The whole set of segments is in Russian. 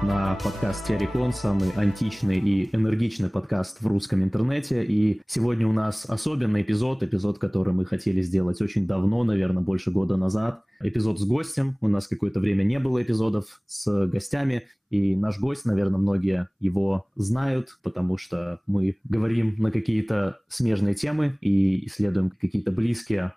На подкаст Террикон, самый античный и энергичный подкаст в русском интернете. И сегодня у нас особенный эпизод, эпизод, который мы хотели сделать очень давно, наверное, больше года назад. Эпизод с гостем. У нас какое-то время не было эпизодов с гостями, и наш гость, наверное, многие его знают, потому что мы говорим на какие-то смежные темы и исследуем какие-то близкие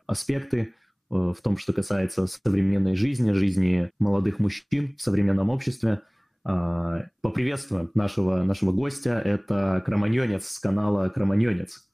аспекты Э, в том, что касается современной жизни, жизни молодых мужчин в современном обществе. А, поприветствуем нашего, нашего гостя. Это Кроманьонец с канала Кроманьонец.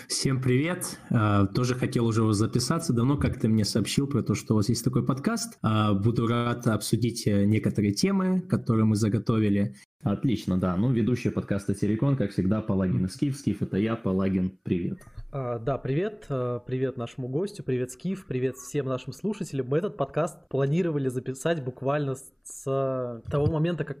Всем привет! А, тоже хотел уже записаться. Давно как ты мне сообщил про то, что у вас есть такой подкаст. А, буду рад обсудить э, некоторые темы, которые мы заготовили. Отлично, да. Ну, ведущий подкаста Терекон, как всегда, Палагин и Скиф. Скиф, это я, Палагин, привет. А, да, привет. А, привет нашему гостю, привет Скиф, привет всем нашим слушателям. Мы этот подкаст планировали записать буквально с того момента, как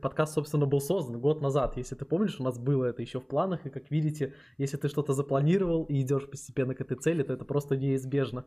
подкаст, собственно, был создан, год назад. Если ты помнишь, у нас было это еще в планах, и как видите, если ты что-то запланировал и идешь постепенно к этой цели, то это просто неизбежно.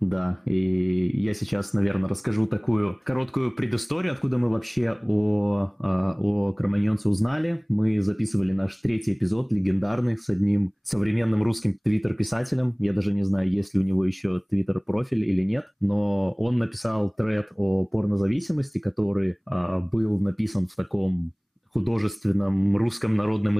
Да, и я сейчас, наверное, расскажу такую короткую предысторию, откуда мы вообще о, а, о Кроманьонце узнали. Мы записывали наш третий эпизод, легендарный, с одним современным русским твиттер-писателем. Я даже не знаю, есть ли у него еще твиттер-профиль или нет, но он написал тред о порнозависимости, который а, был написан в таком художественном русском народном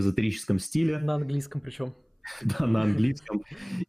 эзотерическом стиле. На английском причем. да, на английском.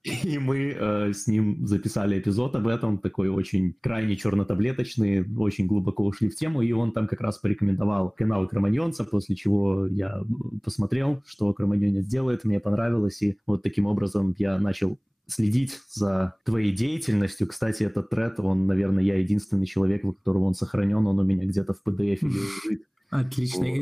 И мы э, с ним записали эпизод об этом, такой очень крайне чернотаблеточный, очень глубоко ушли в тему, и он там как раз порекомендовал канал Кроманьонца, после чего я посмотрел, что Кроманьонец делает, мне понравилось, и вот таким образом я начал следить за твоей деятельностью. Кстати, этот тред, он, наверное, я единственный человек, у которого он сохранен, он у меня где-то в PDF лежит. Отлично. Вот.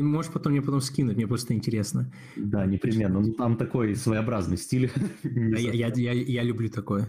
Можешь потом мне потом скинуть, мне просто интересно. Да, непременно. Ну, там такой своеобразный стиль. я, я, я, я люблю такое.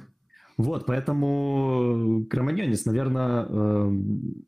Вот, поэтому, Кроманьонис, наверное, э,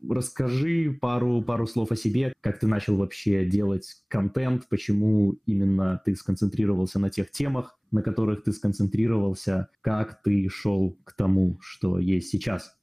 расскажи пару, пару слов о себе, как ты начал вообще делать контент, почему именно ты сконцентрировался на тех темах, на которых ты сконцентрировался, как ты шел к тому, что есть сейчас.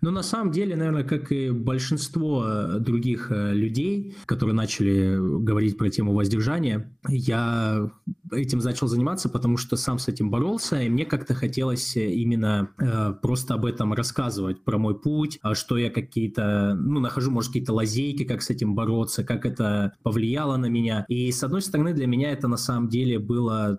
Но на самом деле, наверное, как и большинство э, других э, людей, которые начали говорить про тему воздержания, я этим начал заниматься, потому что сам с этим боролся, и мне как-то хотелось именно э, просто об этом рассказывать, про мой путь, а что я какие-то, ну, нахожу, может, какие-то лазейки, как с этим бороться, как это повлияло на меня. И, с одной стороны, для меня это на самом деле было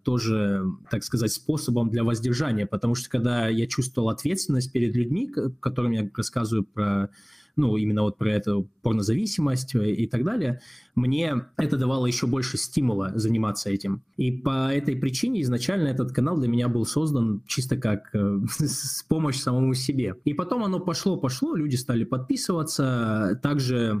тоже, так сказать, способом для воздержания, потому что когда я чувствовал ответственность перед людьми, которым котором я рассказываю про ну, именно вот про эту порнозависимость и так далее, мне это давало еще больше стимула заниматься этим. И по этой причине изначально этот канал для меня был создан чисто как э, с помощь самому себе. И потом оно пошло-пошло, люди стали подписываться. Также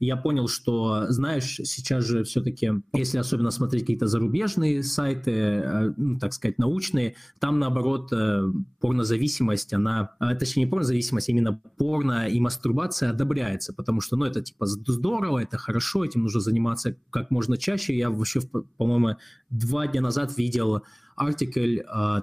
я понял, что, знаешь, сейчас же все-таки, если особенно смотреть какие-то зарубежные сайты, э, ну, так сказать, научные, там, наоборот, э, порнозависимость, она, а, точнее, не порнозависимость, а именно порно и мастурбация одобряется появляется, потому что, ну, это типа здорово, это хорошо, этим нужно заниматься как можно чаще. Я вообще, по-моему, два дня назад видел артикль,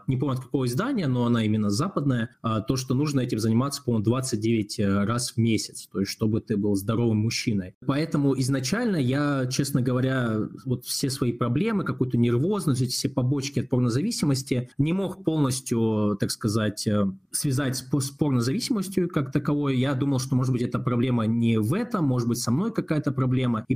не помню от какого издания, но она именно западная, а, то, что нужно этим заниматься, по-моему, 29 э, раз в месяц, то есть чтобы ты был здоровым мужчиной. Поэтому изначально я, честно говоря, вот все свои проблемы, какую-то нервозность, все побочки от порнозависимости не мог полностью, так сказать, э, связать с порнозависимостью как таковой. Я думал, что, может быть, эта проблема не в этом, может быть, со мной какая-то проблема. И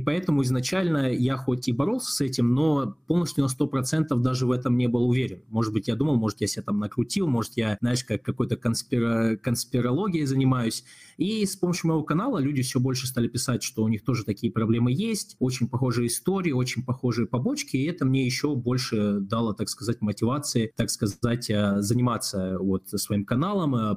поэтому изначально я хоть и боролся с этим, но полностью на 100% даже в этом не был уверен. Может быть, я думал, может, я себя там накрутил, может, я, знаешь, как какой-то конспира... конспирологией занимаюсь. И с помощью моего канала люди все больше стали писать, что у них тоже такие проблемы есть, очень похожие истории, очень похожие побочки, и это мне еще больше дало, так сказать, мотивации, так сказать, э, заниматься вот своим каналом, э,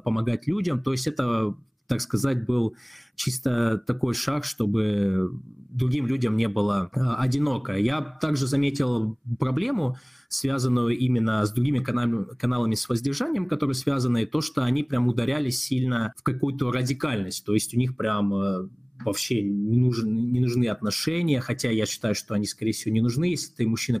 помогать людям. То есть это так сказать, был чисто такой шаг, чтобы другим людям не было э, одиноко. Я также заметил проблему, связанную именно с другими каналами, каналами с воздержанием, которые связаны, то, что они прям ударялись сильно в какую-то радикальность. То есть у них прям э, вообще не, нужен, не нужны отношения, хотя я считаю, что они, скорее всего, не нужны, если ты мужчина,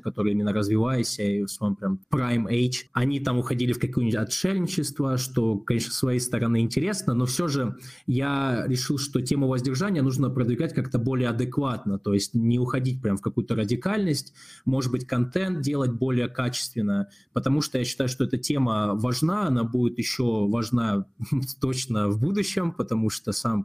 который именно развивается, и в своем прям prime age. Они там уходили в какое-нибудь отшельничество, что, конечно, с своей стороны интересно, но все же я решил, что тему воздержания нужно продвигать как-то более адекватно, то есть не уходить прям в какую-то радикальность, может быть, контент делать более качественно, потому что я считаю, что эта тема важна, она будет еще важна точно в будущем, потому что, сам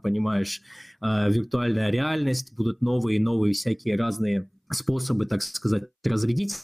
понимаешь, а, виртуальная реальность, будут новые и новые всякие разные способы, так сказать, разрядить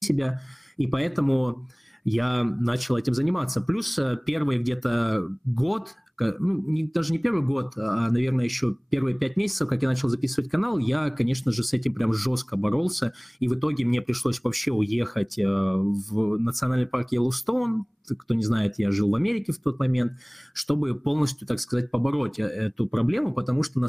себя, и поэтому я начал этим заниматься. Плюс э, первый где-то год ну, не, даже не первый год, а, наверное, еще первые пять месяцев, как я начал записывать канал, я, конечно же, с этим прям жестко боролся, и в итоге мне пришлось вообще уехать э, в национальный парк Йеллоустоун, кто не знает, я жил в Америке в тот момент, чтобы полностью, так сказать, побороть э, эту проблему, потому что на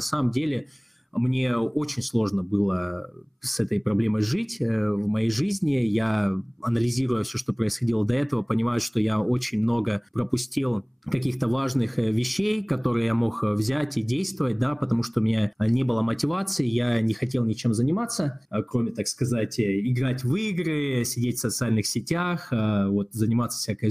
самом деле мне очень сложно было с этой проблемой жить э, в моей жизни. Я, анализируя все, что происходило до этого, понимаю, что я очень много пропустил каких-то важных э, вещей, которые я мог э, взять и действовать, да, потому что у меня не было мотивации, я не хотел ничем заниматься, кроме, так сказать, играть в игры, сидеть в социальных сетях, вот заниматься всякой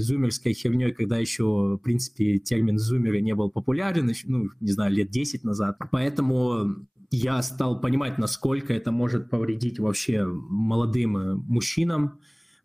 зумерской херней, когда еще, в принципе, термин зумеры не был популярен, ну, не знаю, лет 10 назад. Поэтому я стал понимать, насколько это может повредить вообще молодым э, мужчинам.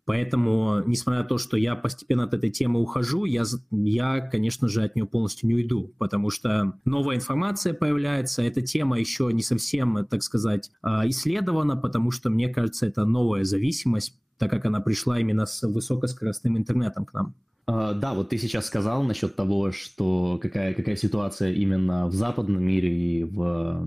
Поэтому, несмотря на то, что я постепенно от этой темы ухожу, я, я, конечно же, от нее полностью не уйду, потому что новая информация появляется, эта тема еще не совсем, так сказать, а, исследована, потому что, мне кажется, это новая зависимость, так как она пришла именно с высокоскоростным интернетом к нам. Uh, да, вот ты сейчас сказал насчет того, что какая, какая ситуация именно в западном мире и в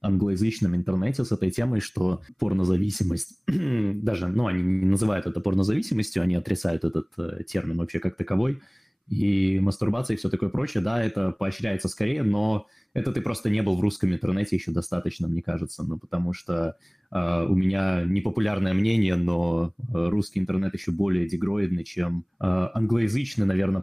англоязычном интернете с этой темой, что порнозависимость, даже, ну, они не называют это порнозависимостью, они отрицают этот э, термин вообще как таковой, и мастурбация и все такое прочее, да, это поощряется скорее, но это ты просто не был в русском интернете еще достаточно, мне кажется, ну, потому что у меня непопулярное мнение, но э, русский интернет еще более дегроидный, чем э, англоязычный, наверное,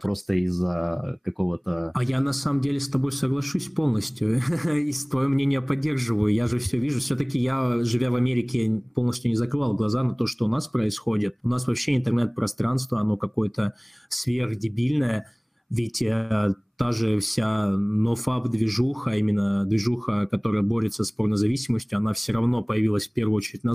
просто из-за какого-то... А я на самом деле с тобой соглашусь полностью, и твое мнение поддерживаю, я же все вижу, все-таки я, живя в Америке, полностью не закрывал глаза на то, что у нас происходит. У нас вообще интернет-пространство, оно какое-то сверхдебильное, ведь э, та же вся нофаб-движуха, именно движуха, которая борется с порнозависимостью, она все равно появилась в первую очередь на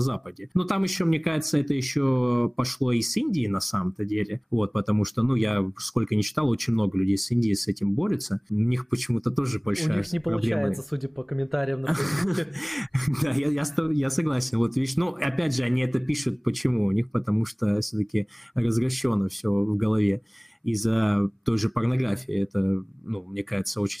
Западе. Но там еще, мне кажется, это еще пошло и с Индии на самом-то деле. Вот, потому что, ну, я сколько не читал, очень много людей с Индии с этим борются. У них почему-то тоже большая У них не получается, судя по комментариям на Да, я согласен. Вот видишь, ну, опять же, они это пишут почему? У них потому что все-таки развращено все в голове из-за той же порнографии. Это, ну, мне кажется, очень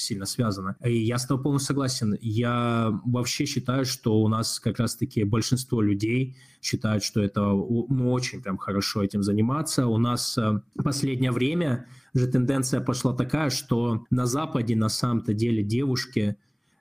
сильно связано. И я с тобой полностью согласен. Я вообще считаю, что у нас как раз-таки большинство людей считают, что это ну, очень прям хорошо этим заниматься. У нас в э, последнее время же тенденция пошла такая, что на Западе на самом-то деле девушки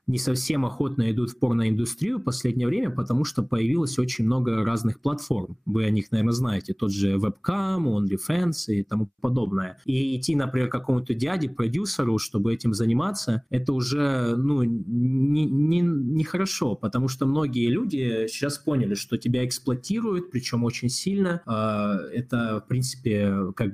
не совсем охотно идут в порноиндустрию в последнее время, потому что появилось очень много разных платформ. Вы о них, наверное, знаете. Тот же Webcam, OnlyFans и тому подобное. И идти, например, к какому-то дяде, продюсеру, чтобы этим заниматься, это уже ну, не, не, не хорошо, потому что многие люди сейчас поняли, что тебя эксплуатируют, причем очень сильно. А, это, в принципе, как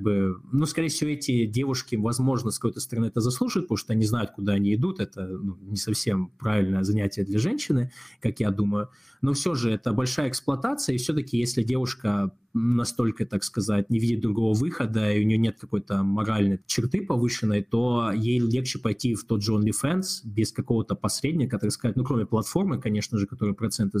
бы, ну, скорее всего, эти девушки, возможно, с какой-то стороны это заслуживают, потому что они знают, куда они идут. Это ну, не совсем правильное занятие для женщины, как я думаю. Но все же это большая эксплуатация, и все-таки если девушка настолько, так сказать, не видит другого выхода, и у нее нет какой-то моральной черты повышенной, то ей легче пойти в тот же OnlyFans без какого-то посредника, так сказать, ну, кроме платформы, конечно же, которые проценты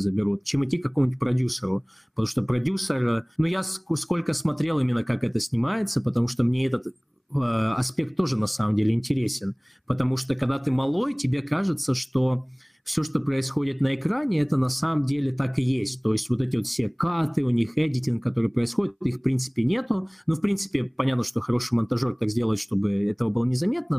заберут, чем идти к какому-нибудь продюсеру. Потому что продюсер... Ну, я сколько смотрел именно, как это снимается, потому что мне этот Э, аспект тоже на самом деле интересен, потому что когда ты малой, тебе кажется, что все, что происходит на экране, это на самом деле так и есть. То есть вот эти вот все каты, у них эдитинг, который происходит, их в принципе нету. Ну, в принципе, понятно, что хороший монтажер так сделает, чтобы этого было незаметно,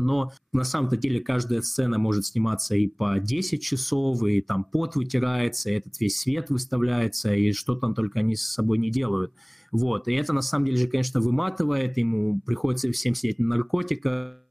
но на самом-то деле каждая сцена может сниматься и по 10 часов, и там пот вытирается, и этот весь свет выставляется, и что там только они с собой не делают. Вот. И это на самом деле же, конечно, выматывает, ему приходится всем сидеть на наркотиках,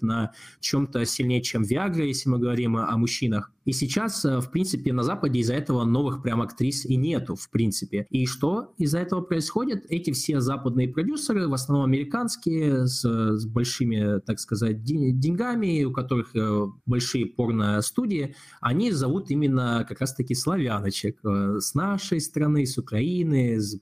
на чем-то сильнее, чем Виагра, если мы говорим о, мужчинах. И сейчас, э, в принципе, на Западе из-за этого новых прям актрис и нету, в принципе. И что из-за этого происходит? Эти все западные продюсеры, в основном американские, с, с большими, так сказать, деньгами, у которых э, большие порно-студии, они зовут именно как раз-таки славяночек э, с нашей страны, с Украины, с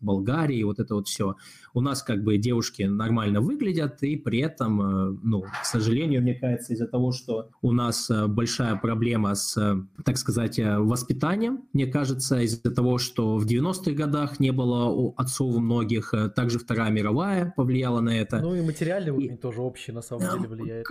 Болгарии, вот это вот все. У нас как бы девушки нормально выглядят, и при этом, ну, к сожалению, мне кажется, из-за того, что у нас большая проблема с так сказать, э, воспитанием, мне кажется, из-за того, что в 90-х годах не было отцов у многих, э, также Вторая мировая повлияла на это. Ну и материальный уровень и... тоже общий на самом деле влияет.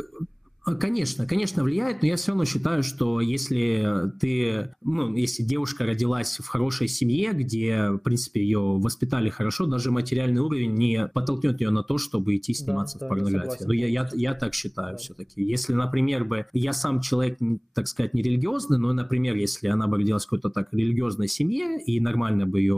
А, конечно, конечно, влияет, но я все равно считаю, что если ты, ну, если девушка родилась в хорошей семье, где, в принципе, ее воспитали хорошо, даже материальный уровень не подтолкнет ее на то, чтобы идти сниматься да, в порнографии. но я, я, я так считаю да. все-таки. Если, например, бы я сам человек, так сказать, не религиозный, но, например, если она бы родилась в какой-то так религиозной семье и нормально бы ее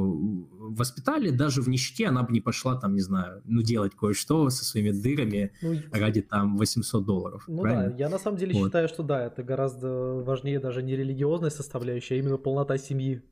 воспитали, даже в нищете она бы не пошла там, не знаю, ну, делать кое-что со своими дырами ну, ради там 800 долларов. Ну, правильно? да, я на самом деле вот. считаю, что да, это гораздо важнее даже не религиозная составляющая, а именно полнота семьи.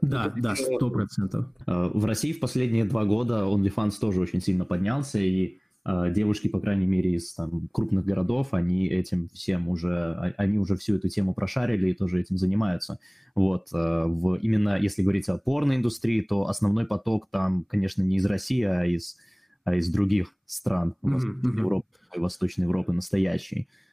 Да, да, сто процентов. А, в России в последние два года OnlyFans тоже очень сильно поднялся, и девушки, по крайней мере, из там, крупных городов, они этим всем уже, а, они уже всю эту тему прошарили и тоже этим занимаются. Вот, в, именно если говорить о порноиндустрии, то основной поток там, конечно, не из России, а из, а из других стран mm-hmm. Европы, Восточной Европы настоящей.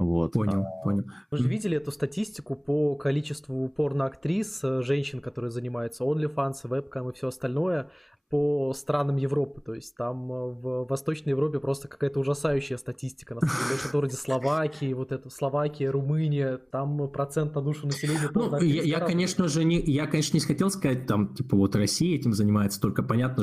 Вот. Понял, а, понял. Вы же видели эту статистику по количеству порноактрис, э, женщин, которые занимаются OnlyFans, вебкам и все остальное по странам Европы. То есть там э, в Восточной Европе просто какая-то ужасающая статистика. На самом деле, что вроде Словакии, вот это Словакия, Румыния, там процент на душу населения. Ну, я, я, конечно же, не, я, конечно, не хотел сказать, там, типа, вот Россия этим занимается, только понятно,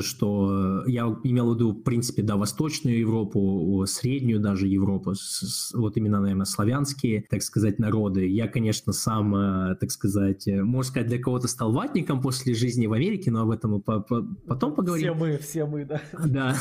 что э, я имел в виду, в принципе, да, Восточную Европу, Среднюю даже Европу, с, вот именно, наверное, славянские, так сказать, народы. Я, конечно, сам, э, так сказать, можно сказать, для кого-то стал ватником после жизни в Америке, но об этом мы потом поговорим. Все мы, все мы, да. Да.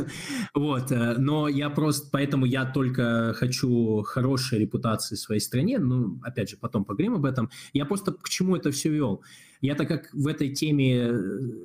вот. Э, но я просто, поэтому я только хочу хорошей репутации своей стране. Ну, опять же, потом поговорим об этом. Я просто к чему это все вел? Я так как в этой теме э,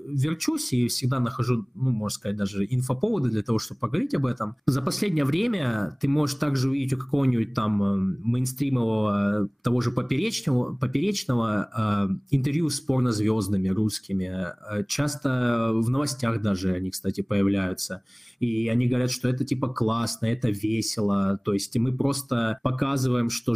верчусь и всегда нахожу, ну, можно сказать, даже инфоповоды для того, чтобы поговорить об этом, за последнее время ты можешь также увидеть у какого-нибудь там э, мейнстримового, того же поперечного, поперечного э, интервью с порнозвездами русскими. Часто в новостях даже они, кстати, появляются. И они говорят, что это типа классно, это весело. То есть мы просто показываем, что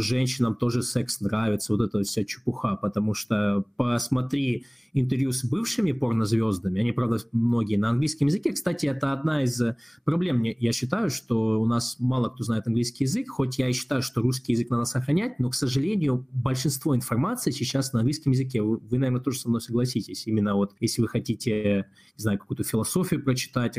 женщинам тоже секс нравится, вот эта вся чепуха, потому что посмотри интервью с бывшими порнозвездами, они, правда, многие на английском языке. Кстати, это одна из э, проблем, я считаю, что у нас мало кто знает английский язык, хоть я и считаю, что русский язык надо сохранять, но, к сожалению, большинство информации сейчас на английском языке. Вы, вы наверное, тоже со мной согласитесь. Именно вот если вы хотите, не знаю, какую-то философию прочитать,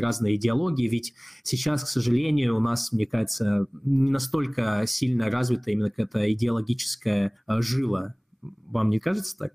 разные идеологии, ведь сейчас, к сожалению, у нас, мне кажется, не настолько сильно развита именно какая-то идеологическая э, жила. Вам не кажется так?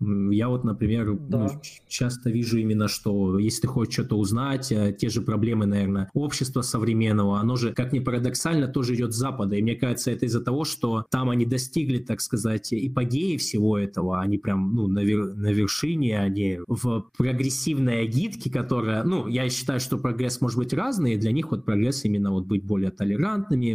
Я вот, например, ну, да. ну, часто вижу именно, что если ты хочешь что-то узнать, э, те же проблемы, наверное, общества современного, оно же, как ни парадоксально, тоже идет с Запада. И мне кажется, это из-за того, что там они достигли, так сказать, ипогеи всего этого. Они прям, ну, на, вер- на вершине, они в прогрессивной агитке, которая, ну, я считаю, что прогресс может быть разный, и для них вот прогресс именно вот быть более толерантными,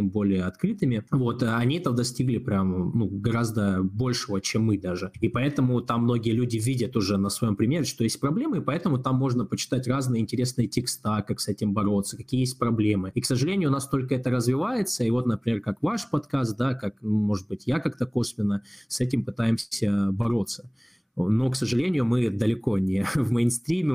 более открытыми. Вот, а они этого достигли прям, ну, гораздо большего, чем мы даже. И поэтому там многие люди видят уже на своем примере, что есть проблемы, и поэтому там можно почитать разные интересные текста, как с этим бороться, какие есть проблемы. И, к сожалению, у нас только это развивается, и вот, например, как ваш подкаст, да, как, может быть, я как-то косвенно с этим пытаемся бороться. Но, к сожалению, мы далеко не в мейнстриме,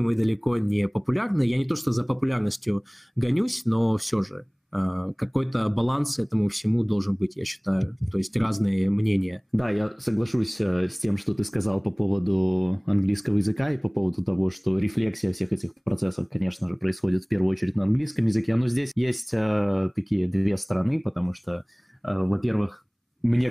мы далеко не популярны. Я не то, что за популярностью гонюсь, но все же какой-то баланс этому всему должен быть, я считаю. То есть разные мнения. Да, я соглашусь э, с тем, что ты сказал по поводу английского языка и по поводу того, что рефлексия всех этих процессов, конечно же, происходит в первую очередь на английском языке. Но здесь есть э, такие две стороны, потому что, э, во-первых, мне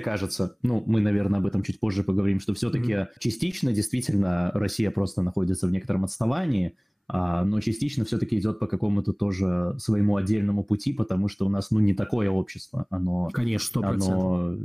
кажется, ну, мы, наверное, об этом чуть позже поговорим, что все-таки mm-hmm. частично действительно Россия просто находится в некотором отставании, но частично все-таки идет по какому-то тоже своему отдельному пути, потому что у нас, ну, не такое общество, оно... Конечно, 100%. Оно,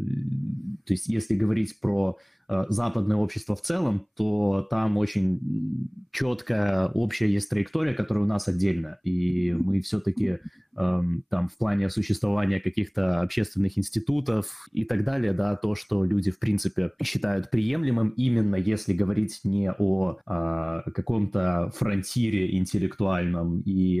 то есть, если говорить про Э, западное общество в целом, то там очень четкая общая есть траектория, которая у нас отдельная. И мы все-таки эм, там в плане существования каких-то общественных институтов и так далее, да, то, что люди в принципе считают приемлемым, именно если говорить не о э, каком-то фронтире интеллектуальном и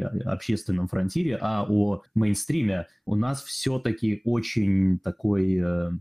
общественном фронтире, а о мейнстриме, у нас все-таки очень такой... Э, Э,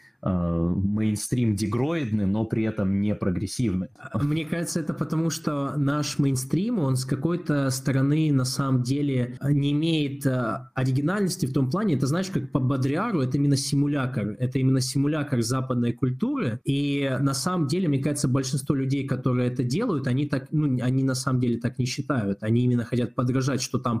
мейнстрим дегроидный, но при этом не прогрессивный. Мне кажется, это потому, что наш мейнстрим, он с какой-то стороны на самом деле не имеет э, оригинальности в том плане, это знаешь, как по Бодриару, это именно симулятор, это именно симулятор западной культуры, и на самом деле, мне кажется, большинство людей, которые это делают, они так, ну, они на самом деле так не считают, они именно хотят подражать, что там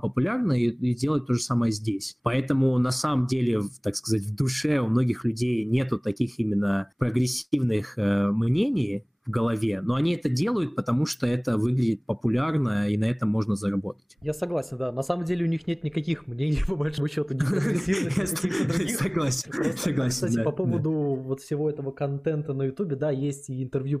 популярно, и, и делать то же самое здесь. Поэтому на самом деле, так сказать, в душе у многих людей нету таких таких именно прогрессивных э, мнений, в голове, но они это делают, потому что это выглядит популярно, и на этом можно заработать. Я согласен, да. На самом деле у них нет никаких мнений, по большому счету, ни прогрессивных, Согласен, согласен. Кстати, по поводу вот всего этого контента на Ютубе, да, есть и интервью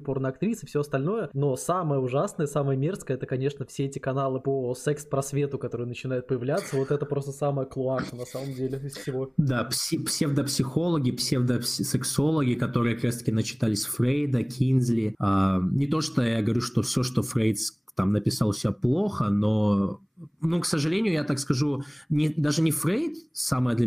порноактрис и все остальное, но самое ужасное, самое мерзкое, это, конечно, все эти каналы по секс-просвету, которые начинают появляться, вот это просто самое клоака, на самом деле, из всего. Да, псевдопсихологи, псевдосексологи, которые как раз-таки начитались Фрейда, Кинзли, а, не то, что я говорю, что все, что Фрейд там написал все плохо, но, ну, к сожалению, я так скажу, не, даже не Фрейд самое для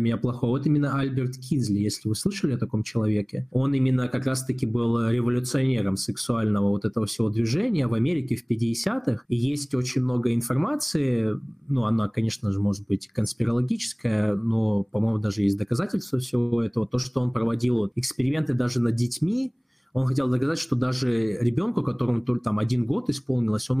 меня плохое, вот именно Альберт Кинзли, если вы слышали о таком человеке. Он именно как раз-таки был революционером сексуального вот этого всего движения в Америке в 50-х. И есть очень много информации, ну, она, конечно же, может быть конспирологическая, но, по-моему, даже есть доказательства всего этого. То, что он проводил эксперименты даже над детьми, он хотел доказать, что даже ребенку, которому только там один год исполнилось, он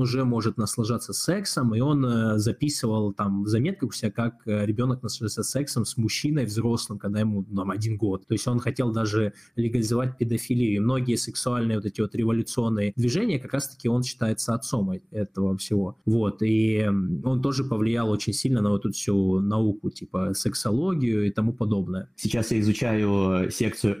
уже может наслаждаться сексом, и он э, записывал там в заметках у себя, как э, ребенок наслаждается сексом с мужчиной взрослым, когда ему там один год. То есть он хотел даже легализовать педофилию. И многие сексуальные вот эти вот революционные движения, как раз-таки он считается отцом этого всего. Вот. И он тоже повлиял очень сильно на вот эту всю науку, типа сексологию и тому подобное. Сейчас я изучаю секцию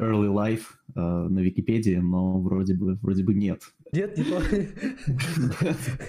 Early Life э, на Википедии, но вроде бы, вроде бы нет. Нет, не то.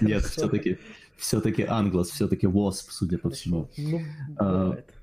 Нет, все-таки все-таки Англос, все-таки Wasp, судя по всему. Ну, а, бывает.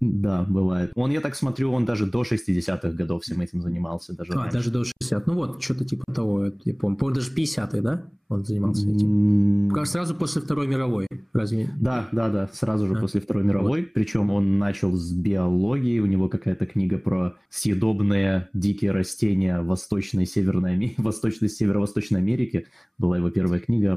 Да, бывает. Он, я так смотрю, он даже до 60-х годов всем этим занимался. Даже а, раньше. даже до 60 Ну вот, что-то типа того, я помню. Помню, даже 50-х, да? Он занимался этим. Mm. Сразу после Второй мировой, разве? Да, да, да, сразу же а. после Второй мировой. Вот. Причем он начал с биологии, у него какая-то книга про съедобные дикие растения Восточной Северной, Америки, Восточной Северо-Восточной Америки. Была его первая книга, а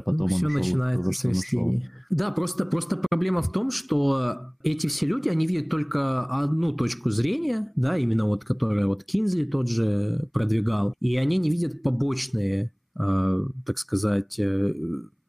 потом ну, он Все ушел, начинается с растений. Да, просто, просто проблема в том, что эти все люди, они видят только одну точку зрения, да, именно вот, которая вот Кинзли тот же продвигал, и они не видят побочные, так сказать, э,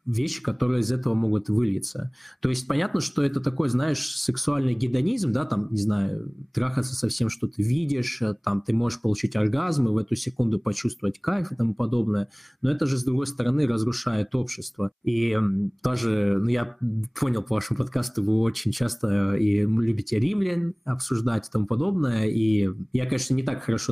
вещи, которые из этого могут вылиться. То есть понятно, что это такой, знаешь, сексуальный гедонизм, да, там, не знаю, трахаться со всем, что ты видишь, э, там ты можешь получить оргазм и в эту секунду почувствовать кайф и тому подобное, но это же, с другой стороны, разрушает общество. И тоже, ну, я понял по вашему подкасту, вы очень часто и любите римлян обсуждать и тому подобное, и я, конечно, не так хорошо,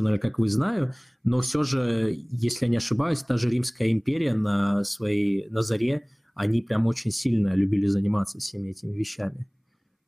наверное, как вы знаю, но все же, если я не ошибаюсь, та же Римская империя на своей, на заре, они прям очень сильно любили заниматься всеми этими вещами.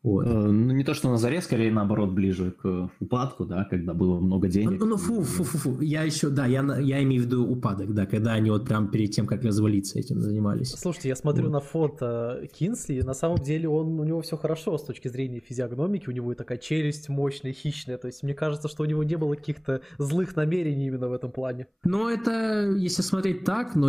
Вот. Э, ну, не то, что на заре, скорее наоборот, ближе к упадку, да, когда было много денег. Ну, ну фу, фу, фу, фу. Я еще, да, я, я имею в виду упадок, да, когда они вот прям перед тем, как развалиться, этим занимались. Слушайте, я смотрю вот. на фото Кинсли, на самом деле он, у него все хорошо с точки зрения физиогномики, у него такая челюсть мощная, хищная, то есть мне кажется, что у него не было каких-то злых намерений именно в этом плане. Ну, это, если смотреть так, но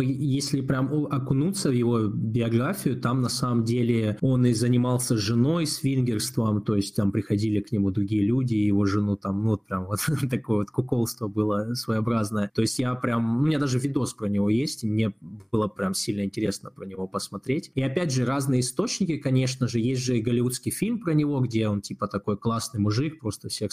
если прям окунуться в его биографию, там на самом деле он и занимался женой, свингер свингерством, то есть там приходили к нему другие люди, его жену там, ну вот прям вот такое вот куколство было своеобразное. То есть я прям, у меня даже видос про него есть, и мне было прям сильно интересно про него посмотреть. И опять же, разные источники, конечно же, есть же и голливудский фильм про него, где он типа такой классный мужик, просто всех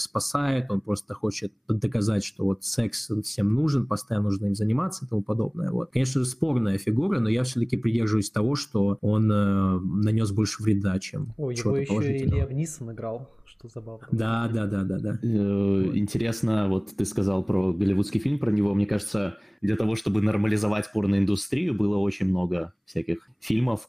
спасает, он просто хочет доказать, что вот секс всем нужен, постоянно нужно им заниматься и тому подобное. Вот. Конечно же, спорная фигура, но я все-таки придерживаюсь того, что он э, нанес больше вреда, чем Ой, его еще Лев Нисон играл, что забавно. Да, да, да, да, да. Э, интересно, вот ты сказал про голливудский фильм, про него, мне кажется, для того, чтобы нормализовать порноиндустрию, было очень много всяких фильмов,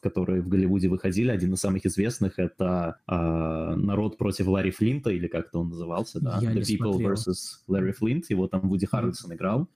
которые в Голливуде выходили. Один из самых известных — это э, «Народ против Ларри Флинта», или как-то он назывался, да? Я «The People смотрел. vs. Larry Flint». Его там Вуди Харрельсон играл.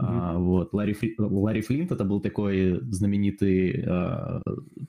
Mm-hmm. А, вот. Ларри, Фли... Ларри Флинт это был такой знаменитый э,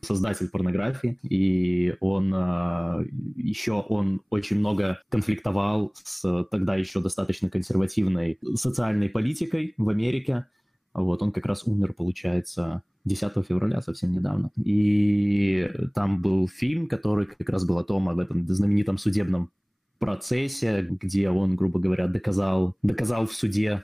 создатель порнографии, и он э, еще он очень много конфликтовал с тогда еще достаточно консервативной социальной политикой в Америке. Вот он как раз умер, получается, 10 февраля, совсем недавно. И там был фильм, который как раз был о том, об этом знаменитом судебном процессе, где он, грубо говоря, доказал, доказал в суде,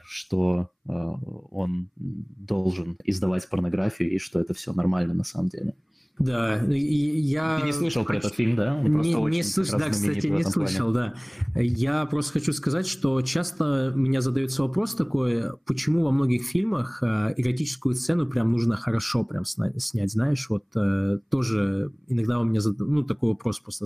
что э, он должен издавать порнографию и что это все нормально на самом деле. Да, и я... Ты не слышал про этот фильм, да? Он не, не слышал, да, кстати, не слышал, плане. да. Я просто хочу сказать, что часто меня задается вопрос такой, почему во многих фильмах э, эротическую сцену прям нужно хорошо прям снять, знаешь, вот э, тоже иногда у меня, зад... ну, такой вопрос просто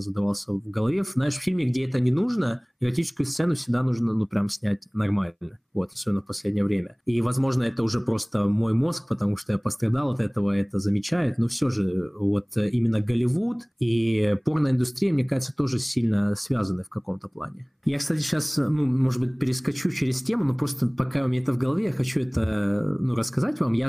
задавался в голове. Знаешь, в фильме, где это не нужно, эротическую сцену всегда нужно, ну, прям снять нормально, вот, особенно в последнее время. И, возможно, это уже просто мой мозг, потому что я пострадал от этого, это замечает, но все же вот именно Голливуд и порноиндустрия, мне кажется, тоже сильно связаны в каком-то плане. Я, кстати, сейчас, ну, может быть, перескочу через тему, но просто пока у меня это в голове, я хочу это, ну, рассказать вам. Я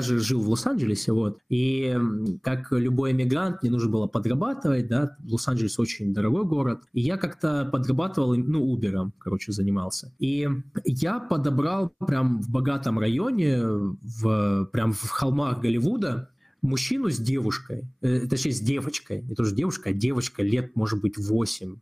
же жил в Лос-Анджелесе, вот, и как любой иммигрант, мне нужно было подрабатывать, да, Лос-Анджелес очень дорогой город, и я как-то подрабатывал, ну, Убером, короче, занимался. И я подобрал прям в богатом районе, в, прям в холмах Голливуда, мужчину с девушкой, э, точнее с девочкой, не тоже девушка, а девочка лет, может быть, 8-10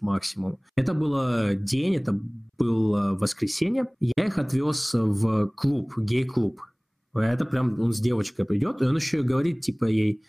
максимум. Это было день, это было воскресенье. Я их отвез в клуб, гей-клуб. Это прям он с девочкой придет, и он еще говорит, типа, ей,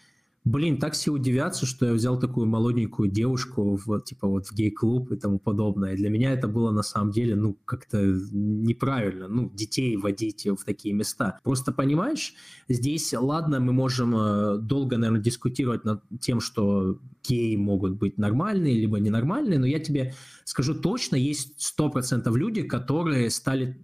блин, так все удивятся, что я взял такую молоденькую девушку в, типа, вот в гей-клуб и тому подобное. Для меня это было на самом деле, ну, как-то неправильно, ну, детей водить в такие места. Просто понимаешь, здесь, ладно, мы можем э, долго, наверное, дискутировать над тем, что геи могут быть нормальные, либо ненормальные, но я тебе скажу точно, есть 100% люди, которые стали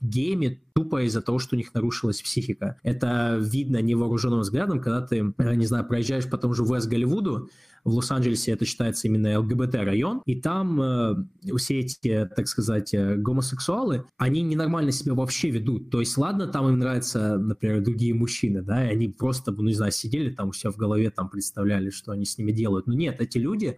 геями тупо из-за того, что у них нарушилась психика. Это видно невооруженным взглядом, когда ты, э, не знаю, проезжаешь по тому же Вест-Голливуду, в Лос-Анджелесе это считается именно ЛГБТ-район, и там э, все эти, так сказать, э, гомосексуалы, они ненормально себя вообще ведут. То есть, ладно, там им нравятся, например, другие мужчины, да, и они просто, ну, не знаю, сидели там у себя в голове, там представляли, что они с ними делают. Но нет, эти люди,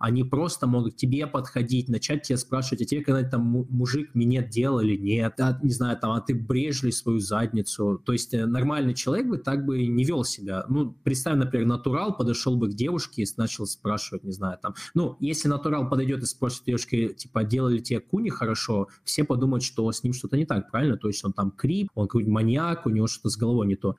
они просто могут тебе подходить, начать тебя спрашивать, а тебе когда там мужик минет делал или нет, а, не знаю, там, а ты брежешь ли свою задницу. То есть, э, нормальный человек бы так бы не вел себя. Ну, представь, например, натурал подошел бы к девушке и начал спрашивать, спрашивать, не знаю, там. Ну, если натурал подойдет и спросит девушки, типа, делали тебе куни хорошо, все подумают, что с ним что-то не так, правильно? То есть он там крип, он какой-нибудь маньяк, у него что-то с головой не то.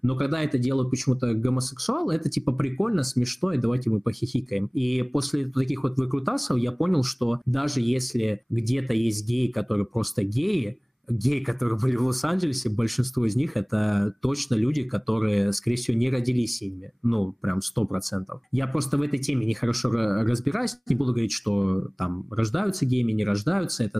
Но когда это делают почему-то гомосексуалы, это типа прикольно, смешно, и давайте мы похихикаем. И после таких вот выкрутасов я понял, что даже если где-то есть геи, которые просто геи, геи, которые были в Лос-Анджелесе, большинство из них это точно люди, которые, скорее всего, не родились ими. Ну, прям сто процентов. Я просто в этой теме нехорошо разбираюсь. Не буду говорить, что там рождаются геями, не рождаются. Это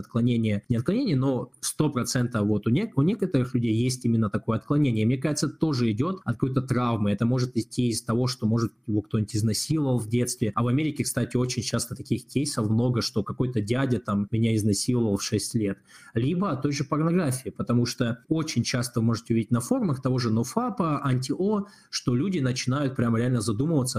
отклонение, не отклонение, но сто процентов вот у, не, у некоторых людей есть именно такое отклонение. Мне кажется, тоже идет от какой-то травмы. Это может идти из того, что, может, его кто-нибудь изнасиловал в детстве. А в Америке, кстати, очень часто таких кейсов много, что какой-то дядя там меня изнасиловал в 6 лет. Либо той же порнографии, потому что очень часто вы можете увидеть на форумах того же нофапа, анти-о, что люди начинают прямо реально задумываться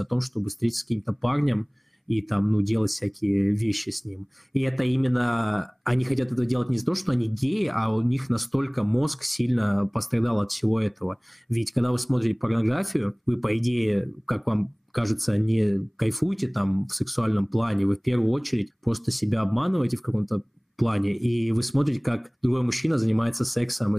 о том, чтобы встретиться с каким-то парнем, и там, ну, делать всякие вещи с ним. И это именно, они хотят это делать не из-за того, что они геи, а у них настолько мозг сильно пострадал от всего этого. Ведь когда вы смотрите порнографию, вы, по идее, как вам кажется, не кайфуете там в сексуальном плане, вы в первую очередь просто себя обманываете в каком-то плане, и вы смотрите, как другой мужчина занимается сексом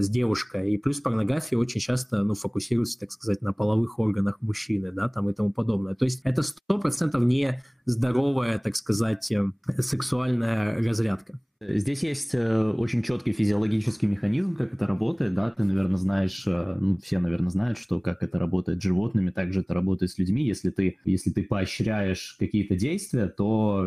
с девушкой, и плюс порнография очень часто, ну, фокусируется, так сказать, на половых органах мужчины, да, там и тому подобное. То есть это сто процентов не здоровая, так сказать, э, сексуальная разрядка. Здесь есть э, очень четкий физиологический механизм, как это работает, да, ты, наверное, знаешь, э, ну, все, наверное, знают, что как это работает с животными, также это работает с людьми. Если ты, если ты поощряешь какие-то действия, то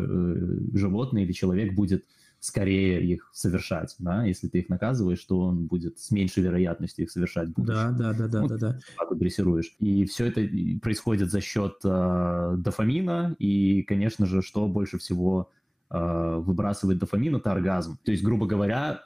э, животное или человек будет скорее их совершать, да, если ты их наказываешь, то он будет с меньшей вероятностью их совершать. Да, да, да, да, ну, да, да. Так дрессируешь. И все это происходит за счет э, дофамина, и, конечно же, что больше всего э, выбрасывает дофамин, это оргазм. То есть, грубо говоря,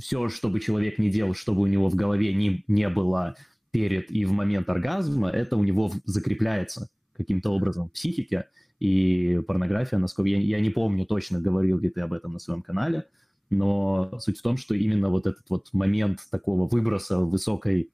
все, что бы человек не делал, чтобы у него в голове не, не было перед и в момент оргазма, это у него закрепляется каким-то образом в психике, и порнография, насколько я, я не помню точно, говорил ли ты об этом на своем канале, но суть в том, что именно вот этот вот момент такого выброса высокой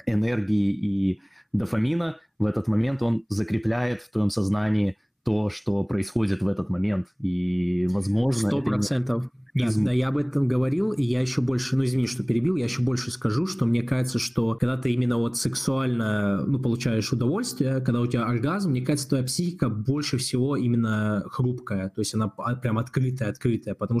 энергии и дофамина, в этот момент он закрепляет в твоем сознании то, что происходит в этот момент. И, возможно... Сто процентов. Да, да, я об этом говорил, и я еще больше, ну извини, что перебил, я еще больше скажу, что мне кажется, что когда ты именно вот сексуально, ну, получаешь удовольствие, когда у тебя оргазм, мне кажется, твоя психика больше всего именно хрупкая, то есть она прям открытая, открытая, потому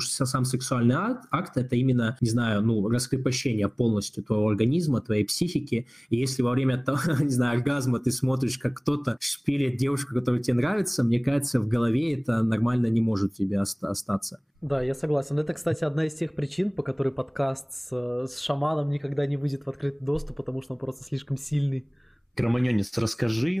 что сам сексуальный акт, акт это именно, не знаю, ну, раскрепощение полностью твоего организма, твоей психики, и если во время того, не знаю, оргазма ты смотришь, как кто-то шпилит девушку, которая тебе нравится, мне кажется, в голове это нормально не может тебе остаться. Да, я согласен. Это, кстати, одна из тех причин, по которой подкаст с, с шаманом никогда не выйдет в открытый доступ, потому что он просто слишком сильный. Кроманьонис, расскажи,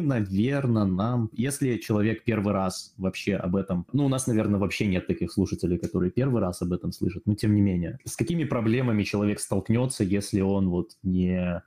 наверное, нам, если человек первый раз вообще об этом, ну, у нас, наверное, вообще нет таких слушателей, которые первый раз об этом слышат, но тем не менее, с какими проблемами человек столкнется, если он вот не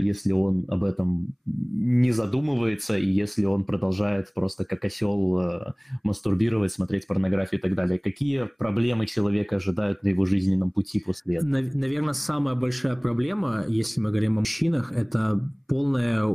если он об этом не задумывается, и если он продолжает просто как осел э, мастурбировать, смотреть порнографию и так далее. Какие проблемы человека ожидают на его жизненном пути после этого? Наверное, самая большая проблема, если мы говорим о мужчинах, это полное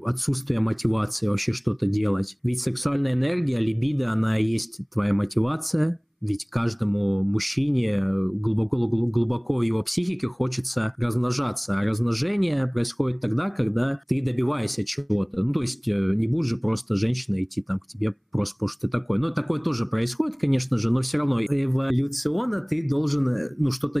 отсутствие мотивации вообще что-то делать. Ведь сексуальная энергия, либидо, она есть твоя мотивация, ведь каждому мужчине глубоко, глубоко в его психике хочется размножаться, а размножение происходит тогда, когда ты добиваешься чего-то. Ну, то есть э, не будешь же просто женщина идти там к тебе просто потому что ты такой. Ну, такое тоже происходит, конечно же, но все равно эволюционно ты должен, э, ну, что-то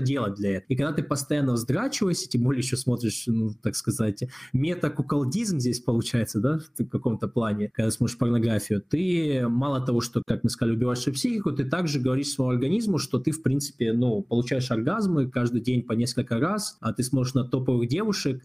делать для этого. И когда ты постоянно вздрачиваешься, тем более еще смотришь, ну, так сказать, метакуколдизм здесь получается, да, в каком-то плане, когда смотришь порнографию, ты мало того, что, как мы сказали, убиваешь психику, ты также говоришь своему организму, что ты, в принципе, ну, получаешь оргазмы каждый день по несколько раз, а ты смотришь на топовых девушек,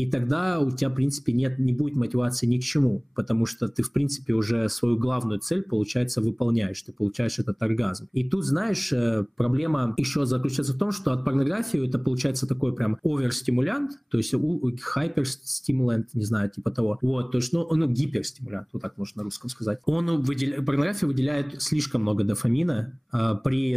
и тогда у тебя, в принципе, нет, не будет мотивации ни к чему, потому что ты, в принципе, уже свою главную цель, получается, выполняешь, ты получаешь этот оргазм. И тут, знаешь, э, проблема еще заключается в том, что от порнографии это получается такой прям оверстимулянт, то есть хайперстимулянт, не знаю, типа того. Вот, то есть, ну, ну гиперстимулянт, вот так можно на русском сказать. Он выделяет, порнография выделяет слишком много дофамина. А при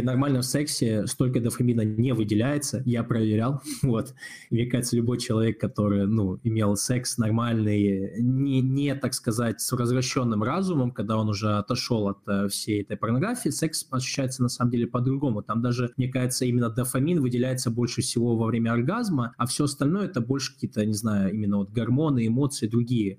нормальном сексе столько дофамина не выделяется, я проверял, вот. И мне кажется, любой человек, который ну, имел секс нормальный, не, не, так сказать, с развращенным разумом, когда он уже отошел от э, всей этой порнографии, секс ощущается на самом деле по-другому. Там даже, мне кажется, именно дофамин выделяется больше всего во время оргазма, а все остальное это больше какие-то, не знаю, именно вот гормоны, эмоции, другие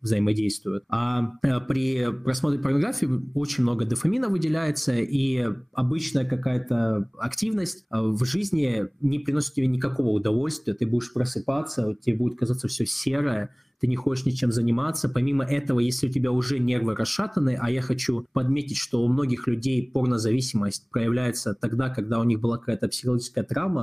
взаимодействуют. А э, при просмотре порнографии очень много дофамина выделяется, и обычная какая-то активность э, в жизни не приносит тебе никакого удовольствия, ты будешь просыпаться, тебе будет казаться все серое, ты не хочешь ничем заниматься. Помимо этого, если у тебя уже нервы расшатаны, а я хочу подметить, что у многих людей порнозависимость проявляется тогда, когда у них была какая-то психологическая травма,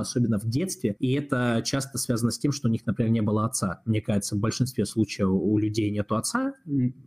особенно в детстве, и это часто связано с тем, что у них, например, не было отца. Мне кажется, в большинстве случаев у людей нету отца,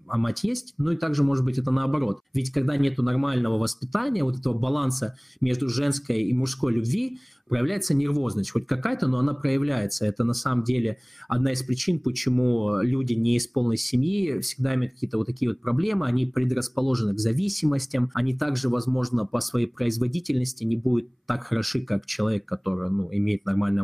а мать есть, ну и также может быть это наоборот. Ведь когда нету нормального воспитания, вот этого баланса между женской и мужской любви, проявляется нервозность, хоть какая-то, но она проявляется. Это на самом деле одна из причин, почему люди не из полной семьи всегда имеют какие-то вот такие вот проблемы, они предрасположены к зависимостям, они также, возможно, по своей производительности не будут так хороши, как человек, который ну, имеет нормальное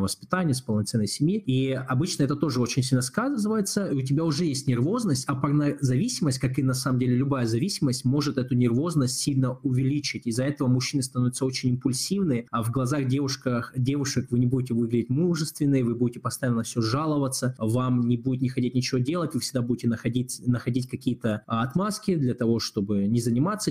воспитание, с полноценной семьи. И обычно это тоже очень сильно сказывается, и у тебя уже есть нервозность, а порнозависимость, как и на самом деле любая зависимость, может эту нервозность сильно увеличить. Из-за этого мужчины становятся очень импульсивны, а в глазах девушках, девушек вы не будете выглядеть мужественной, вы будете постоянно все жаловаться, вам не будет не хотеть ничего делать, вы всегда будете находить, находить какие-то а, отмазки для того, чтобы не заниматься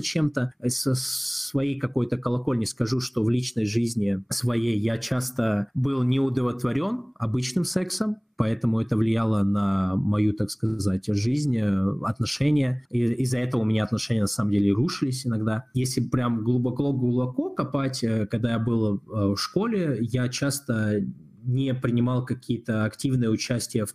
чем-то. Со своей какой-то колокольни скажу, что в личной жизни своей я часто был неудовлетворен обычным сексом, поэтому это влияло на мою, так сказать, жизнь, э, отношения. И из-за этого у меня отношения на самом деле рушились иногда. Если прям глубоко-глубоко копать, э, когда я был э, в школе, я часто не принимал какие-то активные участия в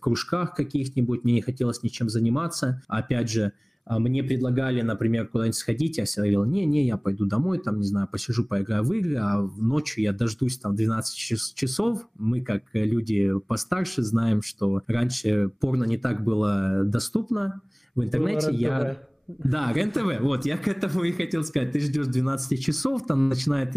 кружках каких-нибудь, мне не хотелось ничем заниматься. Опять же, мне предлагали, например, куда-нибудь сходить, я всегда говорил, не-не, я пойду домой, там, не знаю, посижу, поиграю в игры, а ночью я дождусь там 12 часов. Мы, как люди постарше, знаем, что раньше порно не так было доступно в интернете. Я да, РЕН-ТВ, вот, я к этому и хотел сказать. Ты ждешь 12 часов, там начинает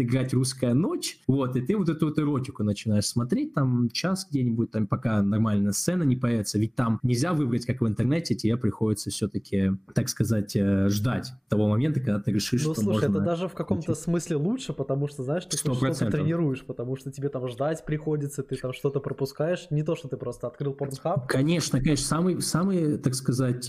играть «Русская ночь», вот, и ты вот эту вот эротику начинаешь смотреть, там, час где-нибудь, там, пока нормальная сцена не появится, ведь там нельзя выбрать, как в интернете, тебе приходится все-таки, так сказать, э, ждать того момента, когда ты решишь, ну, что слушай, можно... это даже в каком-то смысле лучше, потому что, знаешь, ты что-то тренируешь, потому что тебе там ждать приходится, ты там что-то пропускаешь, не то, что ты просто открыл порнхаб. Конечно, конечно, самый, самый, так сказать,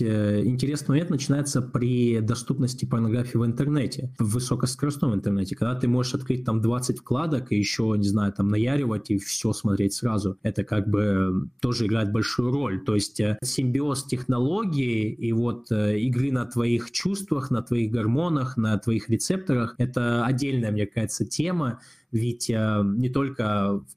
э, интересный момент начинается при доступности порнографии в интернете, в высокоскоростном интернете, когда ты можешь открыть там 20 вкладок и еще, не знаю, там наяривать и все смотреть сразу. Это как бы тоже играет большую роль. То есть э, симбиоз технологии и вот э, игры на твоих чувствах, на твоих гормонах, на твоих рецепторах, это отдельная, мне кажется, тема, ведь э, не только в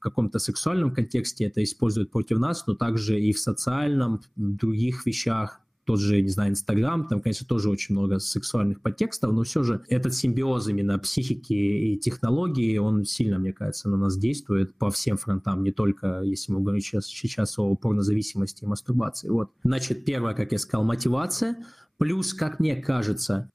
каком-то сексуальном контексте это используют против нас, но также и в социальном, в других вещах, тот же, не знаю, Инстаграм, там, конечно, тоже очень много сексуальных подтекстов, но все же этот симбиоз именно психики и технологии, он сильно, мне кажется, на нас действует по всем фронтам, не только, если мы говорим сейчас, сейчас о порнозависимости и мастурбации. Вот. Значит, первое, как я сказал, мотивация, Плюс, как мне кажется,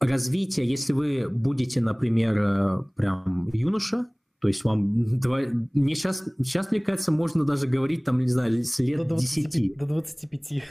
развитие, если вы будете, например, э, прям юноша, то есть вам два... Мне сейчас, сейчас, мне кажется, можно даже говорить, там, не знаю, с лет до 20, 10. До 25.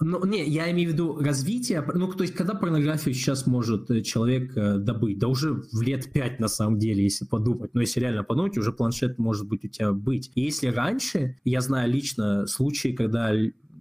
Ну, не, я имею в виду развитие. Ну, то есть, когда порнографию сейчас может э, человек э, добыть? Да уже в лет 5, на самом деле, если подумать. Но если реально подумать, уже планшет может быть у тебя быть. И если раньше, я знаю лично случаи, когда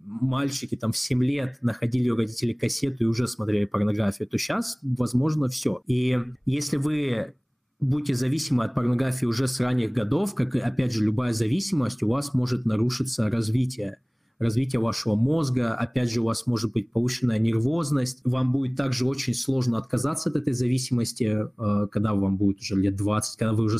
мальчики там в 7 лет находили у родителей кассету и уже смотрели порнографию, то сейчас, возможно, все. И если вы будете зависимы от порнографии уже с ранних годов, как, опять же, любая зависимость, у вас может нарушиться развитие развитие вашего мозга, опять же, у вас может быть повышенная нервозность, вам будет также очень сложно отказаться от этой зависимости, э, когда вам будет уже лет 20, когда вы уже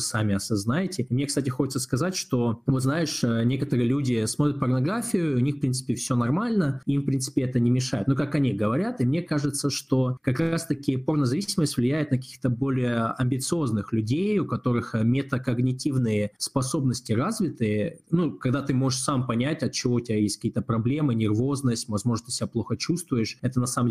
сами осознаете. И мне, кстати, хочется сказать, что, вот знаешь, э, некоторые люди смотрят порнографию, у них, в принципе, все нормально, им, в принципе, это не мешает. Но как они говорят, и мне кажется, что как раз-таки порнозависимость влияет на каких-то более амбициозных людей, у которых метакогнитивные способности развиты, ну, когда ты можешь сам понять, от чего у тебя есть какие-то проблемы, нервозность, возможно, ты себя плохо чувствуешь. Это на самом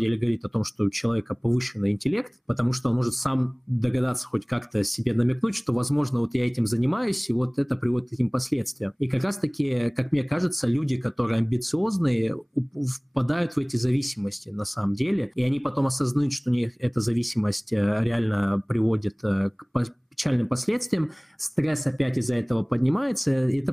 деле говорит о том, что у человека повышенный интеллект, потому что он может сам догадаться хоть как-то себе намекнуть, что, возможно, вот я этим занимаюсь, и вот это приводит к таким последствиям. И как раз-таки, как мне кажется, люди, которые амбициозные, впадают в эти зависимости на самом деле, и они потом осознают, что у них эта зависимость э, реально приводит э, к печальным последствиям. Стресс опять из-за этого поднимается, и это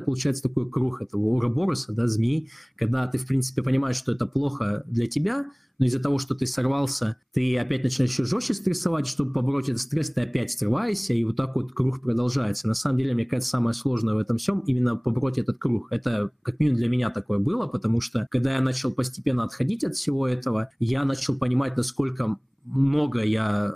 получается такой круг этого уроборуса, да, змей, когда ты, в принципе, понимаешь, что это плохо для тебя, но из-за того, что ты сорвался, ты опять начинаешь еще жестче стрессовать, чтобы побороть этот стресс, ты опять срываешься, и вот так вот круг продолжается. На самом деле, мне кажется, самое сложное в этом всем именно побороть этот круг. Это как минимум для меня такое было, потому что когда я начал постепенно отходить от всего этого, я начал понимать, насколько много я,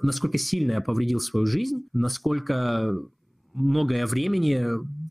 насколько сильно я повредил свою жизнь, насколько многое времени,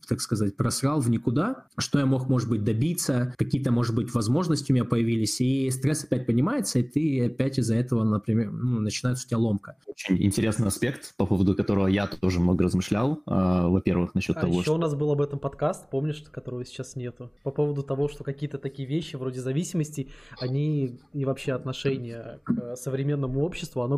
так сказать, просрал в никуда, что я мог, может быть, добиться, какие-то, может быть, возможности у меня появились, и стресс опять поднимается, и ты опять из-за этого, например, ну, начинается у тебя ломка. Очень интересный аспект, по поводу которого я тоже много размышлял. А, во-первых, насчет а того, еще что... у нас был об этом подкаст, помнишь, которого сейчас нету, по поводу того, что какие-то такие вещи вроде зависимости, они и вообще отношения к современному обществу, оно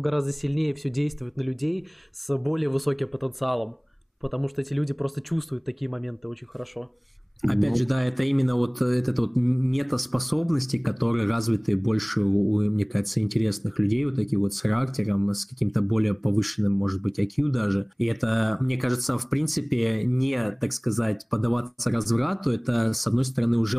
гораздо сильнее все действует на людей с более высоким потенциалом потому что эти люди просто чувствуют такие моменты очень хорошо. Опять ну... же, да, это именно вот этот вот метаспособности, которые развиты больше у, мне кажется, интересных людей, вот таких вот с характером, с каким-то более повышенным, может быть, IQ даже. И это, мне кажется, в принципе, не, так сказать, подаваться разврату, это, с одной стороны, уже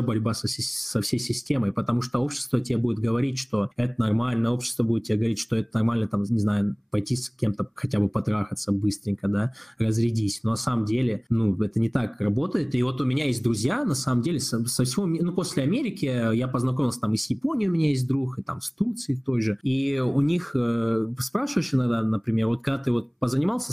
борьба со, со всей системой, потому что общество тебе будет говорить, что это нормально, общество будет тебе говорить, что это нормально, там, не знаю, пойти с кем-то хотя бы потрахаться быстренько, да, разрядись. Но на самом деле, ну, это не так работает. И вот у меня есть друзья, на самом деле, со, со всего, ну, после Америки я познакомился там и с Японией у меня есть друг, и там с Турцией той же, и у них э, спрашиваешь иногда, например, вот когда ты вот позанимался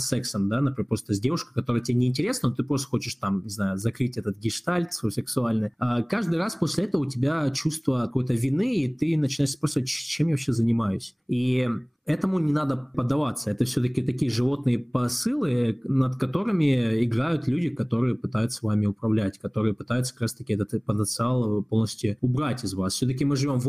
сексом, да, например, просто с девушкой, которая тебе не интересна, но ты просто хочешь там, не знаю, закрыть этот гештальт свой сексуальный, а каждый раз после этого у тебя чувство какой-то вины, и ты начинаешь спрашивать, чем я вообще занимаюсь. И этому не надо поддаваться. Это все-таки такие животные посылы, над которыми играют люди, которые пытаются вами управлять, которые пытаются как раз-таки этот потенциал полностью убрать из вас. Все-таки мы живем в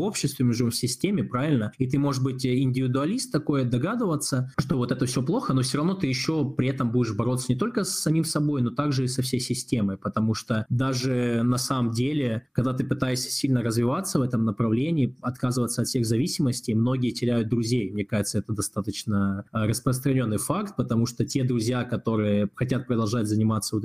обществе, мы живем в системе, правильно? И ты, может быть, индивидуалист такой, догадываться, что вот это все плохо, но все равно ты еще при этом будешь бороться не только с самим собой, но также и со всей системой, потому что даже на самом деле, когда ты пытаешься сильно развиваться в этом направлении, отказываться от всех зависимостей, многие теряют друзей, мне кажется, это достаточно а, распространенный факт, потому что те друзья, которые хотят продолжать заниматься вот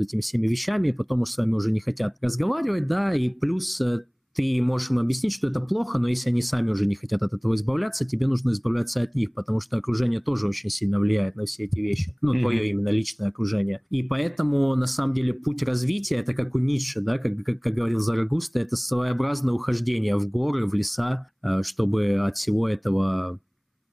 этими всеми вещами, потом уж с вами уже не хотят разговаривать, да, и плюс э, ты можешь им объяснить, что это плохо, но если они сами уже не хотят от этого избавляться, тебе нужно избавляться от них, потому что окружение тоже очень сильно влияет на все эти вещи. Ну, mm-hmm. твое именно личное окружение. И поэтому, на самом деле, путь развития, это как у Ницше, да, как, как, как говорил Зарагуста, это своеобразное ухождение в горы, в леса, э, чтобы от всего этого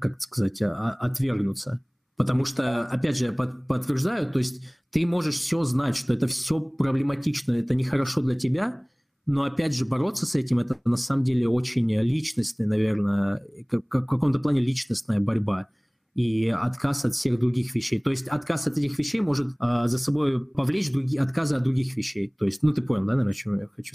как сказать, а, отвергнуться. Потому что, опять же, под, подтверждаю, то есть ты можешь все знать, что это все проблематично, это нехорошо для тебя, но опять же бороться с этим это на самом деле очень личностная, наверное, как, в каком-то плане личностная борьба и отказ от всех других вещей. То есть отказ от этих вещей может э, за собой повлечь другие, отказы от других вещей. То есть, ну ты понял, да, наверное, о чем я хочу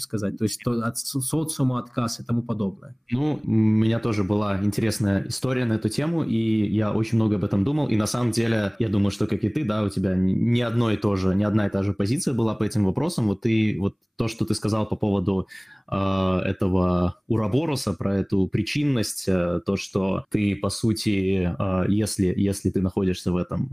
сказать? То есть то, от социума отказ и тому подобное. Ну, у меня тоже была интересная история на эту тему, и я очень много об этом думал. И на самом деле, я думаю, что как и ты, да, у тебя не одно и то же, не одна и та же позиция была по этим вопросам. Вот ты, вот то, что ты сказал по поводу э, этого Ураборуса, про эту причинность, э, то, что ты, по сути, э, если, если ты находишься в этом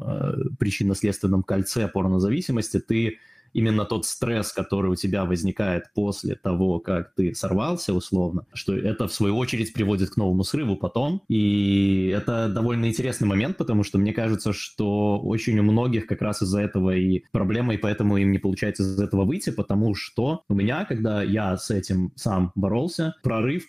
э, причинно-следственном кольце порнозависимости, ты именно тот стресс, который у тебя возникает после того, как ты сорвался условно, что это в свою очередь приводит к новому срыву потом. И это довольно интересный момент, потому что мне кажется, что очень у многих как раз из-за этого и проблема, и поэтому им не получается из этого выйти, потому что у меня, когда я с этим сам боролся, прорыв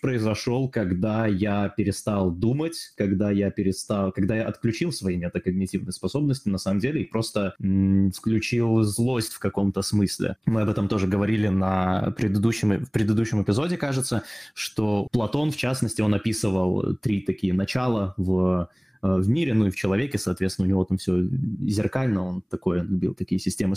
произошел, когда я перестал думать, когда я перестал, когда я отключил свои метакогнитивные способности на самом деле и просто м- включил злость в каком каком-то смысле. Мы об этом тоже говорили на предыдущем, в предыдущем эпизоде, кажется, что Платон, в частности, он описывал три такие начала в в мире, ну и в человеке, соответственно, у него там все зеркально, он такой, он любил такие системы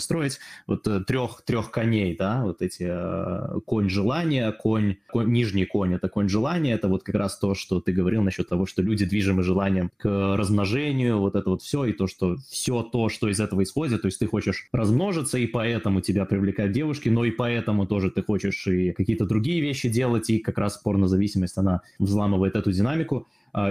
строить. Вот э, трех, трех коней, да, вот эти э, конь желания, конь, конь, нижний конь это конь желания, это вот как раз то, что ты говорил насчет того, что люди движимы желанием к размножению, вот это вот все, и то, что все то, что из этого исходит, то есть ты хочешь размножиться, и поэтому тебя привлекают девушки, но и поэтому тоже ты хочешь и какие-то другие вещи делать, и как раз порнозависимость, она взламывает эту динамику. А,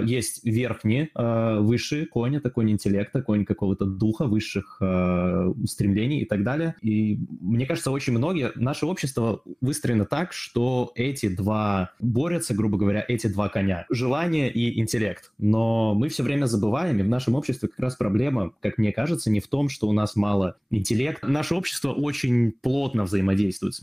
есть верхний, а, высший конь, это конь интеллекта, конь какого-то духа, высших а, устремлений и так далее. И мне кажется, очень многие, наше общество выстроено так, что эти два борются, грубо говоря, эти два коня. Желание и интеллект. Но мы все время забываем, и в нашем обществе как раз проблема, как мне кажется, не в том, что у нас мало интеллекта. Наше общество очень плотно взаимодействует с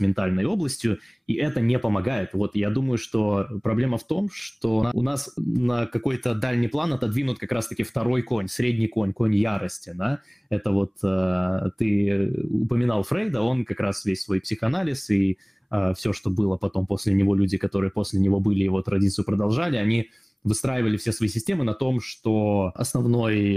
ментальной областью, и это не помогает. Вот я думаю, что проблема в том, что у нас на какой-то дальний план отодвинут как раз-таки второй конь, средний конь, конь ярости, да, это вот э, ты упоминал Фрейда, он как раз весь свой психоанализ и э, все, что было потом после него, люди, которые после него были, его традицию продолжали, они выстраивали все свои системы на том, что основной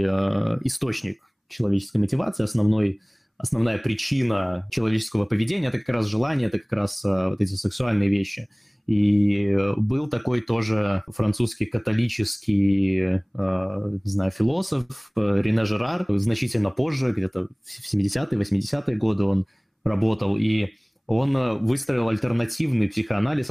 э, источник человеческой мотивации, основной основная причина человеческого поведения это как раз желание, это как раз э, вот эти сексуальные вещи. И был такой тоже французский католический, э, не знаю, философ э, Рене Жерар, значительно позже, где-то в 70-е, 80-е годы он работал, и он выстроил альтернативный психоанализ,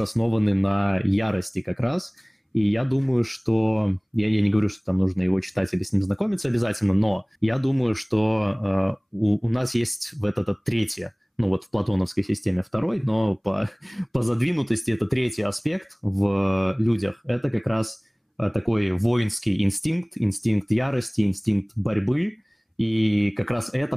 основанный на ярости как раз. И я думаю, что... Я, я не говорю, что там нужно его читать или с ним знакомиться обязательно, но я думаю, что э, у, у нас есть в это, это третье ну вот в платоновской системе второй, но по, по задвинутости это третий аспект в людях. Это как раз э, такой воинский инстинкт, инстинкт ярости, инстинкт борьбы, и как раз это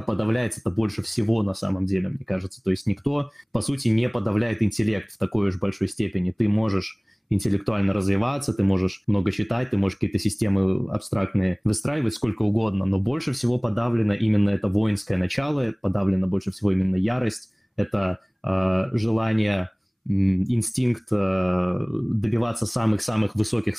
подавляется это больше всего на самом деле, мне кажется. То есть никто, по сути, не подавляет интеллект в такой уж большой степени. Ты можешь интеллектуально развиваться, ты можешь много читать, ты можешь какие-то системы абстрактные выстраивать сколько угодно, но больше всего подавлено именно это воинское начало, подавлено больше всего именно ярость, это э, желание, инстинкт э, добиваться самых-самых высоких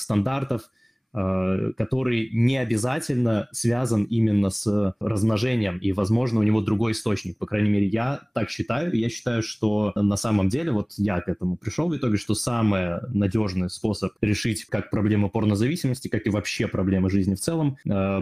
стандартов, который не обязательно связан именно с размножением, и, возможно, у него другой источник. По крайней мере, я так считаю. Я считаю, что на самом деле, вот я к этому пришел в итоге, что самый надежный способ решить как проблему порнозависимости, как и вообще проблемы жизни в целом, э,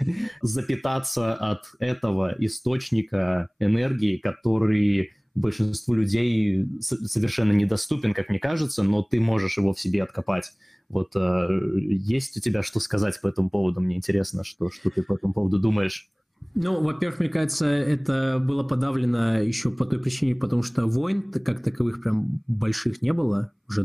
запитаться от этого источника энергии, который большинству людей совершенно недоступен, как мне кажется, но ты можешь его в себе откопать. Вот э, есть у тебя что сказать по этому поводу? Мне интересно, что, что ты по этому поводу думаешь. Ну, во-первых, мне кажется, это было подавлено еще по той причине, потому что войн как таковых прям больших не было уже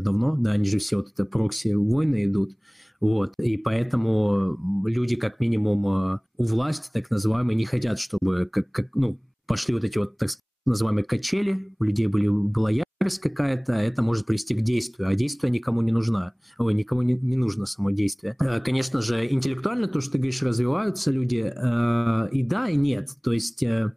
давно, да, они же все вот это прокси-войны идут, вот, и поэтому люди как минимум э, у власти, так называемые, не хотят, чтобы, как, как ну, пошли вот эти вот, так называемые качели, у людей были, была ярость какая-то, это может привести к действию, а действие никому не нужно, ой, никому не, не нужно само действие. Э, конечно же, интеллектуально то, что ты говоришь, развиваются люди, э, и да, и нет. То есть э,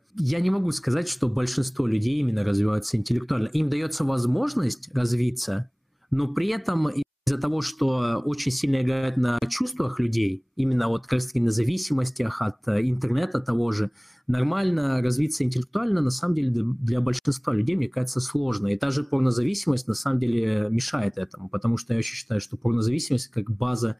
я не могу сказать, что большинство людей именно развиваются интеллектуально. Им дается возможность развиться, но при этом из-за того, что очень сильно играет на чувствах людей, именно вот как раз таки на зависимостях от интернета того же, нормально развиться интеллектуально, на самом деле, для большинства людей, мне кажется, сложно. И та же порнозависимость, на самом деле, мешает этому, потому что я очень считаю, что порнозависимость как база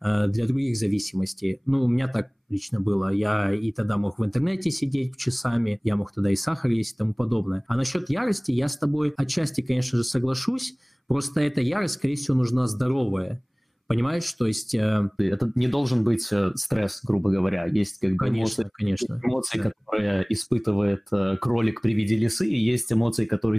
э, для других зависимостей. Ну, у меня так лично было. Я и тогда мог в интернете сидеть часами, я мог тогда и сахар есть и тому подобное. А насчет ярости я с тобой отчасти, конечно же, соглашусь, просто эта ярость, скорее всего, нужна здоровая. Понимаешь, то есть... Э... Это не должен быть э, стресс, грубо говоря. Есть как бы конечно, эмоции, конечно. эмоции да. которые испытывает э, кролик при виде лисы, и есть эмоции, которые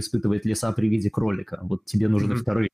испытывает лиса при виде кролика. Вот тебе нужны mm-hmm. вторые.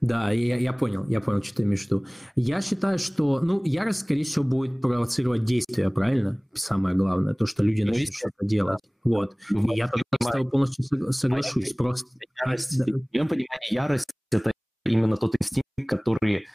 Да, я, я понял, я понял, что ты имеешь в виду. Я считаю, что, ну, ярость, скорее всего, будет провоцировать действия, правильно? Самое главное, то, что люди ну, начнут что-то делать. Вот. Ну, и я тогда с тобой полностью соглашусь. Просто... Ярость, в моем понимании, ярость – это именно тот инстинкт, который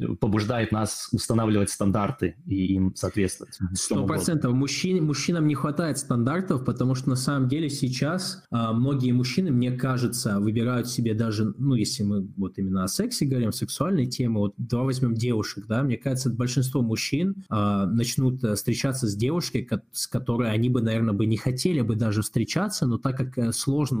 побуждает нас устанавливать стандарты и им соответствовать. Сто процентов. Мужчин, мужчинам не хватает стандартов, потому что на самом деле сейчас э, многие мужчины, мне кажется, выбирают себе даже, ну, если мы вот именно о сексе говорим, сексуальной темы, вот давай возьмем девушек, да, мне кажется, большинство мужчин э, начнут встречаться с девушкой, с которой они бы, наверное, бы не хотели бы даже встречаться, но так как сложно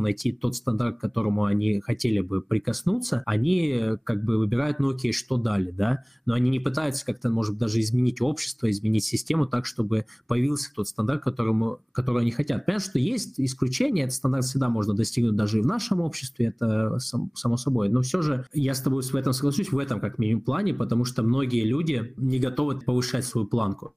найти тот стандарт, к которому они хотели бы прикоснуться, они как бы выбирают, ну окей, что дали, да, но они не пытаются как-то, может быть, даже изменить общество, изменить систему так, чтобы появился тот стандарт, которому, который они хотят. Понятно, что есть исключения, этот стандарт всегда можно достигнуть даже и в нашем обществе, это сам, само собой, но все же я с тобой в этом соглашусь, в этом как минимум плане, потому что многие люди не готовы повышать свою планку,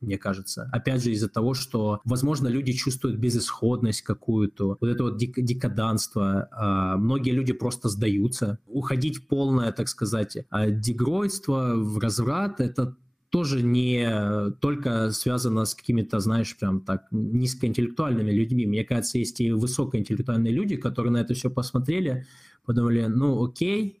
мне кажется. Опять же, из-за того, что, возможно, люди чувствуют безысходность какую-то, вот это вот дик- декаданство, а многие люди просто сдаются. Уходить полное так сказать, а дегройство, в разврат, это тоже не только связано с какими-то, знаешь, прям так низкоинтеллектуальными людьми. Мне кажется, есть и высокоинтеллектуальные люди, которые на это все посмотрели, подумали, ну окей,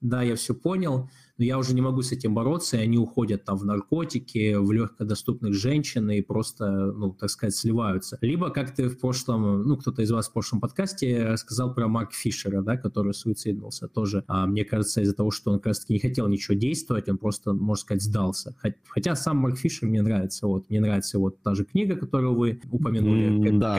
да, я все понял, но я уже не могу с этим бороться, и они уходят там в наркотики, в легкодоступных женщин и просто, ну, так сказать, сливаются. Либо, как ты в прошлом, ну, кто-то из вас в прошлом подкасте рассказал про Марк Фишера, да, который суициднулся тоже. А, мне кажется, из-за того, что он как раз-таки не хотел ничего действовать, он просто, можно сказать, сдался. Хотя сам Марк Фишер мне нравится, вот, мне нравится вот та же книга, которую вы упомянули, mm, да,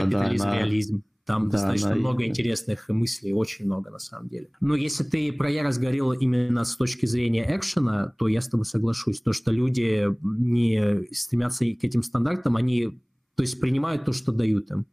«Капитализм, да, реализм». Там да, достаточно да, много и... интересных мыслей, очень много на самом деле. Но если ты про я разгорел именно с точки зрения экшена, то я с тобой соглашусь. То, что люди не стремятся к этим стандартам, они то есть принимают то, что дают им.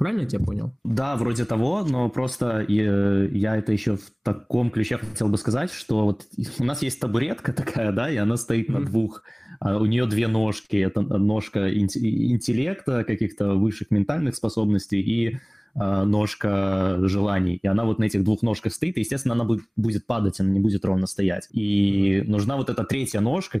Правильно я тебя понял? Да, вроде того, но просто я, я это еще в таком ключе хотел бы сказать, что вот у нас есть табуретка такая, да, и она стоит mm-hmm. на двух а у нее две ножки. Это ножка интеллекта, каких-то высших ментальных способностей и а, ножка желаний. И она вот на этих двух ножках стоит, и, естественно, она будет, будет падать, она не будет ровно стоять. И нужна вот эта третья ножка,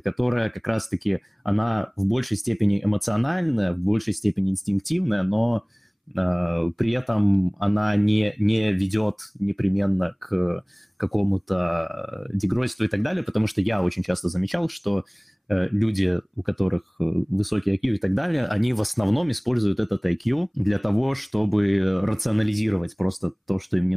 которая как раз-таки, она в большей степени эмоциональная, в большей степени инстинктивная, но э, при этом она не, не ведет непременно к какому-то дегройству и так далее, потому что я очень часто замечал, что Э, люди, у которых э, высокий IQ и так далее, они в основном используют этот IQ для того, чтобы рационализировать просто то, что им не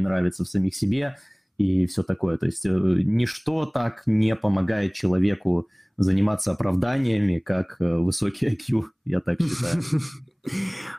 нравится в самих себе и все такое. То есть э, ничто так не помогает человеку заниматься оправданиями, как высокий IQ, я так считаю.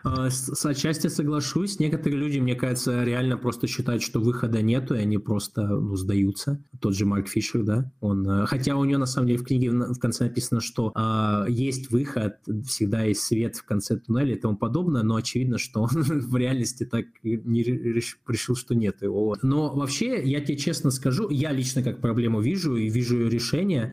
А, с отчасти соглашусь. Некоторые люди, мне кажется, реально просто считают, что выхода нету, и они просто ну, сдаются. Тот же Марк Фишер, да, он... Э, хотя у него, на самом деле, в книге в конце написано, что а, есть выход, всегда есть свет в конце туннеля и тому подобное, но очевидно, что он в реальности так не решил, что нет его. Но вообще, я тебе честно скажу, я лично как проблему вижу и вижу решение.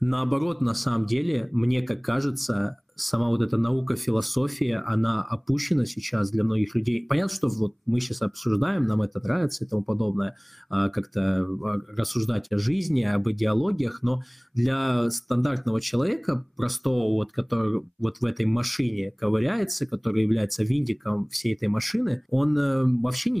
Наоборот, на самом деле, мне как кажется, сама вот эта наука, философия, она опущена сейчас для многих людей. Понятно, что вот мы сейчас обсуждаем, нам это нравится и тому подобное, а, как-то а, рассуждать о жизни, об идеологиях, но для стандартного человека, простого, вот, который вот в этой машине ковыряется, который является виндиком всей этой машины, он э, вообще не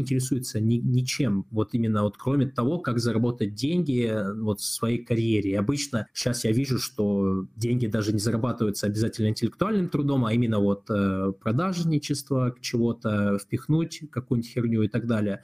интересуется ни, ничем, вот именно вот кроме того, как заработать деньги э, вот в своей карьере. И обычно сейчас я вижу, что деньги даже не зарабатываются обязательно интеллектуальным трудом, а именно вот э, продажничество, чего-то впихнуть, какую-нибудь херню и так далее.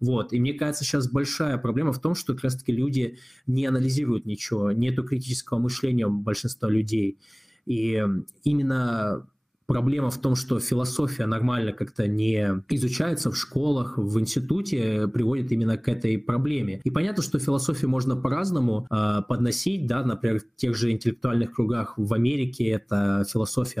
Вот. И мне кажется, сейчас большая проблема в том, что как раз-таки люди не анализируют ничего, нету критического мышления у большинства людей. И именно Проблема в том, что философия нормально как-то не изучается в школах, в институте, приводит именно к этой проблеме. И понятно, что философию можно по-разному э, подносить, да, например, в тех же интеллектуальных кругах в Америке эта философия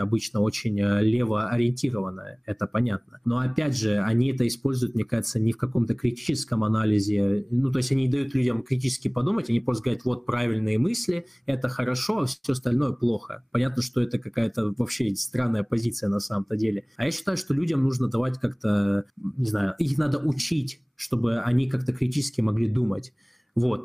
обычно очень э, левоориентированная, это понятно. Но опять же, они это используют, мне кажется, не в каком-то критическом анализе, ну, то есть они дают людям критически подумать, они просто говорят, вот правильные мысли, это хорошо, а все остальное плохо. Понятно, что это какая-то вообще странная позиция на самом-то деле. А я считаю, что людям нужно давать как-то, не знаю, их надо учить, чтобы они как-то критически могли думать. Вот,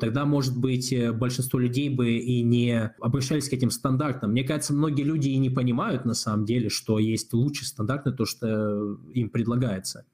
тогда, может быть, э, большинство людей бы и не обращались к этим стандартам. Мне кажется, многие люди и не понимают на самом деле, что есть лучший стандарт на то, что им предлагается.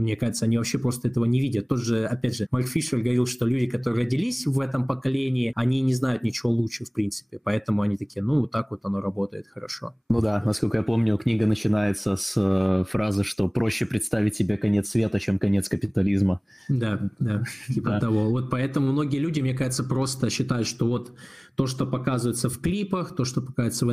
Мне кажется, они вообще просто этого не видят. Тот же, опять же, Марк Фишер говорил, что люди, которые родились в этом поколении, они не знают ничего лучше, в принципе. Поэтому они такие, ну, вот так вот оно работает хорошо. Ну да, насколько я помню, книга начинается с э, фразы, что проще представить себе конец света, чем конец капитализма. Да, да, типа того. Вот поэтому многие люди, мне кажется, просто считают, что вот то, что показывается в клипах, то, что показывается в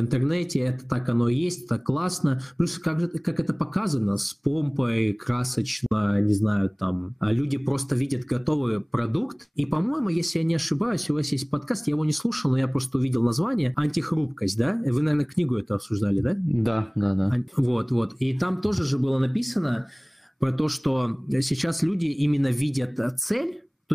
интернете, это так оно и есть, это классно. Плюс как, же, как это показано, с помпой, красочно, не знаю, там, а люди просто видят готовый продукт. И, по-моему, если я не ошибаюсь, у вас есть подкаст, я его не слушал, но я просто увидел название «Антихрупкость», да? Вы, наверное, книгу это обсуждали, да? Да, да, да. Вот, вот. И там тоже же было написано про то, что сейчас люди именно видят цель, то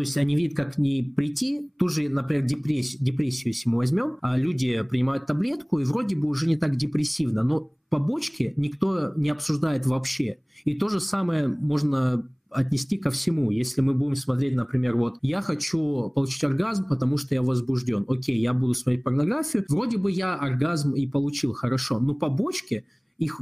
есть они видят, как не прийти, ту же, например, депрессию, депрессию, если мы возьмем, а люди принимают таблетку, и вроде бы уже не так депрессивно, но побочки никто не обсуждает вообще. И то же самое можно отнести ко всему. Если мы будем смотреть, например, вот я хочу получить оргазм, потому что я возбужден. Окей, я буду смотреть порнографию. Вроде бы я оргазм и получил, хорошо. Но побочки их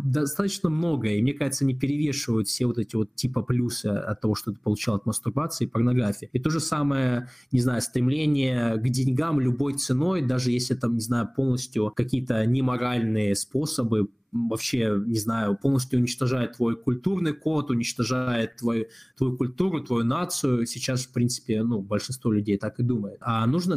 достаточно много, и мне кажется, они перевешивают все вот эти вот типа плюсы от того, что ты получал от мастурбации и порнографии. И то же самое, не знаю, стремление к деньгам любой ценой, даже если там, не знаю, полностью какие-то неморальные способы вообще, не знаю, полностью уничтожает твой культурный код, уничтожает твой, твою культуру, твою нацию. Сейчас, в принципе, ну, большинство людей так и думает. А нужно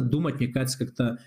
думать, мне кажется, как-то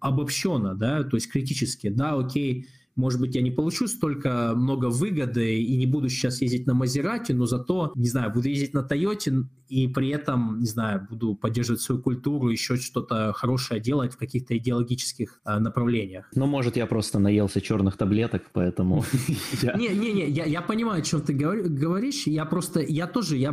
обобщенно, да, то есть критически. Да, окей, может быть, я не получу столько много выгоды и не буду сейчас ездить на Мазерате, но зато, не знаю, буду ездить на Тойоте и при этом, не знаю, буду поддерживать свою культуру, еще что-то хорошее делать в каких-то идеологических а, направлениях. Ну, может, я просто наелся черных таблеток, поэтому... Не-не-не, я понимаю, о чем ты говоришь. Я просто, я тоже, я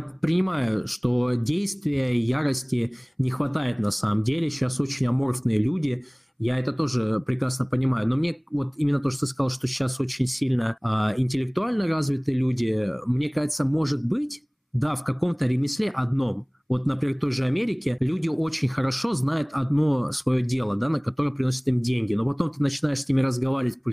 принимаю, что действия, ярости не хватает на самом деле. Сейчас очень аморфные люди, я это тоже прекрасно понимаю. Но мне вот именно то, что ты сказал, что сейчас очень сильно а, интеллектуально развитые люди, мне кажется, может быть, да, в каком-то ремесле одном. Вот, например, в той же Америке люди очень хорошо знают одно свое дело, да, на которое приносит им деньги, но потом ты начинаешь с ними разговаривать про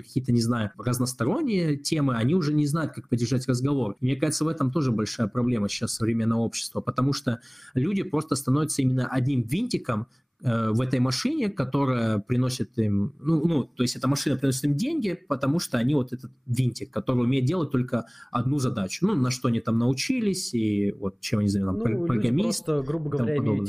какие-то, не знаю, разносторонние темы, они уже не знают, как поддержать разговор. И мне кажется, в этом тоже большая проблема сейчас современного общества, потому что люди просто становятся именно одним винтиком в этой машине, которая приносит им, ну, ну, то есть эта машина приносит им деньги, потому что они вот этот винтик, который умеет делать только одну задачу, ну, на что они там научились и вот чем они занимаются, ну, программист. просто, грубо говоря, имеют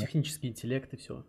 технический интеллект и все.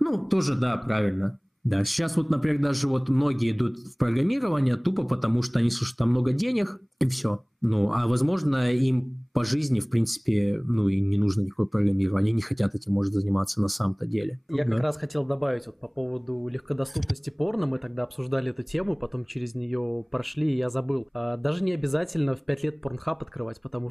Ну, тоже, да, правильно. Да, сейчас вот, например, даже вот многие идут в программирование тупо потому, что они слышат там много денег, и все. Ну, а возможно, им по жизни, в принципе, ну, и не нужно никакое программирование, они не хотят этим, может, заниматься на самом-то деле. Я да. как раз хотел добавить вот по поводу легкодоступности порно, мы тогда обсуждали эту тему, потом через нее прошли, и я забыл. А, даже не обязательно в 5 лет порнхаб открывать, потому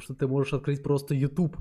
что ты можешь открыть просто YouTube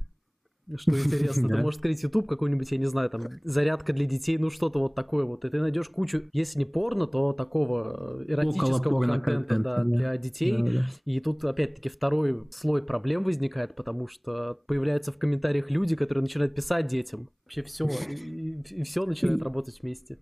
что интересно. Ты можешь открыть YouTube какой-нибудь, я не знаю, там, зарядка для детей, ну что-то вот такое вот. И ты найдешь кучу, если не порно, то такого э, эротического контента, да, для детей. И тут, опять-таки, второй слой проблем возникает, потому что появляются в комментариях люди, которые начинают писать детям. Вообще все. И все начинает работать вместе.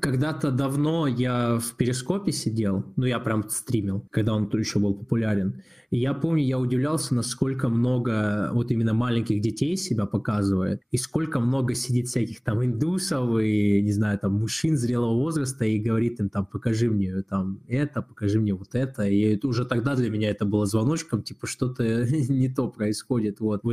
Когда-то давно я в Перископе сидел, ну я прям стримил, когда он еще был популярен. И я помню, я удивлялся, насколько много вот именно маленьких детей себя показывает, и сколько много сидит всяких там индусов и, не знаю, там мужчин зрелого возраста и говорит им там, покажи мне там это, покажи мне вот это. И это уже тогда для меня это было звоночком, типа что-то не то происходит. Вот. В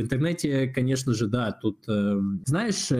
интернете, конечно же, да, тут, э, знаешь,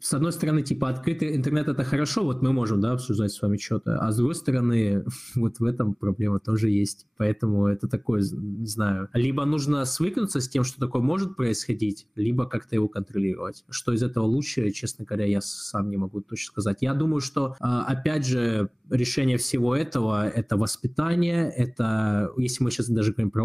с одной стороны, типа, открытый интернет это хорошо, вот мы можем, да, обсуждать с вами что-то, а с другой стороны, вот в этом проблема тоже есть. Поэтому это такое, не знаю, либо нужно свыкнуться с тем, что такое может происходить, либо как-то его контролировать. Что из этого лучше, честно говоря, я сам не могу точно сказать. Я думаю, что, а, опять же, решение всего этого — это воспитание, это, если мы сейчас даже говорим про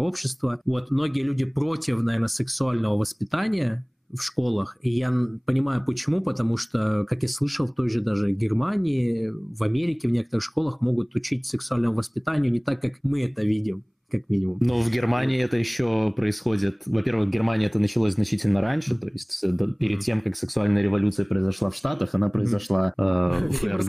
общество, вот многие люди против, наверное, сексуального воспитания, в школах. И я понимаю, почему, потому что, как я слышал, в той же даже Германии, в Америке в некоторых школах могут учить сексуальному воспитанию не так, как мы это видим как минимум. Но в Германии это еще происходит. Во-первых, в Германии это началось значительно раньше, то есть перед тем, как сексуальная революция произошла в Штатах, она произошла э, в ФРГ.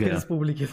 республике,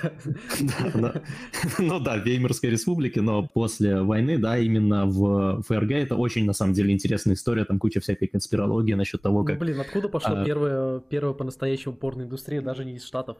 да. Ну да, в Веймарской республике, но после войны, да, именно в ФРГ это очень, на самом деле, интересная история, там куча всякой конспирологии насчет того, ну, как... Блин, откуда пошла первая, первая по-настоящему порноиндустрия, даже не из Штатов?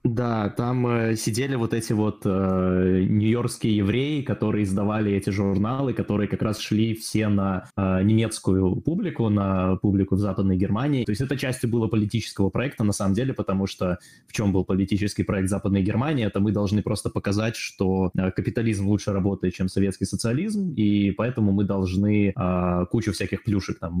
Да, там э, сидели вот эти вот э, нью-йоркские евреи, которые издавали эти журналы, которые как раз шли все на э, немецкую публику, на публику в Западной Германии. То есть это частью было политического проекта на самом деле, потому что в чем был политический проект Западной Германии, это мы должны просто показать, что э, капитализм лучше работает, чем советский социализм, и поэтому мы должны э, кучу всяких плюшек там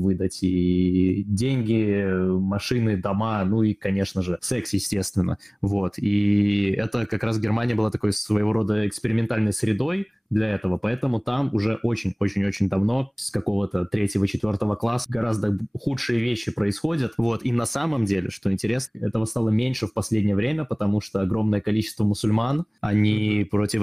выдать и деньги, машины, дома, ну и, конечно же, секс, естественно. Вот. Вот. И это как раз Германия была такой своего рода экспериментальной средой, для этого. Поэтому там уже очень-очень-очень давно, с какого-то третьего-четвертого класса, гораздо худшие вещи происходят. Вот. И на самом деле, что интересно, этого стало меньше в последнее время, потому что огромное количество мусульман, они против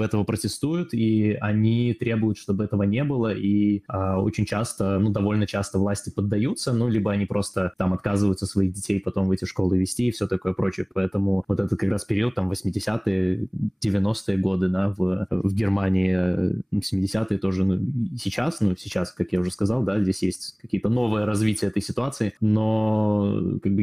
этого протестуют, и они требуют, чтобы этого не было, и а, очень часто, ну, довольно часто власти поддаются, ну, либо они просто там отказываются своих детей потом в эти школы вести и все такое прочее. Поэтому вот этот как раз период, там, 80-е, 90-е годы, да, в, в Германии 70-е тоже, ну, сейчас, ну, сейчас, как я уже сказал, да, здесь есть какие-то новые развития этой ситуации, но как бы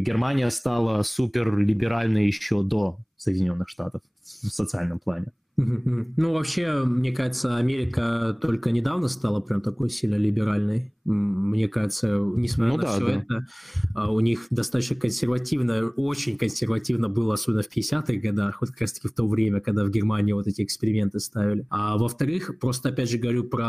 Германия стала супер либеральной еще до Соединенных Штатов в социальном плане. Ну, вообще, мне кажется, Америка только недавно стала прям такой сильно либеральной. Мне кажется, несмотря ну, на да, все да. это, а, у них достаточно консервативно, очень консервативно было, особенно в 50-х годах, вот как раз-таки в то время, когда в Германии вот эти эксперименты ставили. А во-вторых, просто опять же говорю про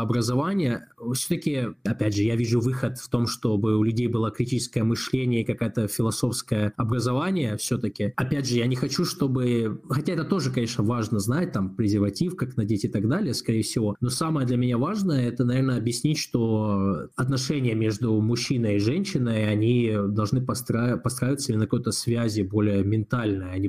образование, все-таки, опять же, я вижу выход в том, чтобы у людей было критическое мышление и какое-то философское образование все-таки. Опять же, я не хочу, чтобы... Хотя это тоже, конечно, важно знать, там, презерватив, как надеть и так далее, скорее всего. Но самое для меня важное, это, наверное, объяснить, что отношения между мужчиной и женщиной, они должны постра... постраиваться на какой-то связи более ментальной, а не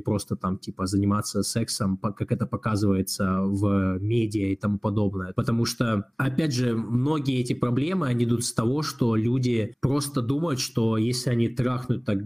просто там типа заниматься сексом, как это показывается в медиа и тому подобное. Потому что, опять же, многие эти проблемы, они идут с того, что люди просто думают, что если они трахнут, так,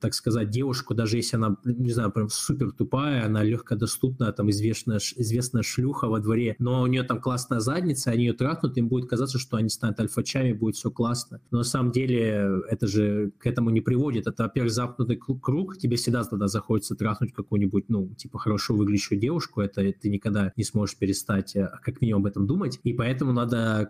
так сказать, девушку, даже если она, не знаю, прям супер тупая, она легкодоступная, там известная, известная шлюха во дворе, но у нее там классная задница, они ее трахнут, им будет казаться, что они станут альфачами, будет все классно. Но на самом деле это же к этому не приводит. Это, во-первых, замкнутый круг, тебе всегда тогда захочется трахнуть какую-нибудь, ну, типа, хорошо выглядящую девушку, это ты никогда не сможешь перестать э, как минимум об этом думать, и поэтому надо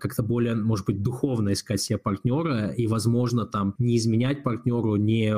как-то более, может быть, духовно искать себе партнера, и, возможно, там не изменять партнеру, не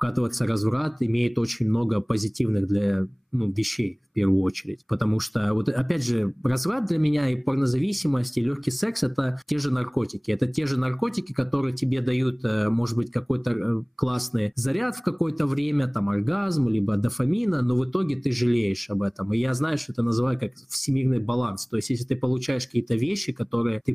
вкатываться разврат имеет очень много позитивных для ну, вещей в первую очередь. Потому что, вот опять же, разврат для меня и порнозависимость, и легкий секс — это те же наркотики. Это те же наркотики, которые тебе дают, э, может быть, какой-то э, классный заряд в какое-то время, там, оргазм, либо дофамина, но в итоге ты жалеешь об этом. И я знаю, что это называю как всемирный баланс. То есть, если ты получаешь какие-то вещи, которые ты,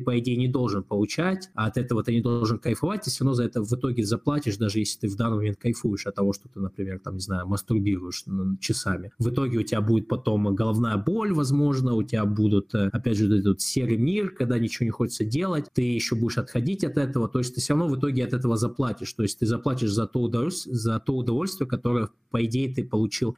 по идее, не должен получать, а от этого ты не должен кайфовать, ты все равно за это в итоге заплатишь, даже если ты в данный момент кайфуешь от того, что ты, например, там, не знаю, мастурбируешь часами. Итоге у тебя будет потом головная боль, возможно, у тебя будут, э, опять же, этот серый мир, когда ничего не хочется делать, ты еще будешь отходить от этого, то есть ты все равно в итоге от этого заплатишь, то есть ты заплатишь за то удовольствие, за то удовольствие которое, по идее, ты получил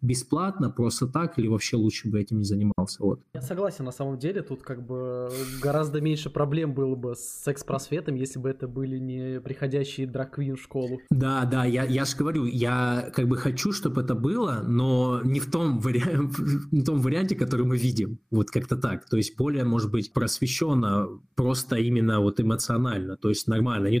бесплатно, просто так, или вообще лучше бы этим не занимался, вот. Я согласен, на самом деле, тут как бы гораздо меньше проблем было бы с секс-просветом, если бы это были не приходящие драквин в школу. Да, да, я, я же говорю, я как бы хочу, чтобы это было, но не в том, вари... в том варианте, который мы видим. Вот как-то так. То есть более, может быть, просвещенно, просто именно вот эмоционально. То есть нормально. Не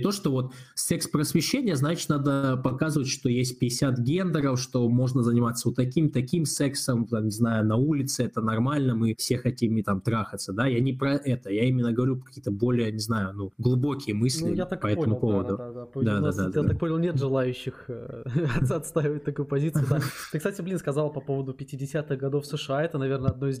то, что вот секс-просвещение, значит, надо показывать, что есть 50 гендеров, что можно заниматься вот таким, таким сексом, там, не знаю, на улице, это нормально, мы все хотим и там трахаться, да. Я не про это. Я именно говорю какие-то более, не знаю, ну, глубокие мысли ну, я так по понял, этому поводу. Да, да, да. да, да, да, я да. так понял, нет желающих э, отстаивать такую позицию. Да. Ты, кстати, блин, сказал по поводу 50-х годов США. Это, наверное, одно из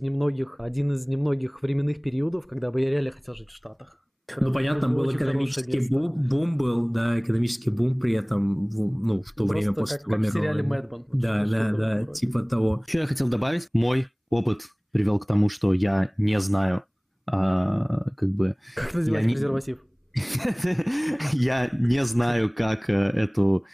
немногих, один из немногих временных периодов, когда бы я реально хотел жить в Штатах. Ну, понятно, был экономический бум, бум был, да, экономический бум при этом, ну, в то Просто время после как, как в сериале Мэдман. Да, да, да, вроде. типа того. Что я хотел добавить? Мой опыт привел к тому, что я не знаю, а, как бы... Как называть не... презерватив? Я не знаю, как э, эту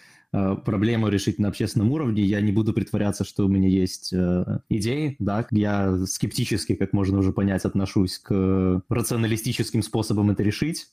проблему решить на общественном уровне. Я не буду притворяться, что у меня есть э, идеи, да, я скептически, как можно уже понять, отношусь к рационалистическим способам это решить.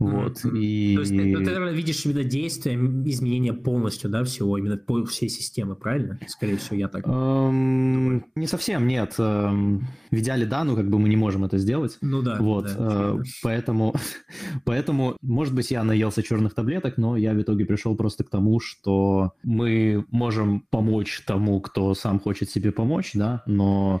Вот, mm-hmm. и... То есть ты, ты, наверное, видишь именно действия, изменения полностью, да, всего, именно по всей системы, правильно? Скорее всего, я так um, Не совсем, нет. Um, в идеале, да, но как бы мы не можем это сделать. Ну да. Вот, да, uh, поэтому, поэтому, может быть, я наелся черных таблеток, но я в итоге пришел просто к тому, что мы можем помочь тому, кто сам хочет себе помочь, да, но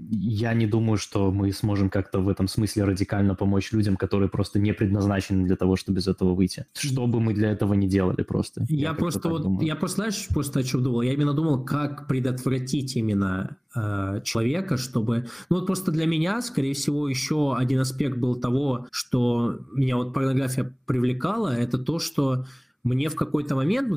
я не думаю, что мы сможем как-то в этом смысле радикально помочь людям, которые просто не предназначены для того, чтобы без этого выйти. Что бы мы для этого не делали просто. Я, я просто вот, думаю. я просто, знаешь, просто о чем думал? Я именно думал, как предотвратить именно э, человека, чтобы... Ну вот просто для меня, скорее всего, еще один аспект был того, что меня вот порнография привлекала, это то, что мне в какой-то момент, ну,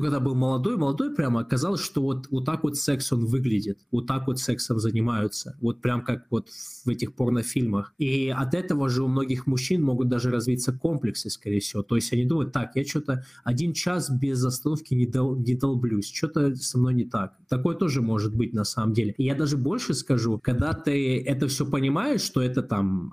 когда был молодой, молодой прямо, оказалось, что вот, вот так вот секс он выглядит, вот так вот сексом занимаются, вот прям как вот в этих порнофильмах. И от этого же у многих мужчин могут даже развиться комплексы, скорее всего. То есть они думают, так, я что-то один час без остановки не, дол, не долблюсь, что-то со мной не так. Такое тоже может быть на самом деле. И я даже больше скажу, когда ты это все понимаешь, что это там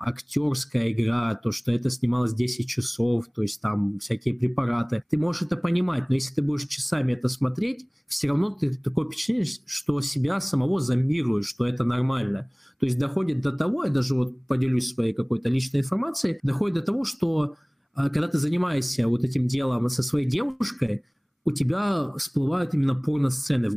актерская игра, то, что это снималось 10 часов, то есть там всякие препараты, ты можешь это понимать, но если ты будешь часами это смотреть, все равно ты такое впечатление, что себя самого зомбируешь, что это нормально. То есть доходит до того, я даже вот поделюсь своей какой-то личной информацией, доходит до того, что а, когда ты занимаешься вот этим делом со своей девушкой, у тебя всплывают именно порно-сцены в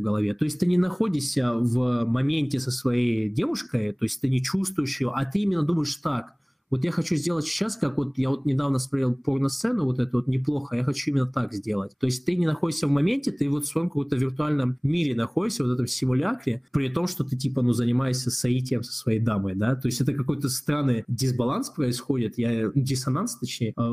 голове. То есть ты не находишься в моменте со своей девушкой, то есть ты не чувствуешь ее, а ты именно думаешь так, вот я хочу сделать сейчас, как вот я вот недавно смотрел порно-сцену, вот это вот неплохо, я хочу именно так сделать. То есть ты не находишься в моменте, ты вот в своем каком-то виртуальном мире находишься, вот этом симулякре, при том, что ты типа, ну, занимаешься соитием со своей дамой, да, то есть это какой-то странный дисбаланс происходит, я, диссонанс, точнее, а,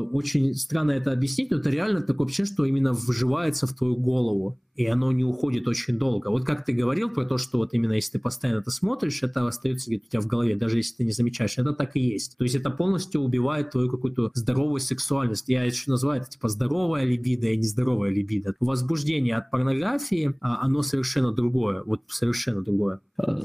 очень странно это объяснить, но это реально такое ощущение, что именно вживается в твою голову и оно не уходит очень долго. Вот как ты говорил про то, что вот именно если ты постоянно это смотришь, это остается где-то у тебя в голове, даже если ты не замечаешь, это так и есть. То есть это полностью убивает твою какую-то здоровую сексуальность. Я еще называю это типа здоровая либидо и нездоровая либидо. Возбуждение от порнографии, а, оно совершенно другое, вот совершенно другое. Э,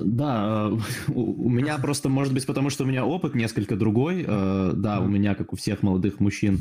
да, э, у меня просто, может быть, потому что у меня опыт несколько другой. Э, да, у меня, как у всех молодых мужчин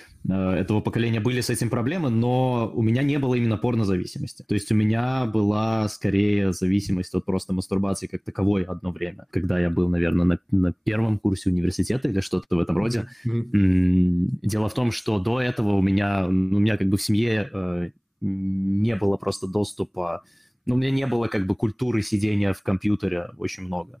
этого поколения, были с этим проблемы, но у меня не было именно порнозависимости. То есть у меня была скорее зависимость от просто мастурбации как таковой одно время, когда я был, наверное, на, на первом курсе университета или что-то в этом роде. Mm-hmm. Дело в том, что до этого у меня, у меня как бы в семье не было просто доступа ну, у меня не было как бы культуры сидения в компьютере очень много.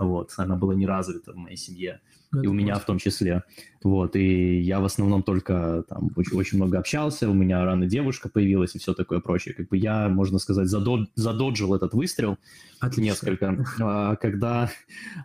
Вот, она была не развита в моей семье. Это и у меня в том числе. Вот, и я в основном только там очень, очень много общался, у меня рано девушка появилась и все такое прочее. Как бы я, можно сказать, задод, задоджил этот выстрел Отлично. несколько. А когда,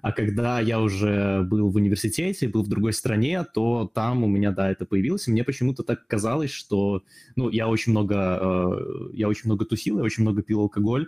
а когда я уже был в университете, был в другой стране, то там у меня, да, это появилось. И мне почему-то так казалось, что, ну, я очень много, э, я очень много тусил, я очень много пил алкоголь,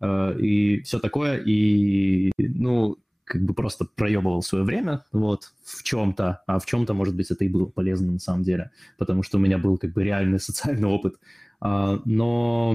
э, и все такое, и, ну, как бы просто проебывал свое время, вот, в чем-то, а в чем-то, может быть, это и было полезно на самом деле, потому что у меня был как бы реальный социальный опыт. А, но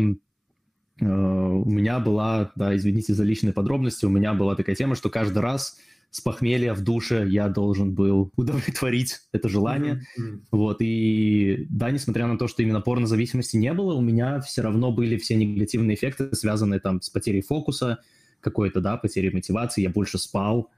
а, у меня была, да, извините за личные подробности, у меня была такая тема, что каждый раз с похмелья в душе я должен был удовлетворить это желание. Mm-hmm. Вот, и да, несмотря на то, что именно порнозависимости не было, у меня все равно были все негативные эффекты, связанные там с потерей фокуса, какой-то, да, потери мотивации, я больше спал,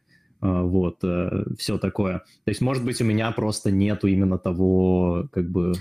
а, вот, э, все такое. То есть, может быть, у меня просто нету именно того, как бы,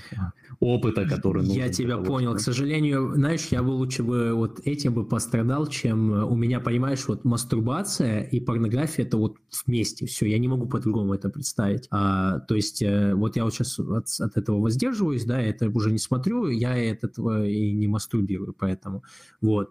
опыта, который нужен. Я тебя того, понял. Что... К сожалению, знаешь, я бы лучше бы вот этим бы пострадал, чем у меня, понимаешь, вот мастурбация и порнография это вот вместе. Все, я не могу по-другому это представить. А, то есть, э, вот я вот сейчас от, от этого воздерживаюсь, да, я это уже не смотрю, я от этого и не мастурбирую, поэтому вот.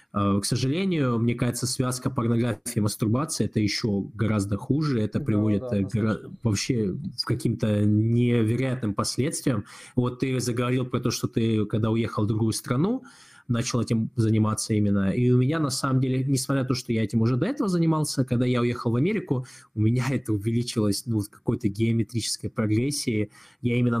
Э, к сожалению, мне кажется, связка порнографии и мастурбации это еще гораздо хуже. Это приводит да, да, гора... вообще к каким-то невероятным последствиям. Вот ты заговорил про то, что ты, когда уехал в другую страну, начал этим заниматься именно. И у меня, на самом деле, несмотря на то, что я этим уже до этого занимался, когда я уехал в Америку, у меня это увеличилось ну, в какой-то геометрической прогрессии. Я именно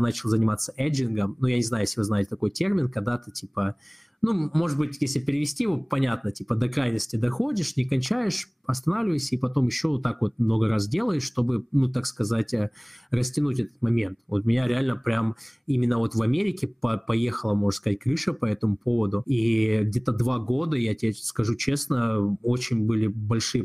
начал заниматься эджингом. Ну, я не знаю, если вы знаете такой термин, когда ты, типа, ну, может быть, если перевести его, понятно, типа до крайности доходишь, не кончаешь, останавливайся и потом еще вот так вот много раз делаешь, чтобы, ну, так сказать, э, растянуть этот момент. Вот меня реально прям именно вот в Америке по поехала, можно сказать, крыша по этому поводу. И где-то два года, я тебе скажу честно, очень были большие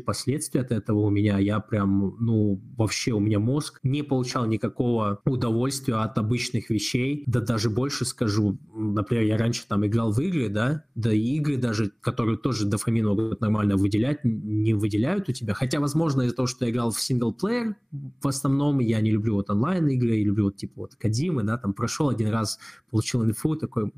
последствия от этого у меня. Я прям, ну, вообще у меня мозг не получал никакого удовольствия от обычных вещей. Да даже больше скажу, например, я раньше там играл в игры, да, да и игры даже, которые тоже дофамин могут нормально выделять, не выделяют у тебя. Хотя, возможно, из-за того, что я играл в синглплеер, в основном я не люблю вот онлайн-игры, я люблю вот типа вот Кадимы, да, там прошел один раз, получил инфу, такой,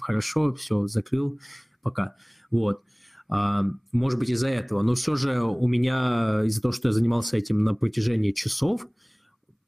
хорошо, все, закрыл, пока. Вот. А, может быть, из-за этого. Но все же у меня, из-за того, что я занимался этим на протяжении часов,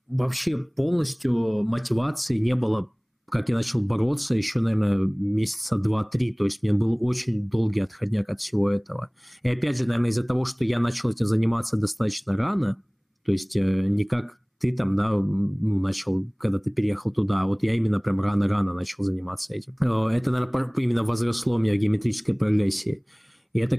вообще полностью мотивации не было как я начал бороться еще, наверное, месяца два-три. То есть мне был очень долгий отходняк от всего этого. И опять же, наверное, из-за того, что я начал этим заниматься достаточно рано, то есть э, не как ты там, да, ну, начал, когда ты переехал туда, а вот я именно прям рано-рано начал заниматься этим. Э, это, наверное, именно возросло у меня в геометрической прогрессии. И это,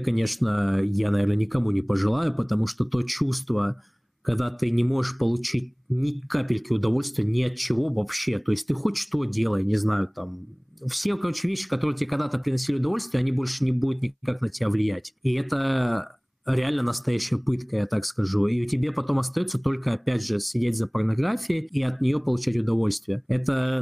конечно, я, наверное, никому не пожелаю, потому что то чувство, когда ты не можешь получить ни капельки удовольствия ни от чего вообще. То есть ты хоть что делай, не знаю, там, все, короче, вещи, которые тебе когда-то приносили удовольствие, они больше не будут никак на тебя влиять. И это реально настоящая пытка, я так скажу. И у тебе потом остается только, опять же, сидеть за порнографией и от нее получать удовольствие. Это,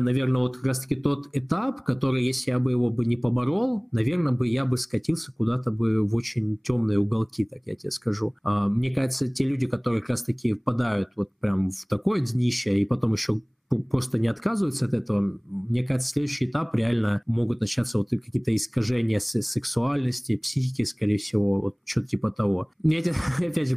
наверное, вот как раз-таки тот этап, который, если я бы его бы не поборол, наверное, бы я бы скатился куда-то бы в очень темные уголки, так я тебе скажу. А, мне кажется, те люди, которые как раз-таки впадают вот прям в такое днище и потом еще просто не отказываются от этого, мне кажется, следующий этап реально могут начаться вот какие-то искажения сексуальности, психики, скорее всего, вот что-то типа того. Я опять же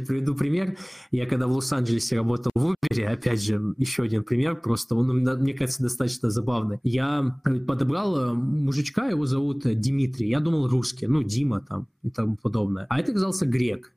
приведу пример. Я когда в Лос-Анджелесе работал в Uber, опять же, еще один пример, просто он, мне кажется, достаточно забавный. Я подобрал э, мужичка, его зовут Дмитрий, я думал русский, ну, Дима там и тому подобное. А это оказался грек.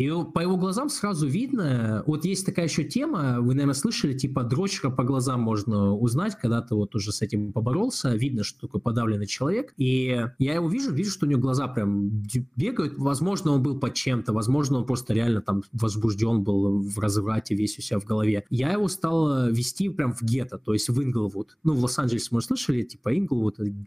И по его глазам сразу видно, вот есть такая еще тема, вы, наверное, слышали, типа дрочера по глазам можно узнать, когда ты вот уже с этим поборолся, видно, что такой подавленный человек. И я его вижу, вижу, что у него глаза прям бегают, возможно, он был под чем-то, возможно, он просто реально там возбужден был в разврате весь у себя в голове. Я его стал вести прям в гетто, то есть в Инглвуд. Ну, в Лос-Анджелесе, может, слышали, типа Инглвуд,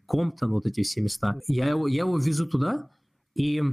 Комптон, вот эти все места. Я его, я его везу туда, и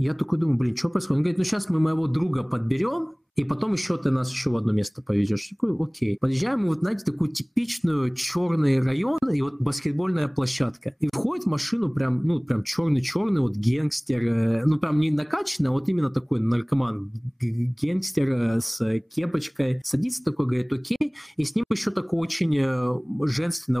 я такой думаю, блин, что происходит? Он говорит, ну сейчас мы моего друга подберем, и потом еще ты нас еще в одно место повезешь. Такой, окей. Подъезжаем вот, знаете, такую типичную черный район и вот баскетбольная площадка. И входит в машину прям, ну, прям черный-черный, вот гангстер, э, ну, прям не накачанный, а вот именно такой наркоман, гангстер э, с кепочкой. Садится такой, говорит, окей. И с ним еще такой очень э, женственно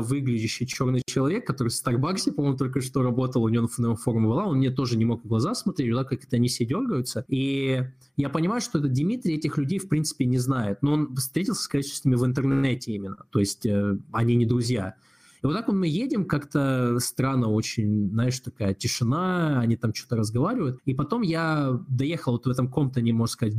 выглядящий черный человек, который в Старбаксе, по-моему, только что работал, у него форма была, он мне тоже не мог в глаза смотреть, да, как это они все дергаются. И я понимаю, что это Дмитрий этих людей, в принципе, не знает. Но он встретился, с ними в интернете именно. То есть э, они не друзья. И вот так вот мы едем, как-то странно очень, знаешь, такая тишина, они там что-то разговаривают. И потом я доехал вот в этом Комптоне, можно сказать,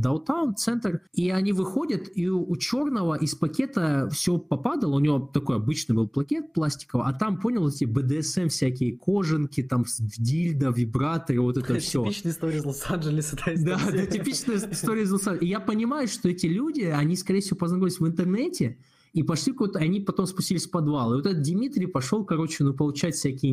даунтаун, центр, и они выходят, и у, у черного из пакета все попадало, у него такой обычный был пакет пластиковый, а там, понял, эти BDSM всякие кожанки, там дильда, вибраторы, вот это все. Типичная история из Лос-Анджелеса. Да, да, типичная история из Лос-Анджелеса. И я понимаю, что эти люди, они, скорее всего, познакомились в интернете, и пошли куда-то, они потом спустились в подвал. И вот этот Дмитрий пошел, короче, ну, получать всякие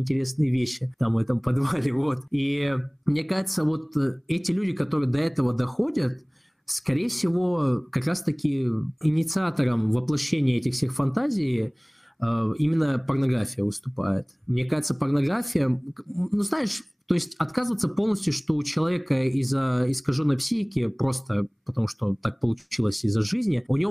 интересные вещи там в этом подвале, вот. И мне кажется, вот э, эти люди, которые до этого доходят, скорее всего, как раз-таки инициатором воплощения этих всех фантазий э, именно порнография выступает. Мне кажется, порнография, ну, знаешь, то есть отказываться полностью, что у человека из-за искаженной психики, просто потому что так получилось из-за жизни, у него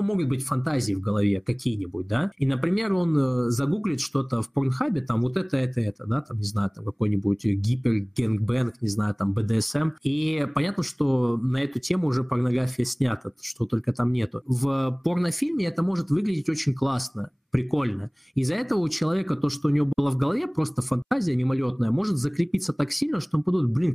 могут быть фантазии в голове какие-нибудь, да, и, например, он э, загуглит что-то в порнхабе, там вот это, это, это, да, там, не знаю, там какой-нибудь гипер-гэнгбэнг, не знаю, там BDSM, и понятно, что на эту тему уже порнография снята, что только там нету. В порнофильме это может выглядеть очень классно, прикольно. Из-за этого у человека то, что у него было в голове, просто фантазия мимолетная, может закрепиться так сильно, что он подумает, блин,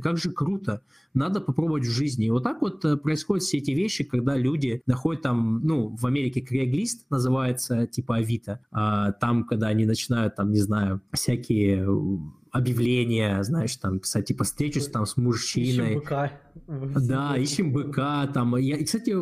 как же круто, надо попробовать в жизни. И вот так вот э, происходят все эти вещи, когда люди находят там, ну, в Америке Craigslist называется, типа Авито, а там, когда они начинают, там, не знаю, всякие объявления, знаешь, там писать, типа, встречусь там с мужчиной. Ищем быка. Да, ищем быка, там, я, и, кстати,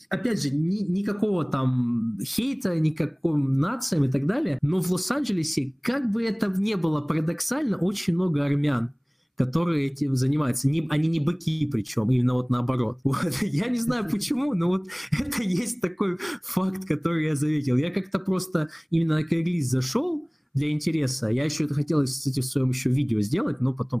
опять же, ни, никакого там хейта, никаким нациям и так далее, но в Лос-Анджелесе, как бы это ни было парадоксально, очень много армян которые этим занимаются. Не, они не быки причем, именно вот наоборот. Вот. Я не знаю почему, но вот это есть такой факт, который я заметил. Я как-то просто именно на Craigslist зашел, для интереса. Я еще это хотел, кстати, в своем еще видео сделать, но потом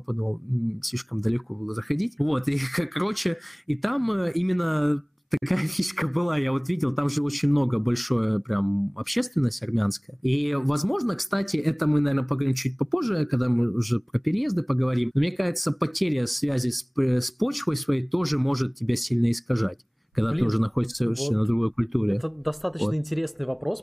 подумал, слишком далеко было заходить. Вот, и, короче, и там э, именно такая фишка была, я вот видел, там же очень много, большое прям общественность армянская. И, возможно, кстати, это мы, наверное, поговорим чуть попозже, когда мы уже про переезды поговорим. Но мне кажется, потеря связи с, с почвой своей тоже может тебя сильно искажать когда Блин, ты уже находишься совершенно вот другой культуре. Это достаточно вот. интересный вопрос,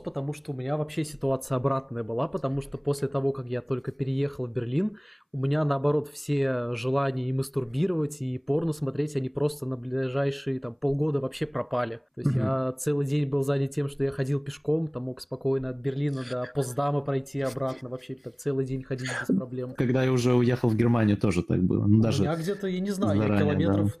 потому что у меня вообще ситуация обратная была, потому что после того, как я только переехал в Берлин, у меня наоборот все желания и мастурбировать, и порно смотреть, они просто на ближайшие там полгода вообще пропали. То есть mm-hmm. я целый день был занят тем, что я ходил пешком, там мог спокойно от Берлина до Постдама пройти обратно, вообще так целый день ходить без проблем. Когда я уже уехал в Германию, тоже так было. Ну, даже меня где-то, я не знаю, заранее, километров да.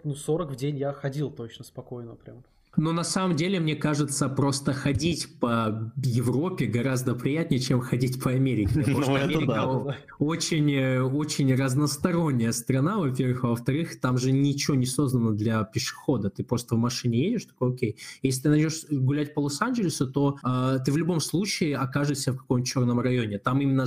ну, 40 в день я ходил точно спокойно прям. Но на самом деле, мне кажется, просто ходить по Европе гораздо приятнее, чем ходить по Америке. Потому что ну, Америка очень, э, очень разносторонняя страна, во-первых. А во-вторых, там же ничего не создано для пешехода. Ты просто в машине едешь, такой, окей. Если ты найдешь гулять по Лос-Анджелесу, то э, ты в любом случае окажешься в каком-нибудь черном районе. Там именно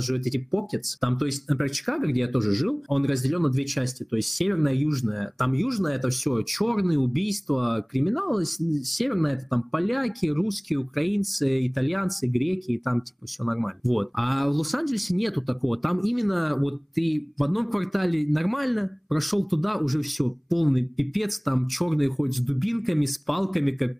живут эти покетс. Там, то есть, например, Чикаго, где я тоже жил, он разделен на две части. То есть, северная и южная. Там южная — это все черные убийства, криминал, северная это там поляки, русские, украинцы, итальянцы, греки, и там типа все нормально. Вот. А в Лос-Анджелесе нету такого. Там именно вот ты в одном квартале нормально, прошел туда, уже все, полный пипец, там черные ходят с дубинками, с палками, как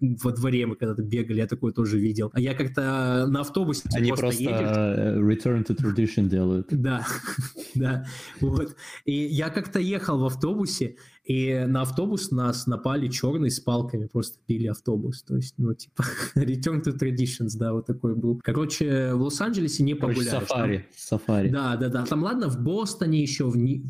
во дворе мы когда-то бегали, я такое тоже видел. А я как-то на автобусе Они просто, просто едешь. Э, return to tradition делают. Да, да, вот. И я как-то ехал в автобусе, и на автобус нас напали черные с палками, просто били автобус. То есть, ну, типа, return to traditions, да, вот такой был. Короче, в Лос-Анджелесе не погуляешь. Сафари, там... сафари. Да, да, да. Там, ладно, в Бостоне еще, в Ни...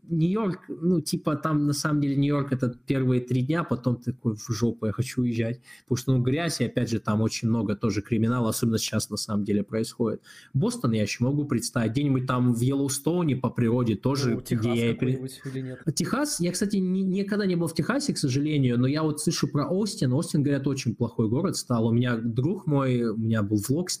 Нью-Йорк, ну, типа, там, на самом деле, Нью-Йорк это первые три дня, потом такой в жопу, я хочу уезжать. Потому что, ну, грязь, и опять же, там очень много тоже криминала, особенно сейчас, на самом деле, происходит. Бостон я еще могу представить. Где-нибудь там в Йеллоустоуне по природе тоже. Ну, Техас где я... или нет? Техас, я, кстати, ни, никогда не был в Техасе, к сожалению, но я вот слышу про Остин. Остин, говорят, очень плохой город стал. У меня друг мой, у меня был влог с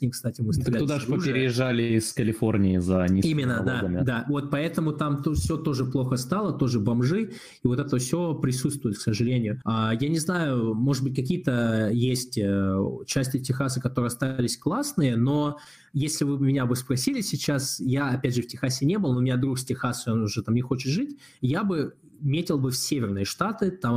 ним, кстати, мы стреляли. Туда же переезжали из Калифорнии за низкими Именно, налогами. да, да. Вот поэтому там то, все тоже плохо стало, тоже бомжи, и вот это все присутствует, к сожалению. А, я не знаю, может быть, какие-то есть э, части Техаса, которые остались классные, но если вы меня бы спросили сейчас, я, опять же, в Техасе не был, но у меня друг с Техаса, он уже там не хочет жить, я бы метил бы в северные штаты, там,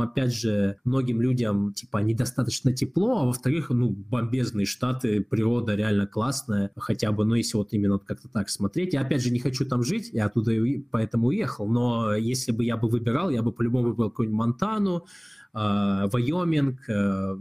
опять же, многим людям, типа, недостаточно тепло, а во-вторых, ну, бомбезные штаты, природа реально классная, хотя бы, ну, если вот именно вот как-то так смотреть. Я, опять же, не хочу там жить, я оттуда и поэтому уехал, но если бы я бы выбирал, я бы по-любому выбрал какую-нибудь Монтану, э, Вайоминг, э,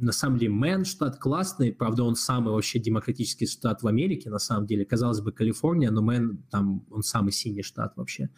на самом деле Мэн штат классный, правда, он самый вообще демократический штат в Америке, на самом деле. Казалось бы, Калифорния, но Мэн там, он самый синий штат вообще.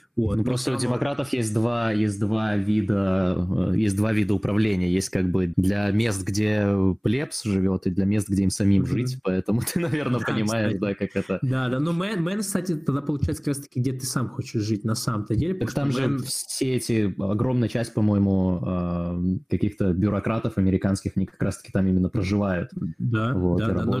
Вот. Ну, просто у демократов есть два, есть два вида, э, есть два вида управления. Есть как бы для мест, где плебс живет, и для мест, где им самим жить. Поэтому ты, наверное, да, понимаешь, кстати. да, как это. Да, да. Но Мэн, Мэн, кстати, тогда получается как раз таки, где ты сам хочешь жить на самом-то деле. Так там Мэн... же все эти огромная часть, по-моему, а, каких-то бюрократов американских, они как раз таки там именно проживают. Да, вот, да, да. Но,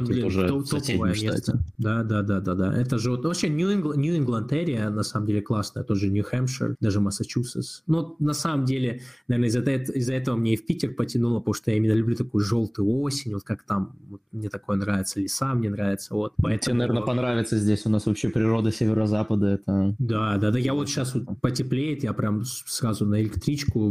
блин, уже топ, топовое место. Да, да, да, да, да. Это же вот вообще Нью-Ингланд на самом деле классная тоже тоже Нью-Хэмпшир, даже Массачусетс. Но на самом деле, наверное, из-за этого, из этого мне и в Питер потянуло, потому что я именно люблю такую желтую осень, вот как там, вот мне такое нравится, леса мне нравится. Вот, поэтому... Тебе, наверное, понравится здесь, у нас вообще природа северо-запада, это... Да, да, да, я вот сейчас вот потеплеет, я прям сразу на электричку,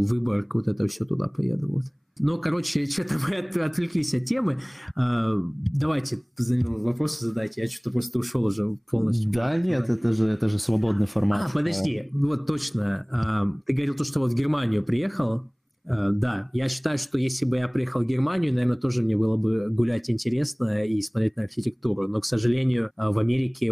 Выборг, вот это все туда поеду, вот. Ну, короче, что-то мы от, отвлеклись от темы. А, давайте вопросы задайте. Я что-то просто ушел уже полностью. Да, нет, это же, это же свободный формат. А, подожди, вот точно. А, ты говорил то, что вот в Германию приехал. А, да, я считаю, что если бы я приехал в Германию, наверное, тоже мне было бы гулять интересно и смотреть на архитектуру. Но, к сожалению, в Америке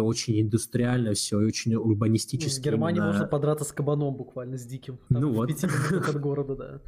очень индустриально все и очень урбанистически. В Германии именно... можно подраться с кабаном буквально, с диким. Там, ну в вот. пяти минутах от города, да.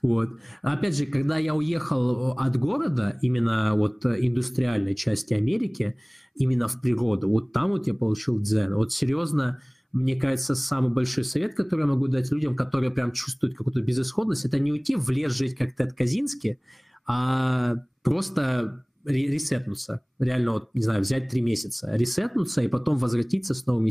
Вот. Опять же, когда я уехал от города, именно вот индустриальной части Америки, именно в природу, вот там вот я получил дзен. Вот серьезно, мне кажется, самый большой совет, который я могу дать людям, которые прям чувствуют какую-то безысходность, это не уйти в лес жить, как Тед Казинский, а просто ресетнуться. Реально, вот, не знаю, взять три месяца, ресетнуться и потом возвратиться с новыми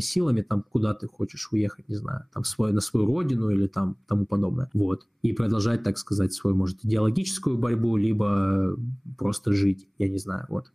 силами там, куда ты хочешь уехать, не знаю, там, свой, на свою родину или там тому подобное. Вот. И продолжать, так сказать, свою, может, идеологическую борьбу, либо просто жить, я не знаю, вот.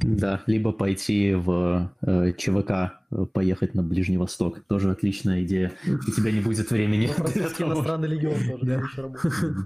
Да, либо пойти в э, ЧВК, э, поехать на Ближний Восток. Тоже отличная идея. У тебя не будет времени. Иностранный легион тоже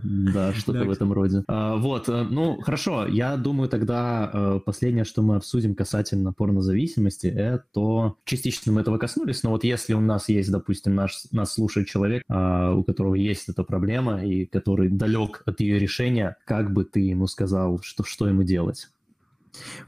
Да, что-то в этом роде. А, вот, э, ну, хорошо. Я думаю, тогда э, последнее, что мы обсудим касательно порнозависимости, это... Частично мы этого коснулись, но вот если у нас есть, допустим, наш, нас слушает человек, а, у которого есть эта проблема и который далек от ее решения, как бы ты ему сказал, что, что ему делать?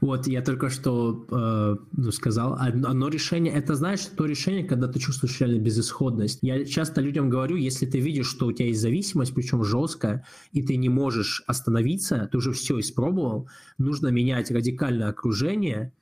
Вот, я только что э, ну, сказал, одно решение, это знаешь, то решение, когда ты чувствуешь реально безысходность. Я часто людям говорю, если ты видишь, что у тебя есть зависимость, причем жесткая, и ты не можешь остановиться, ты уже все испробовал, нужно менять радикальное окружение,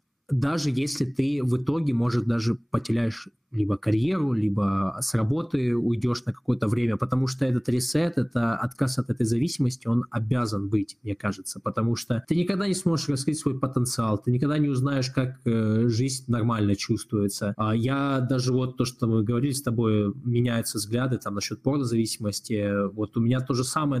даже если ты в итоге, может, даже потеряешь либо карьеру, либо с работы уйдешь на какое-то время, потому что этот ресет, это отказ от этой зависимости, он обязан быть, мне кажется, потому что ты никогда не сможешь раскрыть свой потенциал, ты никогда не узнаешь, как э, жизнь нормально чувствуется. А я даже вот то, что мы говорили с тобой, меняются взгляды там насчет порнозависимости, вот у меня то же самое,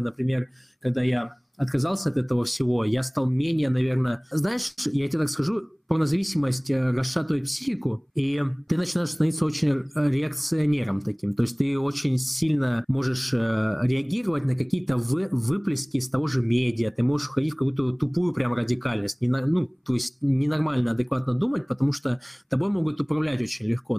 например, когда я отказался от этого всего, я стал менее, наверное... Знаешь, я тебе так скажу, порнозависимость э, расшатывает психику, и ты начинаешь становиться очень э, реакционером таким. То есть ты очень сильно можешь э, реагировать на какие-то вы, выплески из того же медиа, ты можешь уходить в какую-то тупую прям радикальность. Не, ну, то есть ненормально, адекватно думать, потому что тобой могут управлять очень легко.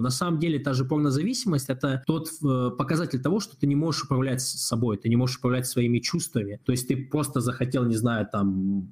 На самом деле та же порнозависимость — это тот показатель того, что ты не можешь управлять собой, ты не можешь управлять своими чувствами. То есть ты просто захотел, не знаю, там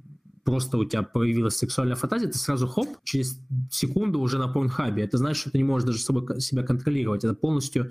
просто у тебя появилась сексуальная фантазия, ты сразу хоп, через секунду уже на порнхабе. Это значит, что ты не можешь даже собой, себя контролировать. Это полностью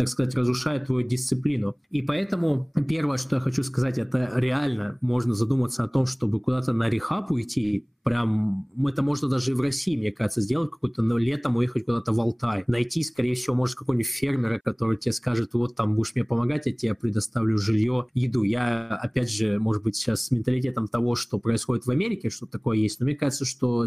так сказать, разрушает твою дисциплину. И поэтому первое, что я хочу сказать, это реально можно задуматься о том, чтобы куда-то на рехаб уйти, прям, это можно даже и в России, мне кажется, сделать, какой-то ну, летом уехать куда-то в Алтай, найти, скорее всего, может, какого-нибудь фермера, который тебе скажет, вот там будешь мне помогать, я тебе предоставлю жилье, еду. Я, опять же, может быть, сейчас с менталитетом того, что происходит в Америке, что такое есть, но мне кажется, что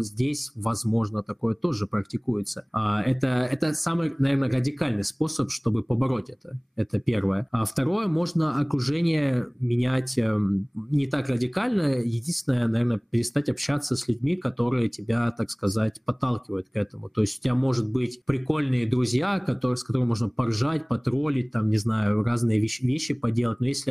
здесь, возможно, такое тоже практикуется. А, это, это самый, наверное, радикальный способ, чтобы побороть побороть это. Это первое. А второе, можно окружение менять э, не так радикально. Единственное, наверное, перестать общаться с людьми, которые тебя, так сказать, подталкивают к этому. То есть у тебя может быть прикольные друзья, которые, с которыми можно поржать, потроллить, там, не знаю, разные вещи, вещи поделать. Но если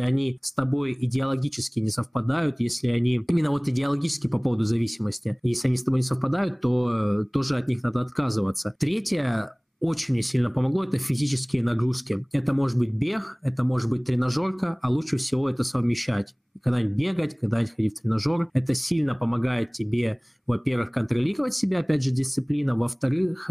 они с тобой идеологически не совпадают, если они именно вот идеологически по поводу зависимости, если они с тобой не совпадают, то э, тоже от них надо отказываться. Третье, очень мне сильно помогло, это физические нагрузки. Это может быть бег, это может быть тренажерка, а лучше всего это совмещать. Когда-нибудь бегать, когда-нибудь ходить в тренажер. Это сильно помогает тебе, во-первых, контролировать себя, опять же, дисциплина. Во-вторых,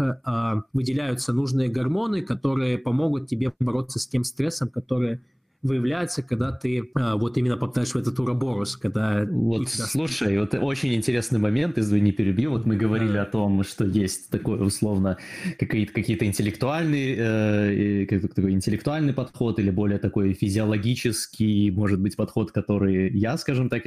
а, выделяются нужные гормоны, которые помогут тебе бороться с тем стрессом, который выявляется, когда ты а, вот именно попадаешь в этот уроборус, когда... Вот, слушай, вот очень интересный момент, извини, перебью, вот мы говорили да. о том, что есть такой, условно, какие-то какие интеллектуальные, э, такой интеллектуальный подход или более такой физиологический, может быть, подход, который я, скажем так,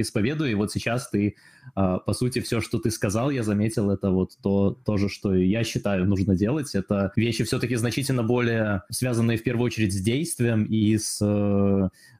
исповедую, и вот сейчас ты, э, по сути, все, что ты сказал, я заметил, это вот то, то же, что я считаю нужно делать, это вещи все-таки значительно более связанные в первую очередь с действием и с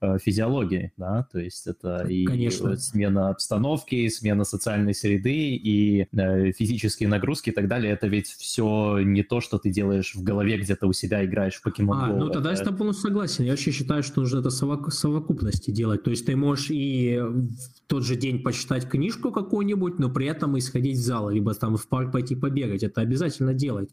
э, физиологии, да, то есть это и Конечно. смена обстановки, и смена социальной среды, и э, физические нагрузки и так далее, это ведь все не то, что ты делаешь в голове где-то у себя, играешь в покемон а, ну тогда это... я с тобой полностью согласен, я вообще считаю, что нужно это совок- совокупности делать, то есть ты можешь и в тот же день почитать книжку какую-нибудь, но при этом и сходить в зал, либо там в парк пойти побегать, это обязательно делать,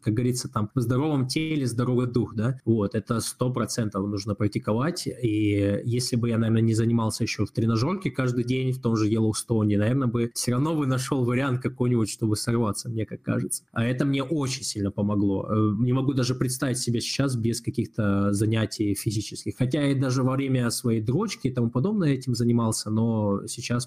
как говорится, там в здоровом теле здоровый дух, да, вот, это сто процентов нужно практиковать, и если бы я, наверное, не занимался еще в тренажерке каждый день в том же Йеллоустоне, наверное, бы все равно бы нашел вариант какой-нибудь, чтобы сорваться, мне как кажется. А это мне очень сильно помогло. Э, не могу даже представить себя сейчас без каких-то занятий физических. Хотя я даже во время своей дрочки и тому подобное этим занимался, но сейчас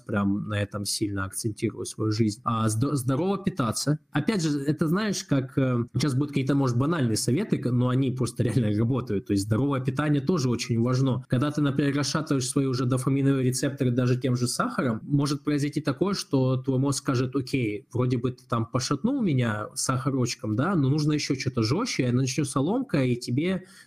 прям на этом сильно акцентирую свою жизнь. А здорово питаться. Опять же, это знаешь, как э, сейчас будут какие-то, может, банальные советы, но они просто реально работают. То есть здоровое питание тоже очень важно. Когда ты, например, расшатываешь свои уже дофаминовые рецепторы даже тем же сахаром, может произойти такое, что твой мозг скажет, окей, вроде бы ты там пошатнул меня сахарочком, да, но нужно еще что-то жестче, и начнется ломка, и тебе,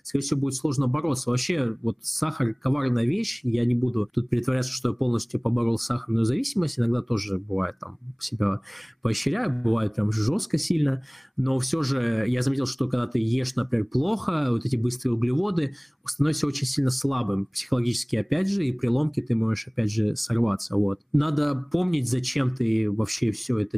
скорее всего, будет сложно бороться. Вообще, вот сахар – коварная вещь, я не буду тут притворяться, что я полностью поборол сахарную зависимость, иногда тоже бывает там себя поощряю, бывает прям жестко сильно, но все же я заметил, что когда ты ешь, например, плохо, вот эти быстрые углеводы, становишься очень сильно слабым психологически, опять же, и при ломке ты можешь, опять же, сорваться, вот. Надо помнить, зачем ты вообще все это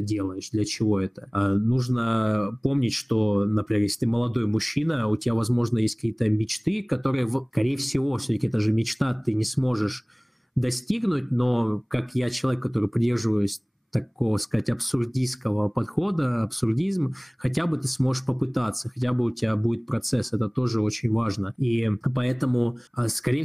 делаешь, для чего это. А нужно помнить, что, например, если ты молодой мужчина, у тебя, возможно, есть какие-то мечты, которые, скорее всего, все-таки это же мечта, ты не сможешь достигнуть, но как я человек, который придерживаюсь такого, сказать, абсурдистского подхода, абсурдизм, хотя бы ты сможешь попытаться, хотя бы у тебя будет процесс, это тоже очень важно. И поэтому, а, скорее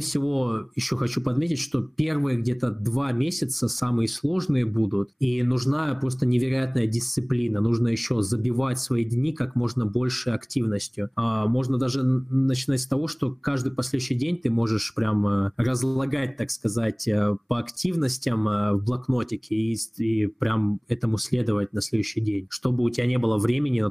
всего, еще хочу подметить, что первые где-то два месяца самые сложные будут, и нужна просто невероятная дисциплина, нужно еще забивать свои дни как можно больше активностью. А, можно даже начинать с того, что каждый последующий день ты можешь прям э, разлагать, так сказать, э, по активностям э, в блокнотике и, и прям этому следовать на следующий день, чтобы у тебя не было времени на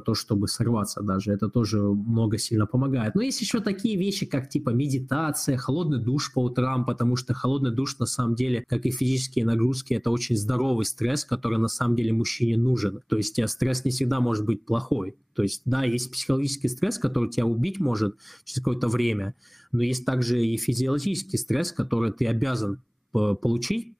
то, чтобы сорваться даже. Это тоже много сильно помогает. Но есть еще такие вещи, как типа медитация, холодный душ по утрам, потому что холодный душ на самом деле, как и физические нагрузки, это очень здоровый стресс, который на самом деле мужчине нужен. То есть э, стресс не всегда может быть плохой. То есть, да, есть психологический стресс, который тебя убить может через какое-то время, но есть также и физиологический стресс, который ты обязан получить,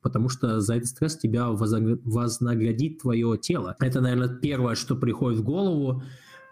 потому что за этот стресс тебя вознаградит твое тело. Это, наверное, первое, что приходит в голову.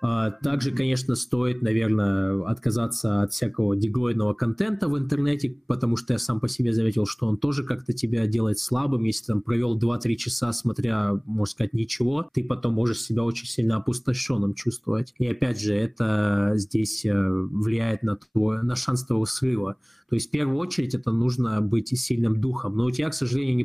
А, также, конечно, стоит, наверное, отказаться от всякого диглоидного контента в интернете, потому что я сам по себе заметил, что он тоже как-то тебя делает слабым. Если там провел 2-3 часа, смотря, можно сказать, ничего, ты потом можешь себя очень сильно опустошенным чувствовать. И опять же, это здесь э, влияет на, твой, на шанс твоего срыва. То есть в первую очередь это нужно быть сильным духом. Но у тебя, к сожалению, не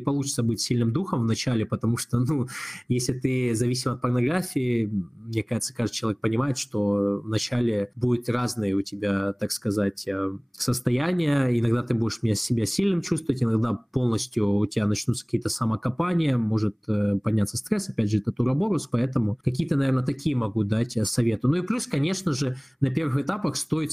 получится быть сильным духом вначале, потому что, ну, если ты зависим от порнографии, мне кажется, каждый человек понимает, что вначале будет разные у тебя, так сказать, э, состояния. Иногда ты будешь себя сильным чувствовать, иногда полностью у тебя начнутся какие-то самокопания, может э, подняться стресс, опять же, это туроборус, поэтому какие-то, наверное, такие могу дать э, советы. Ну и плюс, конечно же, на первых этапах стоит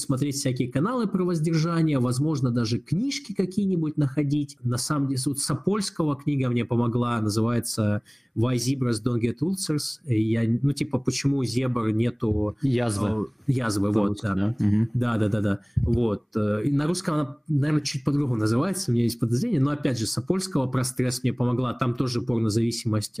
смотреть всякие каналы про воздержание, возможно, можно даже книжки какие-нибудь находить. На самом деле, вот Сапольского книга мне помогла, называется Why Zebras Don't Get Ulcers. Я, ну, типа, почему зебр нету... Язвы. Э, язвы, вот, да. Да? Угу. да, да, да, да. Вот. Э, и на русском она, наверное, чуть по-другому называется, у меня есть подозрение, но, опять же, Сапольского про стресс мне помогла, там тоже порнозависимость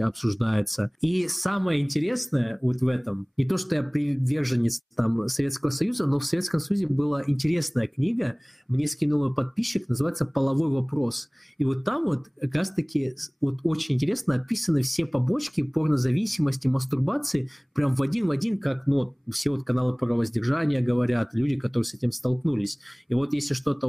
обсуждается. И самое интересное вот в этом, не то, что я приверженец там Советского Союза, но в Советском Союзе была интересная книга, мне скинул подписчик, называется «Половой вопрос». И вот там вот как раз-таки вот очень интересно описаны все побочки порнозависимости, мастурбации прям в один в один, как ну, все вот каналы про воздержание говорят, люди, которые с этим столкнулись. И вот если что-то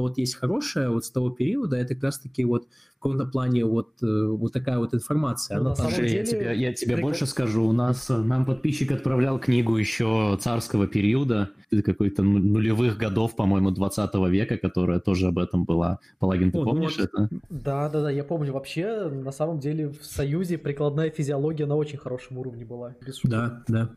вот есть хорошее вот с того периода, это как раз-таки вот каком-то плане вот, э, вот такая вот информация. Ну, Она деле... я тебе, я тебе Прик... больше скажу, у нас э, нам подписчик отправлял книгу еще царского периода, какой-то ну, нулевых годов, по-моему, 20 века, которая тоже об этом была. Палагин, ты О, ну помнишь ну, это? Да, да, да, я помню. Вообще, на самом деле, в Союзе прикладная физиология на очень хорошем уровне была. Без да, да,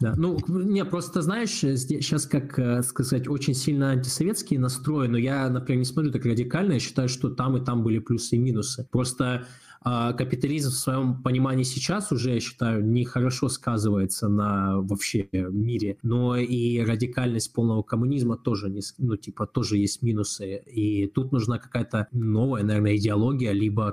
да. Ну, не, просто знаешь, сейчас, как э, сказать, очень сильно антисоветский настрой, но я, например, не смотрю так радикально, я считаю, что там и там были плюсы и минусы. Просто а капитализм в своем понимании сейчас уже, я считаю, нехорошо сказывается на вообще мире, но и радикальность полного коммунизма тоже, не, ну, типа, тоже есть минусы. И тут нужна какая-то новая, наверное, идеология, либо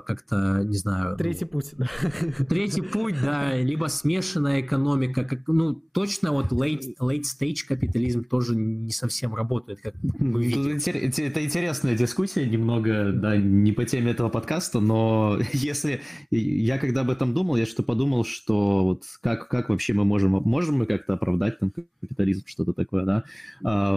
как-то, не знаю... Третий ну, путь. Третий путь, да, либо смешанная экономика. Как, ну, точно вот late, late stage капитализм тоже не совсем работает, как мы видим. Это интересная дискуссия, немного, да, не по теме этого подкаста, но если если я когда об этом думал, я что подумал, что вот как, как вообще мы можем, можем мы как-то оправдать там капитализм, что-то такое, да? А,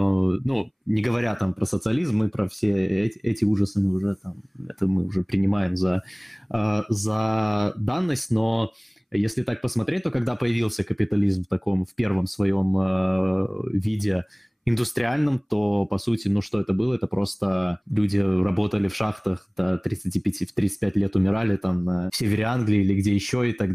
ну, не говоря там про социализм, мы про все эти, эти ужасы мы уже там, это мы уже принимаем за, а, за данность, но если так посмотреть, то когда появился капитализм в таком, в первом своем э, виде, индустриальном, то, по сути, ну что это было? Это просто люди работали в шахтах до 35-35 лет, умирали там на севере Англии или где еще и так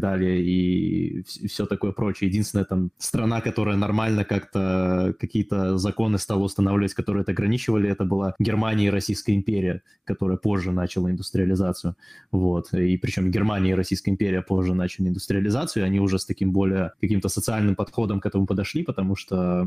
далее, и все такое прочее. Единственная там страна, которая нормально как-то какие-то законы стала устанавливать, которые это ограничивали, это была Германия и Российская империя, которая позже начала индустриализацию. Вот. И причем Германия и Российская империя позже начали индустриализацию, и они уже с таким более каким-то социальным подходом к этому подошли, потому что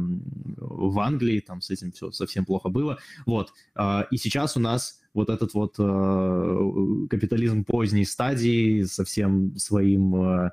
в Англии там с этим все совсем плохо было. Вот. А, и сейчас у нас вот этот вот э, капитализм поздней стадии со всем своим э,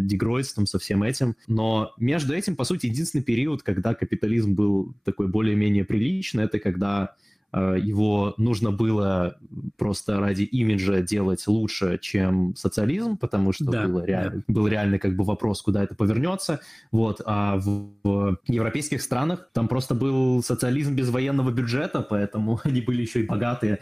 дегройством, со всем этим. Но между этим, по сути, единственный период, когда капитализм был такой более-менее приличный, это когда его нужно было просто ради имиджа делать лучше, чем социализм, потому что да, было реально, да. был реально как бы вопрос, куда это повернется. Вот. А в, в европейских странах там просто был социализм без военного бюджета, поэтому они были еще и богатые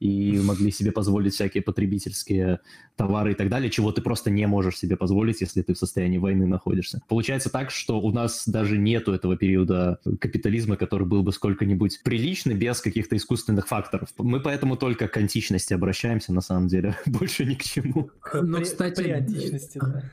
и могли себе позволить всякие потребительские товары и так далее, чего ты просто не можешь себе позволить, если ты в состоянии войны находишься. Получается так, что у нас даже нету этого периода капитализма, который был бы сколько-нибудь приличный без каких-то искусственных факторов. Мы поэтому только к античности обращаемся, на самом деле, больше ни к чему. Ну, кстати, при античности, да.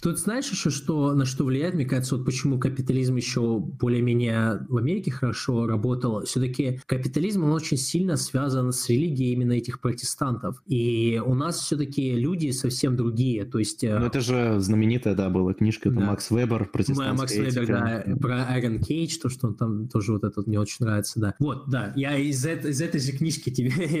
Тут знаешь еще, что, на что влияет, мне кажется, вот почему капитализм еще более-менее в Америке хорошо работал. Все-таки капитализм, он очень сильно связан с религией именно этих протестантов. И у нас все-таки люди совсем другие. То есть... Э, ну, это же знаменитая, да, была книжка, это да. Макс Вебер, протестантская Макс Вебер, да, про Айрон Кейдж, то, что он там тоже вот этот мне очень нравится, да. Вот, да, я из, из этой же книжки тебе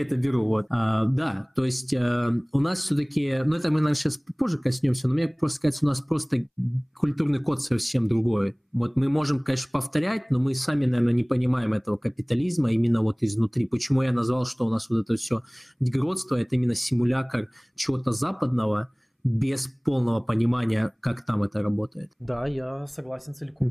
это беру, вот. А, да, то есть э, у нас все-таки, ну, это мы, наверное, сейчас позже коснемся, но мне просто сказать, у нас просто культурный код совсем другой. Вот мы можем, конечно, повторять, но мы сами, наверное, не понимаем этого капитализма именно вот изнутри. Почему я назвал, что у нас вот это все дегродство, это именно симулятор чего-то западного, без полного понимания, как там это работает. Да, я согласен целиком,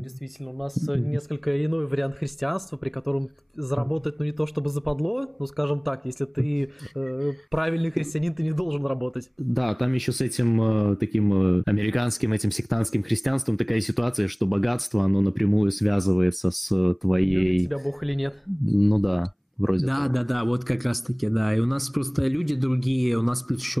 действительно. У нас э, несколько иной вариант христианства, при котором заработать, ну не то чтобы западло, ну скажем так, если ты э, правильный христианин, ты не должен работать. Да, там еще с этим э, таким э, американским, этим сектантским христианством такая ситуация, что богатство, оно напрямую связывается с твоей... Любит тебя Бог или нет? Ну да вроде Да, того. да, да, вот как раз-таки, да. И у нас просто люди другие, у нас плюс еще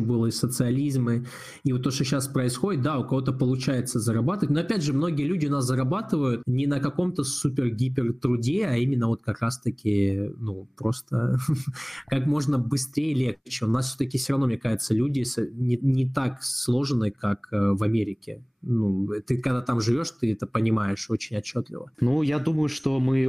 было и социализм, и, и вот то, что сейчас происходит, да, у кого-то получается зарабатывать, но опять же, многие люди у нас зарабатывают не на каком-то супер-гипер труде, а именно вот как раз-таки, ну, просто как можно быстрее легче. У нас все-таки все равно, мне кажется, люди не, не так сложены, как э, в Америке ну, ты когда там живешь, ты это понимаешь очень отчетливо. Ну, я думаю, что мы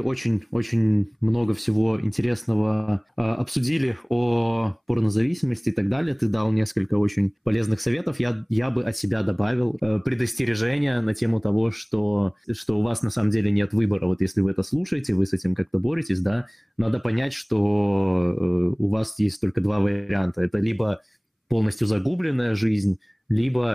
очень-очень много всего интересного э, обсудили о порнозависимости и так далее. Ты дал несколько очень полезных советов. Я, я бы от себя добавил э, предостережение на тему того, что, что у вас на самом деле нет выбора. Вот если вы это слушаете, вы с этим как-то боретесь, да, надо понять, что э, у вас есть только два варианта. Это либо полностью загубленная жизнь, либо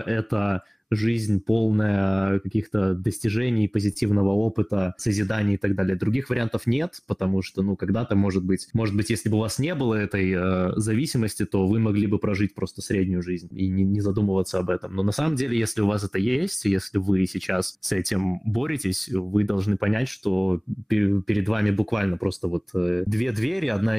это жизнь полная каких-то достижений, позитивного опыта, созидания и так далее. Других вариантов нет, потому что, ну, когда-то, может быть, может быть, если бы у вас не было этой э, зависимости, то вы могли бы прожить просто среднюю жизнь и не, не задумываться об этом. Но на самом деле, если у вас это есть, если вы сейчас с этим боретесь, вы должны понять, что перед вами буквально просто вот э, две двери, одна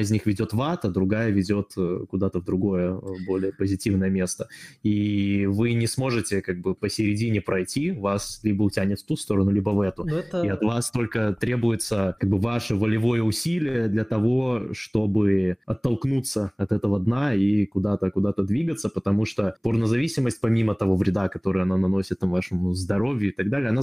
из них ведет в ад, а другая ведет э, куда-то в другое, э, более позитивное место. И вы не сможете как бы посередине пройти, вас либо утянет в ту сторону, либо в эту. Это... И от вас только требуется как бы ваше волевое усилие для того, чтобы оттолкнуться от этого дна и куда-то куда-то двигаться, потому что порнозависимость, помимо того вреда, который она наносит там, вашему здоровью и так далее, она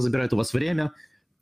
забирает у вас время,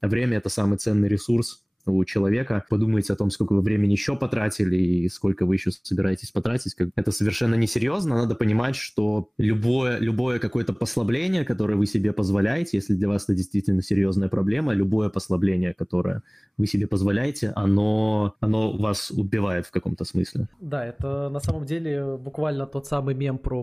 а время это самый ценный ресурс, у человека. Подумайте о том, сколько вы времени еще потратили и сколько вы еще собираетесь потратить. Это совершенно несерьезно. Надо понимать, что любое, любое какое-то послабление, которое вы себе позволяете, если для вас это действительно серьезная проблема, любое послабление, которое вы себе позволяете, оно, оно вас убивает в каком-то смысле. Да, это на самом деле буквально тот самый мем про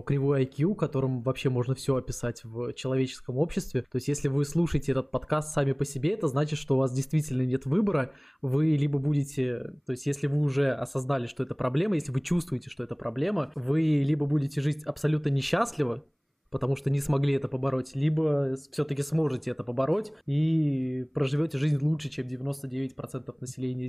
кривой IQ, которым вообще можно все описать в человеческом обществе. То есть если вы слушаете этот подкаст сами по себе, это значит, что у вас действительно нет выбора, вы либо будете, то есть если вы уже осознали, что это проблема, если вы чувствуете, что это проблема, вы либо будете жить абсолютно несчастливо, потому что не смогли это побороть, либо все-таки сможете это побороть и проживете жизнь лучше, чем 99% населения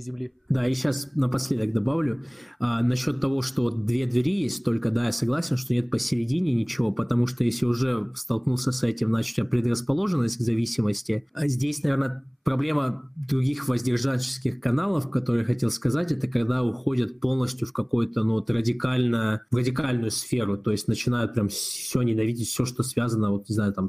Земли. Да, и сейчас напоследок добавлю а, насчет того, что две двери есть, только да, я согласен, что нет посередине ничего, потому что если уже столкнулся с этим, значит, у тебя предрасположенность к зависимости. А здесь, наверное, проблема других воздержательских каналов, которые я хотел сказать, это когда уходят полностью в какую-то, ну, вот радикально, в радикальную сферу, то есть начинают прям все ненавидеть, все, что связано, вот, не знаю, там,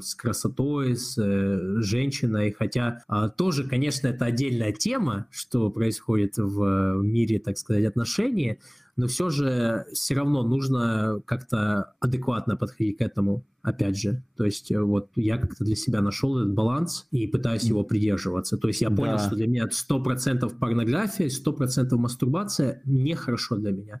с красотой, с э, женщиной, хотя а, тоже, конечно, это отдельная тема, что происходит в мире, так сказать, отношений, но все же все равно нужно как-то адекватно подходить к этому, опять же. То есть э, вот я как-то для себя нашел этот баланс и пытаюсь его придерживаться. То есть я понял, да. что для меня 100% порнография, 100% мастурбация нехорошо для меня.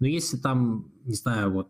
Но если там, не знаю, вот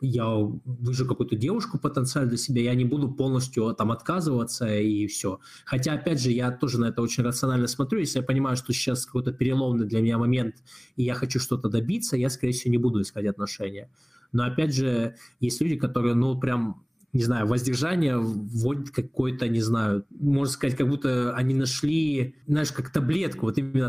я вижу какую-то девушку потенциально для себя, я не буду полностью там отказываться и все. Хотя, опять же, я тоже на это очень рационально смотрю. Если я понимаю, что сейчас какой-то переломный для меня момент, и я хочу что-то добиться, я, скорее всего, не буду искать отношения. Но, опять же, есть люди, которые, ну, прям не знаю, воздержание вводит какой-то, не знаю, можно сказать, как будто они нашли, знаешь, как таблетку, вот именно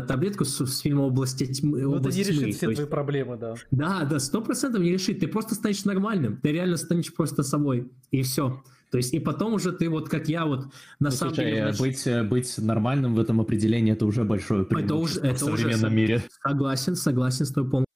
таблетку с, с фильма «Области тьмы». Ну, это не решит тьмы. все твои проблемы, да. Да, да, сто процентов не решит. Ты просто станешь нормальным, ты реально станешь просто собой, и все. То есть и потом уже ты вот как я вот на ну, самом слушай, деле... Знаешь, быть, э, быть нормальным в этом определении это уже большое преимущество это уже, это в современном уже, мире. Согласен, согласен с тобой полностью.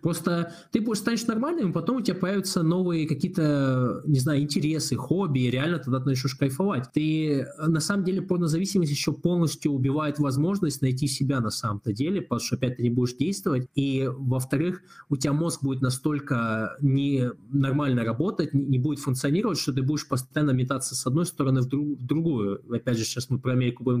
Просто ты станешь нормальным, потом у тебя появятся новые какие-то, не знаю, интересы, хобби, и реально тогда ты начнешь кайфовать. Ты, на самом деле, порнозависимость еще полностью убивает возможность найти себя на самом-то деле, потому что опять ты не будешь действовать, и, во-вторых, у тебя мозг будет настолько не нормально работать, не будет функционировать, что ты будешь постоянно метаться с одной стороны в, друг, в другую. Опять же, сейчас мы про Америку будем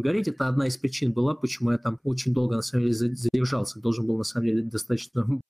говорить, это одна из причин была, почему я там очень долго, на самом деле, задержался. Должен был, на самом деле, достаточно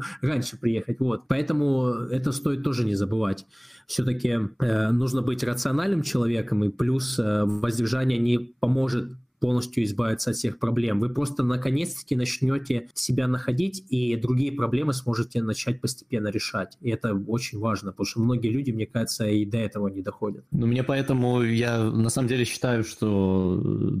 раньше приехать. Вот. Поэтому это стоит тоже не забывать. Все-таки э, нужно быть рациональным человеком, и плюс э, воздержание не поможет полностью избавиться от всех проблем. Вы просто наконец-таки начнете себя находить, и другие проблемы сможете начать постепенно решать. И это очень важно, потому что многие люди, мне кажется, и до этого не доходят. Ну, мне поэтому я на самом деле считаю, что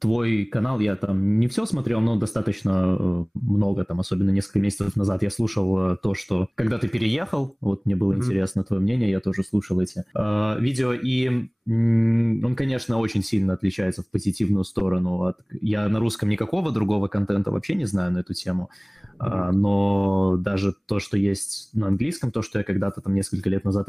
твой канал, я там не все смотрел, но достаточно э, много, там, особенно несколько месяцев назад я слушал э, то, что когда ты переехал, вот мне было mm-hmm. интересно твое мнение, я тоже слушал эти э, видео, и он, конечно, очень сильно отличается в позитивную сторону. От... Я на русском никакого другого контента вообще не знаю на эту тему, mm-hmm. но даже то, что есть на английском, то, что я когда-то там несколько лет назад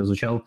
изучал,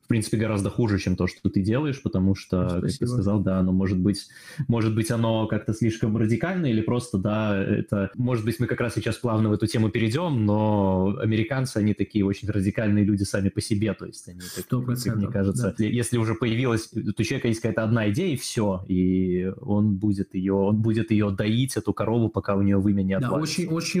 в принципе, гораздо хуже, чем то, что ты делаешь, потому что, Спасибо. как ты сказал, да, оно может быть, может быть, оно как-то слишком радикально или просто, да, это, может быть, мы как раз сейчас плавно в эту тему перейдем, но американцы, они такие очень радикальные люди сами по себе, то есть они, как, как мне кажется, да. если уже появилась, у человека есть какая-то одна идея, и все, и он будет ее, он будет ее доить, эту корову, пока у нее вымя не отвалится. Да, очень, очень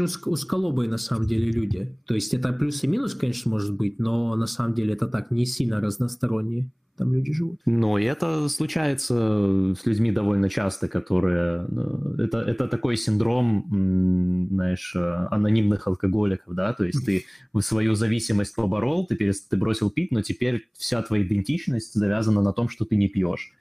узколобые, на самом деле, люди. То есть это плюс и минус, конечно, может быть, но на самом деле это так не сильно разносторонние там люди живут. Ну, и это случается с людьми довольно часто, которые... Ну, это, это такой синдром, знаешь, анонимных алкоголиков, да, то есть ты свою зависимость поборол, ты, перест... ты бросил пить, но теперь вся твоя идентичность завязана на том, что ты не пьешь.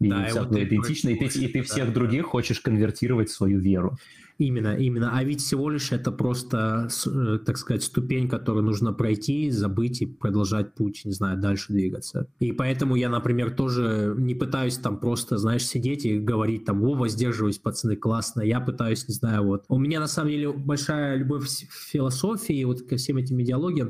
И да, вся и твоя вот идентичность, и ты, и ты всех да, других да. хочешь конвертировать в свою веру. Именно, именно. А ведь всего лишь это просто, э, так сказать, ступень, которую нужно пройти, забыть и продолжать путь, не знаю, дальше двигаться. И поэтому я, например, тоже не пытаюсь там просто, знаешь, сидеть и говорить там, о, воздерживаюсь, пацаны, классно. Я пытаюсь, не знаю, вот. У меня, на самом деле, большая любовь к философии, вот ко всем этим идеологиям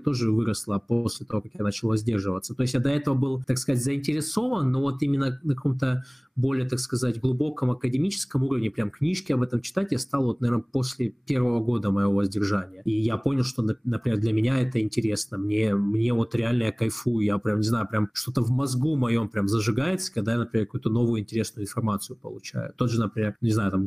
тоже выросла после того, как я начал воздерживаться. То есть я до этого был, так сказать, заинтересован, но вот именно на каком-то более, так сказать, глубоком академическом уровне, прям книжки об этом читать, я стал вот, наверное, после первого года моего воздержания. И я понял, что, например, для меня это интересно. Мне, мне вот реально я кайфую. Я прям, не знаю, прям что-то в мозгу моем прям зажигается, когда я, например, какую-то новую интересную информацию получаю. Тот же, например, не знаю, там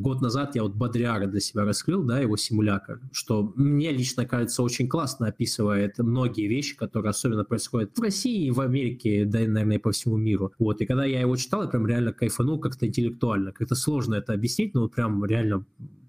год назад я вот Бодриара для себя раскрыл, да, его симулятор, что мне лично кажется очень классно описывает многие вещи, которые особенно происходят в России в Америке, да, наверное, и по всему миру. Вот, и когда я его читал, я прям реально кайфовал кайфанул как-то интеллектуально. Как-то сложно это объяснить, но вот прям реально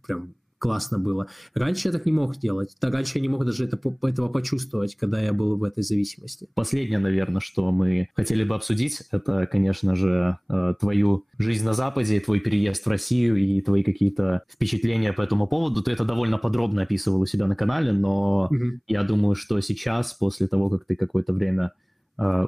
прям классно было. Раньше я так не мог делать. Раньше я не мог даже это, этого почувствовать, когда я был в этой зависимости. Последнее, наверное, что мы хотели бы обсудить, это, конечно же, э, твою жизнь на Западе, твой переезд в Россию и твои какие-то впечатления по этому поводу. Ты это довольно подробно описывал у себя на канале, но угу. я думаю, что сейчас, после того, как ты какое-то время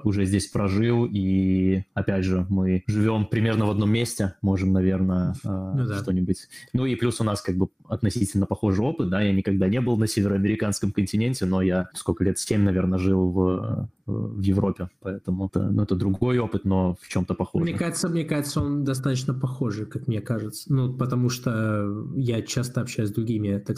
уже здесь прожил, и, опять же, мы живем примерно в одном месте, можем, наверное, э, ну, да. что-нибудь... Ну и плюс у нас как бы относительно похожий опыт, да, я никогда не был на североамериканском континенте, но я сколько лет, семь, наверное, жил в в Европе, поэтому это, ну, это другой опыт, но в чем-то похожий. Мне кажется, мне кажется, он достаточно похожий, как мне кажется, ну, потому что я часто общаюсь с другими, так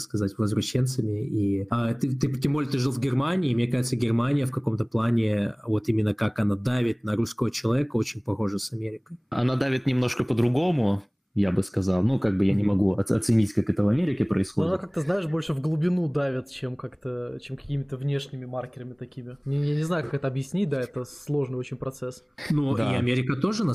сказать, возвращенцами, и а, ты, ты, тем более ты жил в Германии, и мне кажется, Германия в каком-то плане, вот именно как она давит на русского человека, очень похожа с Америкой. Она давит немножко по-другому, я бы сказал. Ну, как бы я не могу оценить, как это в Америке происходит. Но она как-то, знаешь, больше в глубину давит, чем как-то, чем какими-то внешними маркерами такими. Не, я не знаю, как это объяснить, да, это сложный очень процесс. Ну, да. и Америка тоже на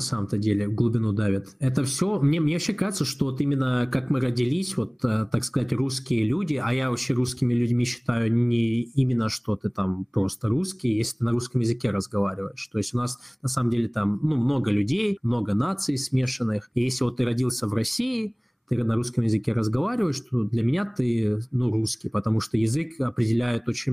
самом-то деле в глубину давит. Это все, мне, мне вообще кажется, что вот именно как мы родились, вот, э, так сказать, русские люди, а я вообще русскими людьми считаю не именно, что ты там просто русский, если ты на русском языке разговариваешь. То есть у нас на самом деле там, ну, много людей, много наций смешанных, и если вот ты родился родился в России, ты на русском языке разговариваешь, то для меня ты ну, русский, потому что язык определяет очень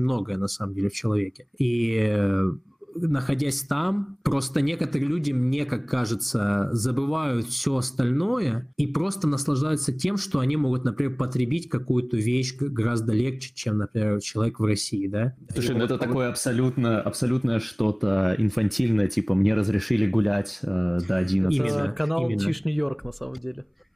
многое на самом деле в человеке. И э, находясь там, просто некоторые люди, мне как кажется, забывают все остальное и просто наслаждаются тем, что они могут, например, потребить какую-то вещь гораздо легче, чем, например, человек в России, да? Слушай, ну это такое абсолютно, абсолютно что-то инфантильное, типа мне разрешили гулять э, до 11. Именно, канал Чиш Нью-Йорк на самом деле.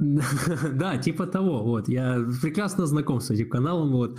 Да, типа того, вот. Я прекрасно знаком с этим каналом, вот.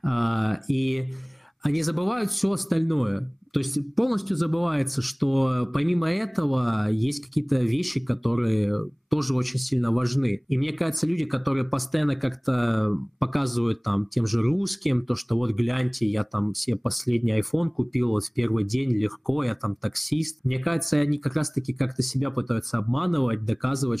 А, и они забывают все остальное. То есть полностью забывается, что помимо этого есть какие-то вещи, которые тоже очень сильно важны. И мне кажется, люди, которые постоянно как-то показывают там тем же русским, то, что вот гляньте, я там себе последний iPhone купил вот в первый день легко, я там таксист. Мне кажется, они как раз-таки как-то себя пытаются обманывать, доказывать,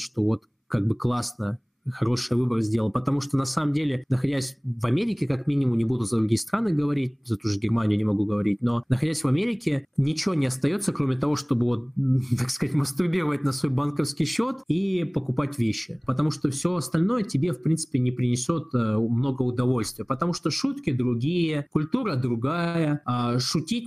что вот как бы классно хороший выбор сделал, потому что на самом деле, находясь в Америке, как минимум, не буду за другие страны говорить, за ту же Германию не могу говорить, но находясь в Америке, ничего не остается, кроме того, чтобы вот, так сказать, мастурбировать на свой банковский счет и покупать вещи, потому что все остальное тебе, в принципе, не принесет э, много удовольствия, потому что шутки другие, культура другая, а шутить,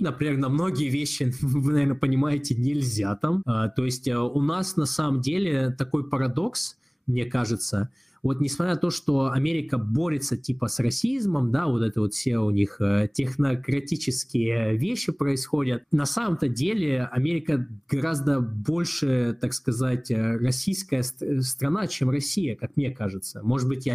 например, на многие вещи, вы, наверное, понимаете, нельзя там, а, то есть э, у нас на самом деле такой парадокс, мне кажется. Вот несмотря на то, что Америка борется типа с расизмом, да, вот это вот все у них э, технократические вещи происходят, на самом-то деле Америка гораздо больше, так сказать, э, российская страна, чем Россия, как мне кажется. Может быть, я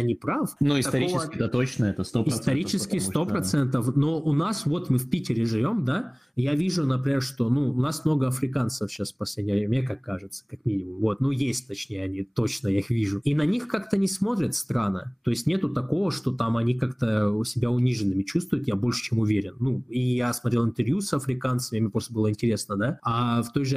не прав. Ну, исторически, Такого... да, точно, это 100%. Исторически 100%, что... но у нас, вот мы в Питере живем, да, я вижу, например, что, ну, у нас много африканцев сейчас в последнее время, мне как кажется, как минимум. Вот, ну, есть, точнее, они, точно, я их вижу. И на них как-то не смотрят странно. То есть нету такого, что там они как-то себя униженными чувствуют, я больше чем уверен. Ну, и я смотрел интервью с африканцами, мне просто было интересно, да. А в той же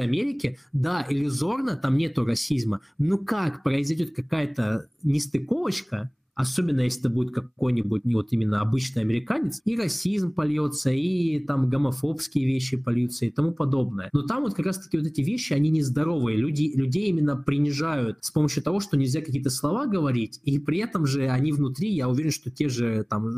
Америке, да, иллюзорно, там нету расизма. Ну как произойдет какая-то нестыковочка, особенно если это будет какой-нибудь не вот именно обычный американец, и расизм польется, и там гомофобские вещи польются и тому подобное. Но там вот как раз-таки вот эти вещи, они нездоровые. Люди, людей именно принижают с помощью того, что нельзя какие-то слова говорить, и при этом же они внутри, я уверен, что те же там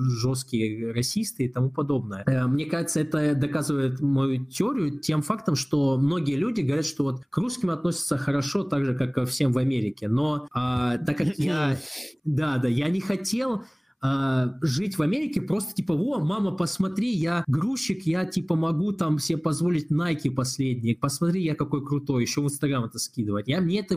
жесткие расисты и тому подобное. Э, мне кажется, это доказывает мою теорию тем фактом, что многие люди говорят, что вот к русским относятся хорошо, так же, как ко всем в Америке. Но а, так как я... Да, да, я не хотел а, жить в Америке просто типа, во, мама, посмотри, я грузчик, я типа могу там себе позволить Nike последние, посмотри, я какой крутой, еще в Инстаграм это скидывать. Я, мне это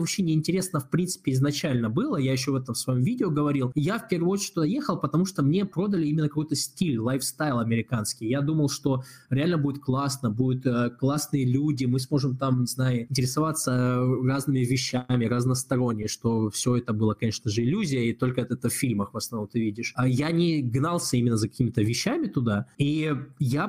вообще не интересно в принципе изначально было, я еще в этом в своем видео говорил. Я в первую очередь туда ехал, потому что мне продали именно какой-то стиль, лайфстайл американский. Я думал, что реально будет классно, будут э, классные люди, мы сможем там, не знаю, интересоваться разными вещами, разносторонне, что все это было, конечно же, иллюзия, и только это в фильмах в основном ты видишь. А я не гнался именно за какими-то вещами туда, и я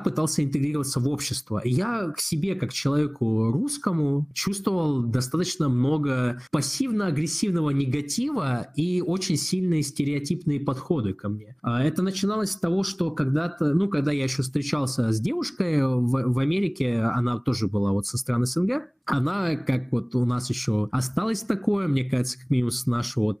пытался интегрироваться в общество. Я к себе, как человеку русскому, чувствовал достаточно много пассивно-агрессивного негатива и очень сильные стереотипные подходы ко мне. А это начиналось с того, что когда-то, ну, когда я еще встречался с девушкой в, в Америке, она тоже была вот со страны СНГ, она, как вот у нас еще осталось такое, мне кажется, как минимум с нашего вот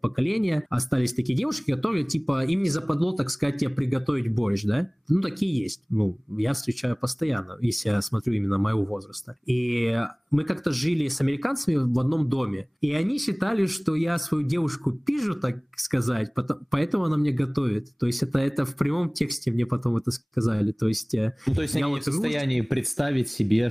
поколения, остались такие девушки, которые, типа, им не западло, так сказать, тебе приготовить борщ, да? Ну, такие есть. Ну, я встречаю постоянно, если я смотрю именно моего возраста. И мы как-то жили с американцами в одном доме, и они считали, что я свою девушку пижу, так сказать, поэтому она мне готовит. То есть это, это в прямом тексте мне потом это сказали. То есть, э, ну, то есть они вот в состоянии представить себе,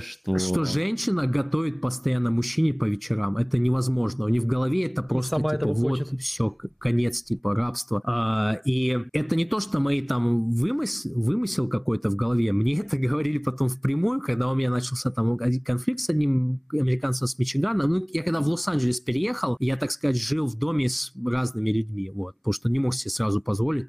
что... Что женщина готовит постоянно мужчине по вечерам. Это невозможно. У них в голове это просто сама типа, вот хочет. все, конец типа рабства. А, и это не то, что мои там вымыс... вымысел какой-то в голове. Мне это говорили потом впрямую, когда у меня начался там конфликт с одним американцем с Мичигана. Ну, я когда в Лос-Анджелес переехал, я, так сказать, жил в доме с разными людьми, вот, потому что не мог себе сразу позволить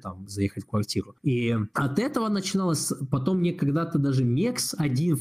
там заехать в квартиру. И от этого начиналось, потом мне когда-то даже Мекс один,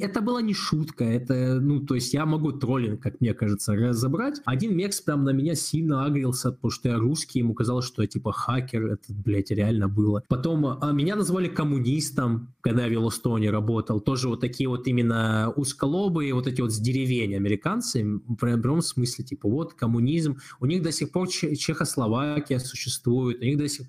это была не шутка, это, ну, то есть я могу троллинг, как мне кажется, разобрать. Один Мекс прям на меня сильно агрился, потому что я русский, ему казалось, что я типа хакер, это, блядь, реально было. Потом а, меня назвали коммунистом, когда я в Йеллоустоне работал, тоже вот такие вот именно узколобые, вот эти вот с деревень американцы, в прямом смысле, типа, вот коммунизм, у них до сих пор Чехословакия существует, у них до сих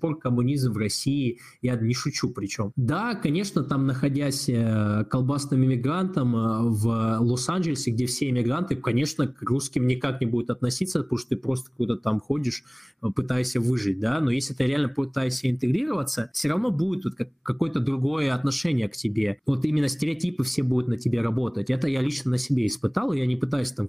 пор коммунизм в России, я не шучу причем. Да, конечно, там находясь э, колбасным иммигрантом э, в Лос-Анджелесе, где все иммигранты, конечно, к русским никак не будут относиться, потому что ты просто куда-то там ходишь, э, пытаешься выжить, да, но если ты реально пытаешься интегрироваться, все равно будет вот какое-то другое отношение к тебе. Вот именно стереотипы все будут на тебе работать. Это я лично на себе испытал, я не пытаюсь там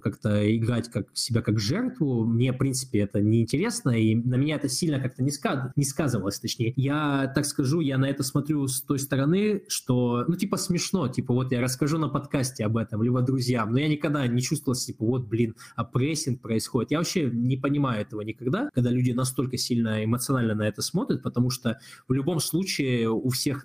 как-то играть как себя как жертву. Мне, в принципе, это неинтересно, и на меня это сильно как-то не, сказ... не сказывалось, точнее. Я, так скажу, я на это смотрю с той стороны, что, ну, типа, смешно, типа, вот я расскажу на подкасте об этом, либо друзьям, но я никогда не чувствовал, типа, вот, блин, а прессинг происходит. Я вообще не понимаю этого никогда, когда люди настолько сильно эмоционально на это смотрят, потому что в любом случае у всех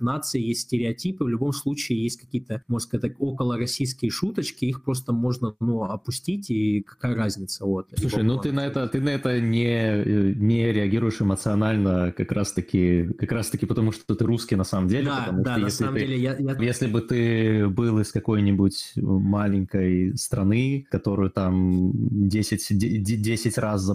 наций есть стереотипы, в любом случае есть какие-то, можно сказать, около российские шуточки, их просто можно, ну, опустить, и какая разница, вот. Слушай, ну ты на это, ты на это не, не реагируешь эмоционально как раз-таки, как раз-таки потому, что ты русский на самом деле, да, потому да, что на если самом ты, деле я, я... если бы ты был из какой-нибудь маленькой страны, которую там 10, 10 раз за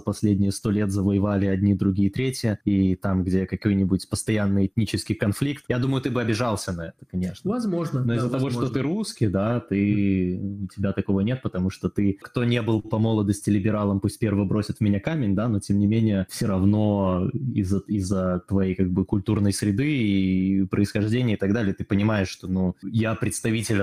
последние 100 лет завоевали одни, другие, третьи, и там, где какой-нибудь постоянный этнический конфликт, я думаю, ты бы обижался на это, конечно. Возможно. Но да, из-за того, что ты русский, да, ты, у тебя такого нет, потому что ты, кто не был по молодости либералом, пусть первый бросит в меня камень, да, но тем не менее все равно из-за из твоей как бы культурной среды и происхождения и так далее, ты понимаешь, что, ну, я представитель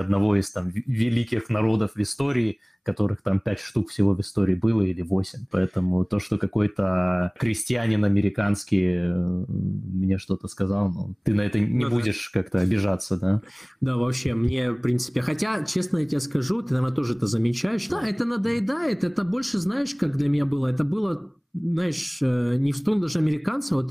одного из там великих народов в истории, которых там пять штук всего в истории было или восемь. Поэтому то, что какой-то крестьянин американский э, мне что-то сказал, ну, ты на это не ну, будешь да. как-то обижаться, да? Да, вообще, мне, в принципе, хотя, честно я тебе скажу, ты, наверное, тоже это замечаешь. Да, это надоедает, это больше, знаешь, как для меня было? Это было знаешь, э, не в сторону даже американцев, а вот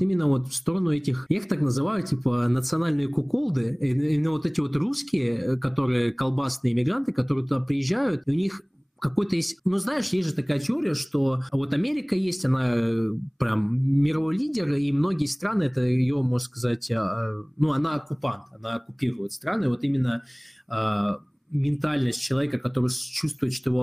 именно вот в сторону этих, я их так называю, типа национальные куколды, именно вот эти вот русские, э, которые колбасные иммигранты, которые туда приезжают, у них какой-то есть... Ну, знаешь, есть же такая теория, что вот Америка есть, она э, прям мировой лидер, и многие страны, это ее, можно сказать, а, ну, она оккупант, она оккупирует страны. Вот именно а, ментальность человека, который чувствует, что его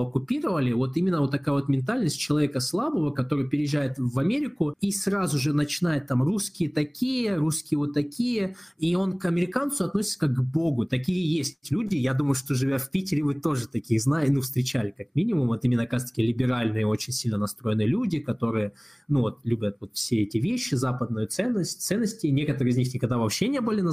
оккупировали, вот именно вот такая вот ментальность человека слабого, который переезжает в Америку и сразу же начинает там русские такие, русские вот такие, и он к американцу относится как к богу. Такие есть люди, я думаю, что живя в Питере, вы тоже таких знаете, ну, встречали как минимум, вот именно, как таки либеральные, очень сильно настроенные люди, которые, ну, вот, любят вот все эти вещи, западную ценность, ценности, некоторые из них никогда вообще не были на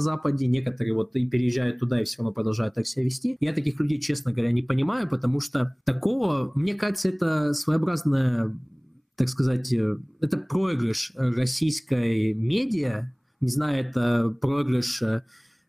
Западе, некоторые вот и переезжают туда и все равно продолжают так себя вести. Я таких людей, честно говоря, не понимаю, потому что такого, мне кажется, это своеобразная так сказать, э, это проигрыш российской медиа, не знаю, это проигрыш э,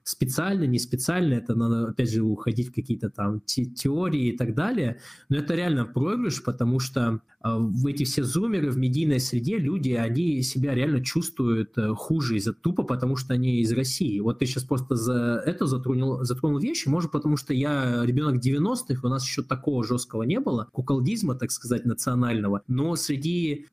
специально, не специально, это надо, опять же, уходить в какие-то там те теории и так далее, но это реально проигрыш, потому что э, в эти все зумеры в медийной среде люди, они себя реально чувствуют э, хуже из-за тупо, потому что они из России. Вот ты сейчас просто за это затронул, затронул вещи, может, потому что я ребенок 90-х, у нас еще такого жесткого не было, куколдизма, так сказать, национального, но среди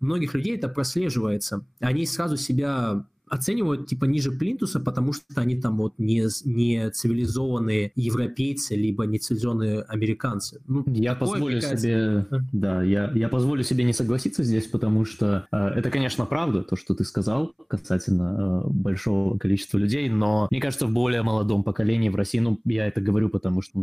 многих людей это прослеживается. Они сразу себя оценивают типа ниже плинтуса, потому что они там вот не, не цивилизованные европейцы, либо не цивилизованные американцы. Ну, я позволю себе, да, я, я позволю себе не согласиться здесь, потому что э, это, конечно, правда, то, что ты сказал касательно э, большого количества людей, но мне кажется, в более молодом поколении в России, ну, я это говорю, потому что у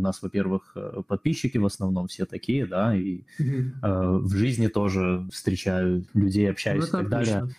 нас, во-первых, э, подписчики в основном все такие, да, и э, в жизни тоже встречаю людей, общаюсь ну, и так отлично. далее.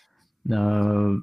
Э,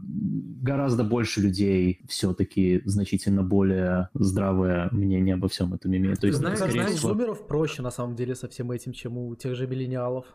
гораздо больше людей все-таки значительно более здравое мнение обо всем этом имеет. То есть, знаешь, знаешь, всего... зумеров проще на самом деле со всем этим, чем у тех же миллениалов.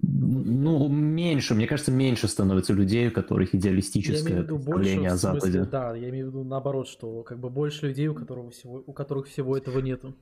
Ну, меньше, мне кажется, меньше становится людей, у которых идеалистическое представление о Западе. Да, я имею в виду наоборот, что как бы больше людей, у, которого всего, у которых всего этого нету.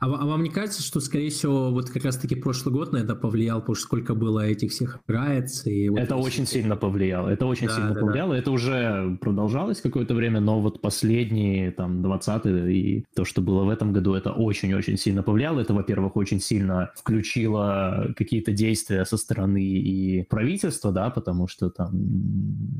А, а вам не кажется, что, скорее всего, вот как раз-таки прошлый год на это повлиял, потому что сколько было этих всех райц и... Вот это очень все... сильно повлияло, это очень да, сильно да, повлияло, да. это уже продолжалось какое-то время, но вот последние, там, 20 и то, что было в этом году, это очень-очень сильно повлияло. Это, во-первых, очень сильно включило какие-то действия со стороны и правительства, да, потому что там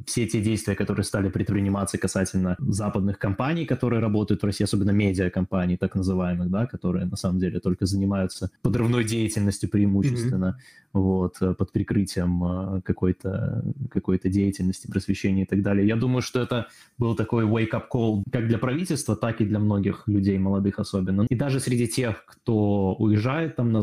все те действия, которые стали предприниматься касательно западных компаний, которые работают в России, особенно медиакомпаний, так называемых, да, которые которые на самом деле только занимаются подрывной деятельностью преимущественно, mm-hmm. вот, э, под прикрытием э, какой-то, какой-то деятельности, просвещения и так далее. Я думаю, что это был такой wake-up call как для правительства, так и для многих людей, молодых особенно. И даже среди тех, кто уезжает там на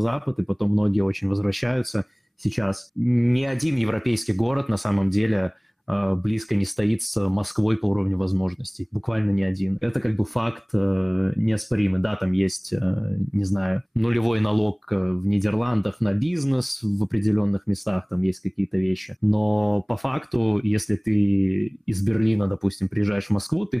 Запад, и потом многие очень возвращаются, сейчас ни один европейский город на самом деле близко не стоит с Москвой по уровню возможностей. Буквально ни один. Это как бы факт э, неоспоримый. Да, там есть, э, не знаю, нулевой налог э, в Нидерландах на бизнес в определенных местах, там есть какие-то вещи. Но по факту, если ты из Берлина, допустим, приезжаешь в Москву, ты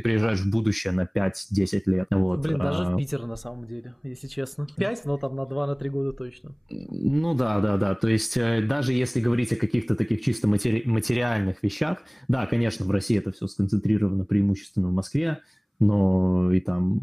приезжаешь в будущее на 5-10 лет. Вот. Блин, даже а... в Питер на самом деле, если честно. 5, но там на 2-3 года точно. Ну да, да, да. То есть э, даже если говорить о каких-то таких чисто матери... материальных вещах, вещах. Да, конечно, в России это все сконцентрировано преимущественно в Москве, но и там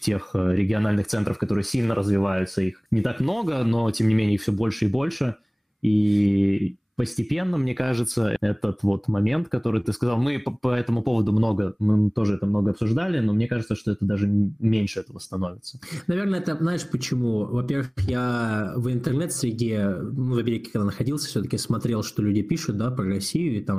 тех э, региональных центров, которые сильно развиваются, их не так много, но тем не менее их все больше и больше. И постепенно, мне кажется, этот вот момент, который ты сказал, мы по, по этому поводу много, мы тоже это много обсуждали, но мне кажется, что это даже меньше этого становится. Наверное, это, знаешь, почему? Во-первых, я в интернет-среде, ну, в Америке, когда находился, все-таки смотрел, что люди пишут, да, про Россию и там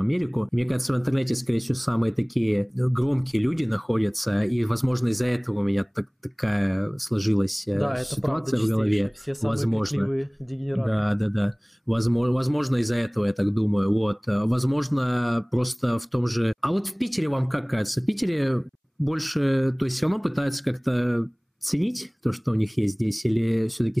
Америку. Мне кажется, в интернете, скорее всего, самые такие громкие люди находятся, и, возможно, из-за этого у меня так, такая сложилась э, да, ситуация правда, в голове. Все самые возможно. Да, да, да. Возможно, возможно из-за этого этого, я так думаю. Вот. Э, возможно, просто в том же... А вот в Питере вам как кажется? В Питере больше, то есть все равно пытаются как-то ценить то, что у них есть здесь, или все-таки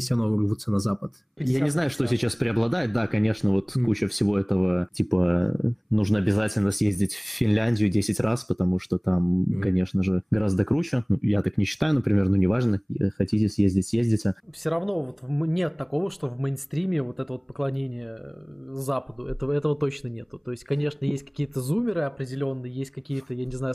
все равно рвутся на Запад? Я не знаю, что сейчас преобладает. Да, конечно, вот mm. куча всего этого, типа, нужно обязательно съездить в Финляндию 10 раз, потому что там, mm. конечно же, гораздо круче. Ну, я так не считаю, например, ну неважно, хотите съездить, съездите. Все равно вот нет такого, что в мейнстриме вот это вот поклонение э, Западу, этого, этого точно нету. То есть, конечно, есть какие-то зумеры определенные, есть какие-то, я не знаю,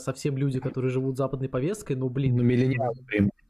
совсем люди, которые живут западной повесткой, но, блин... Ну, миллениалы,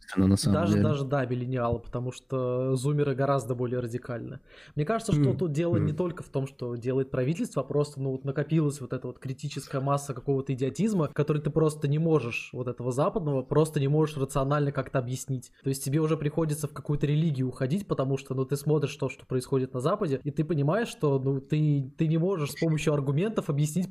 естественно, на самом даже, деле. Даже, да, миллениалы, потому что зумеры гораздо более радикальны. Мне кажется, что mm. тут дело mm. не только в том, что делает правительство, а просто, ну, вот накопилась вот эта вот критическая масса какого-то идиотизма, который ты просто не можешь, вот этого западного, просто не можешь рационально как-то объяснить. То есть тебе уже приходится в какую-то религию уходить, потому что, ну, ты смотришь то, что происходит на Западе, и ты понимаешь, что, ну, ты, ты не можешь с помощью аргументов объяснить,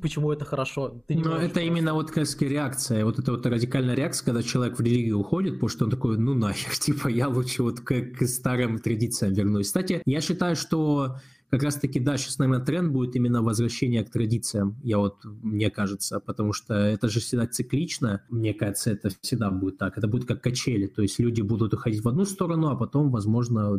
почему это хорошо. Ты не Но это просто... именно вот, как реакция, вот эта вот радикальная реакция, когда человек в религию уходит, потому что он такой такой, ну нахер, типа я лучше вот к, к старым традициям вернусь. Кстати, я считаю, что как раз-таки, да, сейчас, наверное, тренд будет именно возвращение к традициям, я вот, мне кажется, потому что это же всегда циклично, мне кажется, это всегда будет так, это будет как качели, то есть люди будут уходить в одну сторону, а потом, возможно, в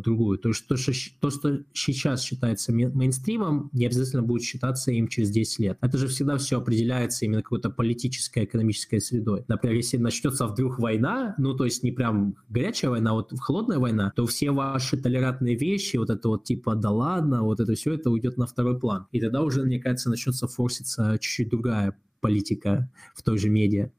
другую. То есть то, что, то, что сейчас считается мейнстримом, не обязательно будет считаться им через 10 лет. Это же всегда все определяется именно какой-то политической, экономической средой. Например, если начнется вдруг война, ну, то есть не прям горячая война, а вот холодная война, то все ваши толерантные вещи, вот это вот типа «да ладно», вот это все, это уйдет на второй план. И тогда уже, мне кажется, начнется форситься чуть-чуть другая политика в той же медиа.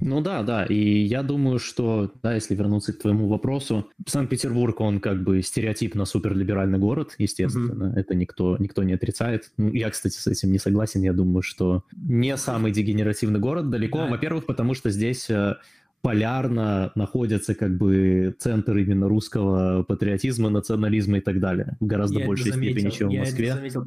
Ну да, да, и я думаю, что, да, если вернуться к твоему вопросу, Санкт-Петербург, он как бы стереотипно суперлиберальный город, естественно, mm-hmm. это никто, никто не отрицает. Ну, я, кстати, с этим не согласен, я думаю, что не самый дегенеративный город далеко, да. во-первых, потому что здесь э, полярно находятся как бы центр именно русского патриотизма, национализма и так далее. В гораздо я большей степени, чем в Москве. Я заметил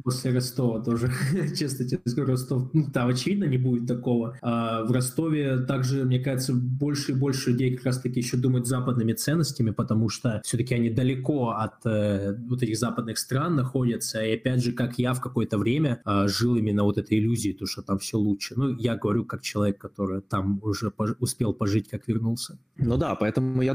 после Ростова тоже. Честно тебе скажу, Ростов, ну, там очевидно не будет такого. А в Ростове также, мне кажется, больше и больше людей как раз-таки еще думают западными ценностями, потому что все-таки они далеко от э, вот этих западных стран находятся. И опять же, как я в какое-то время э, жил именно вот этой иллюзией, то, что там все лучше. Ну, я говорю как человек, который там уже пож- успел пожить как вернулся. Ну да, поэтому я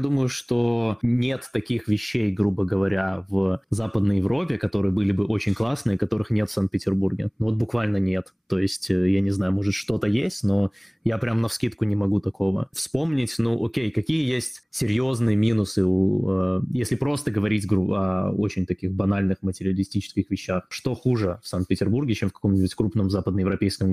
думаю, что нет таких вещей, грубо говоря, в Западной Европе, которые были бы очень классные, которых нет в Санкт-Петербурге. Ну вот буквально нет. То есть, э, я не знаю, может что-то есть, но я прям на вскидку не могу такого вспомнить. Ну окей, какие есть серьезные минусы, у, э, если просто говорить о очень таких банальных материалистических вещах? Что хуже в Санкт-Петербурге, чем в каком-нибудь крупном западноевропейском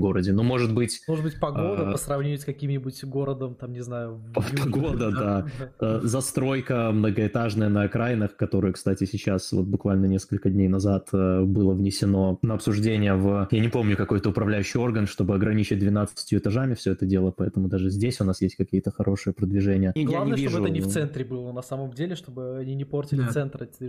городе? Ну может быть... Может быть погода а... по сравнению с каким-нибудь городом, там, не знаю, Погода, да. Э, застройка многоэтажная на окраинах, которая, кстати, сейчас вот буквально несколько дней назад э, было внесено на обсуждение в, я не помню, какой-то управляющий орган, чтобы ограничить 12 этажами все это дело, поэтому даже здесь у нас есть какие-то хорошие продвижения. Главное, чтобы это не в центре было на самом деле, чтобы они не портили да. центр этой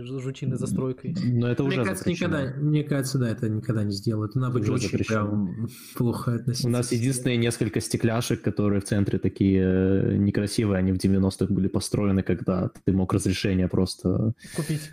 жучиной застройкой. Но это уже мне кажется, никогда, мне кажется, да, это никогда не сделают. Надо быть очень прям плохо относиться. У нас единственные несколько стекляшек, которые в центре такие э, некрасивые, они в 90-х были построены, когда ты мог разрешение просто купить,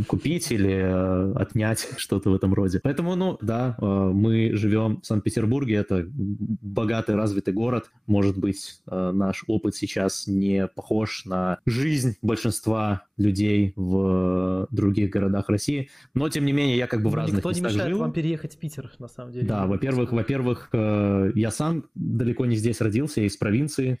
купить или э, отнять что-то в этом роде. Поэтому, ну, да, э, мы живем в Санкт-Петербурге, это богатый, развитый город. Может быть, э, наш опыт сейчас не похож на жизнь большинства людей в других городах России, но, тем не менее, я как бы в разных Никто местах не мешает жил. вам переехать в Питер, на самом деле. Да, во-первых, во-первых, я сам далеко не здесь родился, я из провинции,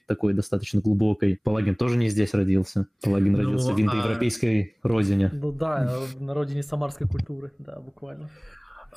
такой достаточно глубокой. Палагин тоже не здесь родился. Палагин ну, родился в а индоевропейской а... родине. Ну да, на родине самарской культуры, да, буквально.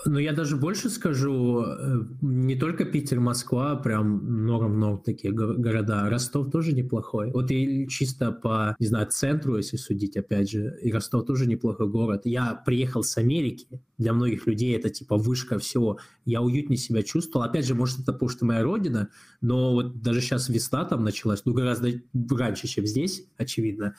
Ну, я даже больше скажу, э, не только Питер, Москва, прям много-много таких города. Ростов тоже неплохой. Вот и чисто по, не знаю, центру, если судить, опять же, и Ростов тоже неплохой город. Я приехал с Америки, для многих людей это типа вышка всего. Я уютнее себя чувствовал. Опять же, может, это потому что моя родина, но вот даже сейчас весна там началась, ну, гораздо раньше, чем здесь, очевидно.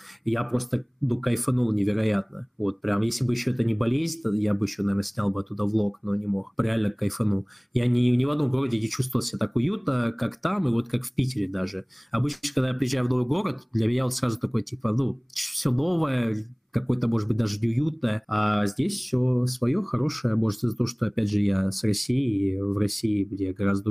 Я просто, ну, кайфанул невероятно. Вот прям, если бы еще это не болезнь, то я бы еще, наверное, снял бы оттуда влог, но не мог. Реально кайфанул. Я ни, ни в одном городе не чувствовал себя так уютно, как там, и вот как в Питере даже. Обычно, когда я приезжаю в новый город, для меня вот сразу такой, типа, ну, все новое, какой-то, может быть, даже неуютное. А здесь все свое, хорошее, может, из-за того, что, опять же, я с России, в России, где гораздо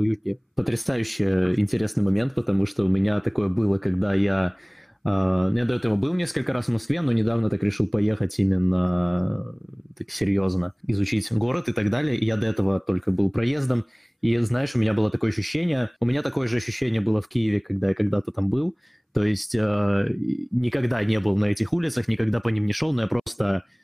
уютнее. Потрясающе интересный момент, потому что у меня такое было, когда я Uh, я до этого был несколько раз в Москве, но недавно так решил поехать именно так серьезно, изучить город и так далее. И я до этого только был проездом. И знаешь, у меня было такое ощущение, у меня такое же ощущение было в Киеве, когда я когда-то там был, то есть э, никогда не был на этих улицах, никогда по ним не шел, но я просто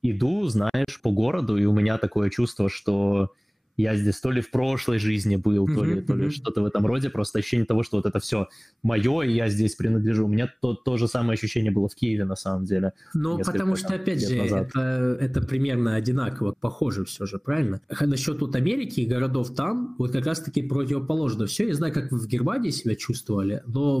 иду, знаешь, по городу, и у меня такое чувство, что я здесь то ли в прошлой жизни был, то ли, то ли что-то в этом роде, просто ощущение того, что вот это все мое, и я здесь принадлежу. У меня то, то же самое ощущение было в Киеве, на самом деле. Ну, потому что, опять же, это, это примерно одинаково, похоже все же, правильно? Насчет вот Америки и городов там, вот как раз-таки противоположно все. Я знаю, как вы в Германии себя чувствовали, но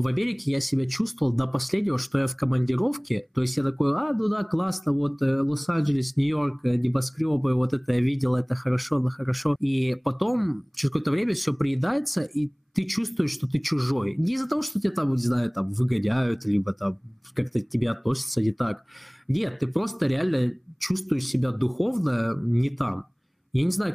в Америке я себя чувствовал до последнего, что я в командировке, то есть я такой, а, ну да, классно, вот э, Лос-Анджелес, Нью-Йорк, э, небоскребы, вот это я видел, это хорошо, ну хорошо. И потом, через какое-то время все приедается, и ты чувствуешь, что ты чужой. Не из-за того, что тебя там, не знаю, там выгоняют, либо там как-то к тебе относятся не так. Нет, ты просто реально чувствуешь себя духовно не там. Я не знаю,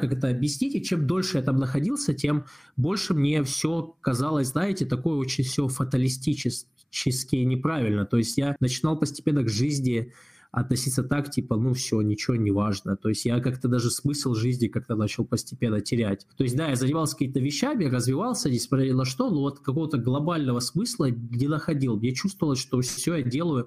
как это объяснить, и чем дольше я там находился, тем больше мне все казалось, знаете, такое очень все фаталистически неправильно. То есть я начинал постепенно к жизни относиться так, типа, ну все, ничего не важно. То есть я как-то даже смысл жизни как-то начал постепенно терять. То есть да, я занимался какими-то вещами, развивался, несмотря ни на что, но вот какого-то глобального смысла не находил. Мне чувствовалось, что все я делаю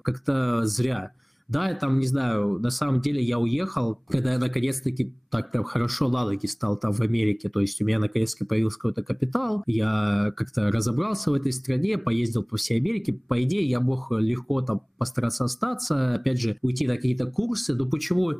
как-то зря. Да, я там, не знаю, на самом деле я уехал, когда я наконец-таки так прям хорошо на ноги стал там в Америке, то есть у меня наконец-таки появился какой-то капитал, я как-то разобрался в этой стране, поездил по всей Америке, по идее я мог легко там постараться остаться, опять же, уйти на какие-то курсы, но почему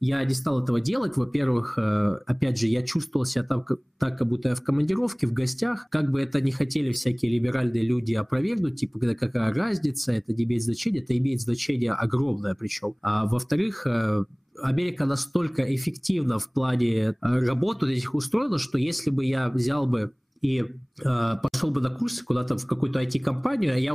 я не стал этого делать. Во-первых, э, опять же, я чувствовал себя там так, как будто я в командировке, в гостях. Как бы это не хотели всякие либеральные люди опровергнуть, типа, какая разница, это не имеет значения, это имеет значение огромное причем. А во-вторых, э, Америка настолько эффективна в плане э, работы этих устроена, что если бы я взял бы и э, пошел бы на курсы куда-то в какую-то IT-компанию, а я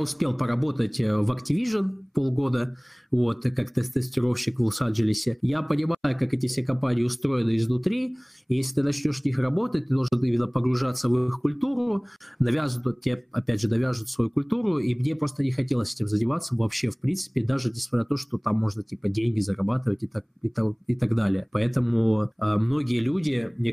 успел поработать в Activision полгода, вот, как тестировщик в Лос-Анджелесе. Я понимаю, как эти все компании устроены изнутри, и если ты начнешь в них работать, ты должен именно погружаться в их культуру, навязывают тебе, опять же, навяжут свою культуру, и мне просто не хотелось этим заниматься вообще, в принципе, даже несмотря на то, что там можно, типа, деньги зарабатывать и так, и так, и так далее. Поэтому э, многие люди, мне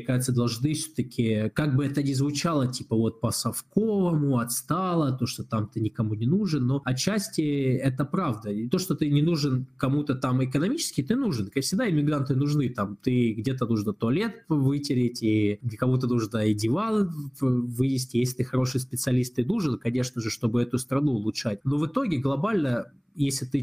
кажется, должны все-таки, как бы это ни звучало, типа, вот по совковому, отстало, то, что там ты никому не нужен, но отчасти это правда. И то, что ты не нужен кому-то там экономически, ты нужен. Как всегда, иммигранты нужны. Там ты где-то нужно туалет вытереть, и кому-то нужно и диван вынести. Если ты хороший специалист, ты нужен, конечно же, чтобы эту страну улучшать. Но в итоге глобально если ты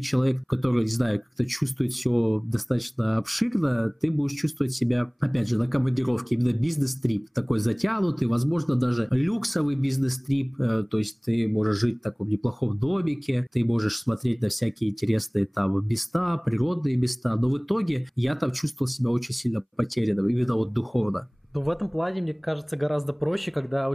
человек, который, не знаю, как-то чувствует все достаточно обширно, ты будешь чувствовать себя, опять же, на командировке, именно бизнес-трип, такой затянутый, возможно, даже люксовый бизнес-трип, э, то есть ты можешь жить в таком неплохом домике, ты можешь смотреть на всякие интересные там места, природные места, но в итоге я там чувствовал себя очень сильно потерянным, именно вот духовно. Ну, в этом плане, мне кажется, гораздо проще, когда у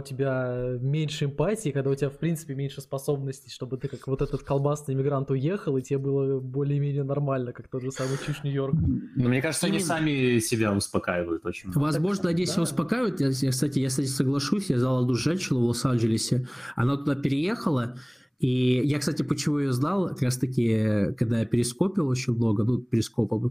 тебя меньше эмпатии, когда у тебя, в принципе, меньше способностей, чтобы ты как вот этот колбасный иммигрант уехал, и тебе было более-менее нормально, как тот же самый Чиш Нью-Йорк. Ну, мне кажется, они сами себя успокаивают очень. Возможно, они себя успокаивают. Я, кстати, я, кстати, соглашусь, я знал одну женщину в Лос-Анджелесе, она туда переехала, и я, кстати, почему ее знал, как раз таки, когда я перископил очень много, ну, перископом и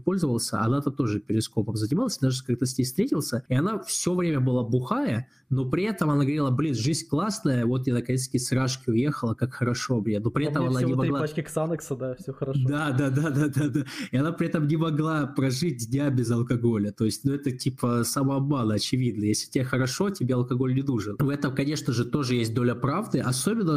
пользовался, она-то тоже перископом занималась, даже как-то с ней встретился, и она все время была бухая, но при этом она говорила, блин, жизнь классная, вот я наконец-таки с Рашки уехала, как хорошо, блин, но при этом она не могла... пачки Ксанекса, да, все хорошо. Да, да, да, да, да, да, и она при этом не могла прожить дня без алкоголя, то есть, ну, это типа самообман, очевидно, если тебе хорошо, тебе алкоголь не нужен. В этом, конечно же, тоже есть доля правды, особенно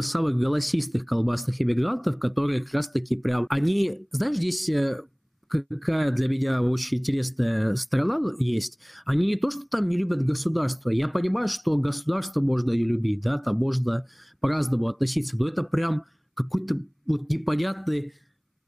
самых голосистых колбасных иммигрантов, которые как раз-таки прям... Они, знаешь, здесь э, какая для меня очень интересная сторона есть, они не то, что там не любят государство. Я понимаю, что государство можно не любить, да, там можно по-разному относиться, но это прям какой-то вот непонятный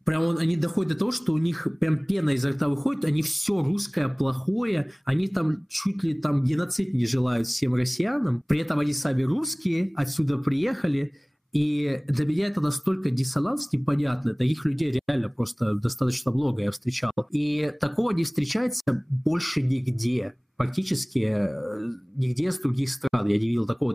прям он, они доходят до того, что у них прям пена изо рта выходит, они все русское плохое, они там чуть ли там геноцид не желают всем россиянам, при этом они сами русские, отсюда приехали, и для меня это настолько диссонанс непонятный. Таких людей реально просто достаточно много я встречал. И такого не встречается больше нигде практически э, нигде с других стран я не видел такого.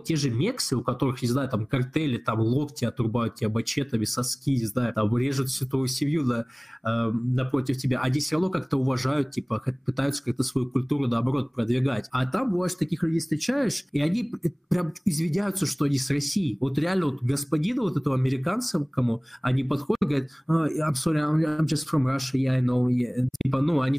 Те же мексы, у которых, не знаю, там картели, там локти отрубают тебя бачетами, соски, не знаю, там режут всю твою семью на, э, напротив тебя, они все равно как-то уважают, типа, пытаются как-то свою культуру, наоборот, продвигать. А там, бывает, таких людей встречаешь, и они прям извиняются, что они с России. Вот реально вот господину вот этого американца, кому они подходят, говорят, oh, I'm sorry, I'm just from Russia, yeah, I know. Yeah. Типа, ну, они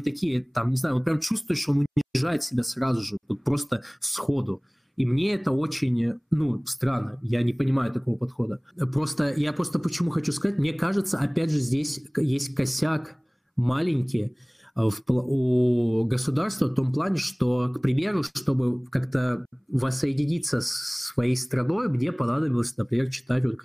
такие, там, не знаю, вот прям чувствуешь, что он унижает себя сразу же, вот просто сходу. И мне это очень, ну, странно. Я не понимаю такого подхода. Просто, я просто почему хочу сказать, мне кажется, опять же, здесь есть косяк маленький, в, у государства в том плане, что, к примеру, чтобы как-то воссоединиться с своей страной, мне понадобилось, например, читать вот как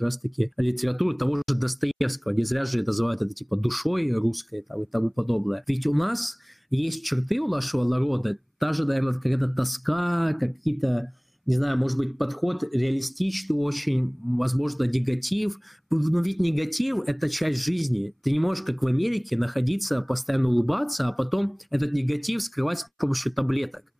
раз-таки литературу того же Достоевского. Не зря же называют это типа душой русской там, и тому подобное. Ведь у нас есть черты у нашего народа, та же, наверное, какая-то тоска, какие-то не знаю, может быть, подход реалистичный очень, возможно, негатив. Но ведь негатив – это часть жизни. Ты не можешь, как в Америке, находиться, постоянно улыбаться, а потом этот негатив скрывать с помощью таблеток.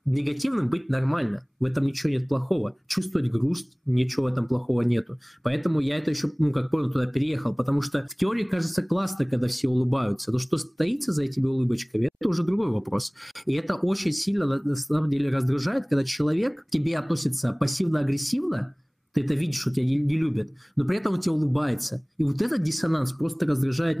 Негативным быть нормально. В этом ничего нет плохого. Чувствовать грусть, ничего в этом плохого нету. Поэтому я это еще, ну, как понял, туда переехал. Потому что в теории кажется классно, когда все улыбаются. Но что стоится за этими улыбочками, это уже другой вопрос. И это очень сильно, на самом деле, раздражает, когда человек к тебе относится пассивно-агрессивно, ты это видишь, что тебя не, любят, но при этом он тебе улыбается. И вот этот диссонанс просто раздражает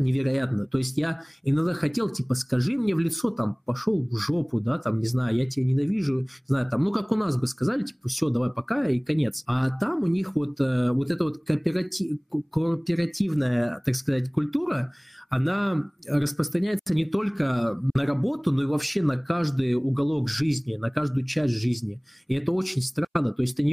невероятно. То есть я иногда хотел, типа, скажи мне в лицо, там, пошел в жопу, да, там, не знаю, я тебя ненавижу, не знаю, там, ну, как у нас бы сказали, типа, все, давай пока и конец. А там у них вот, э, вот эта вот кооператив, кооперативная, так сказать, культура, она распространяется не только на работу, но и вообще на каждый уголок жизни, на каждую часть жизни. И это очень странно. То есть ты не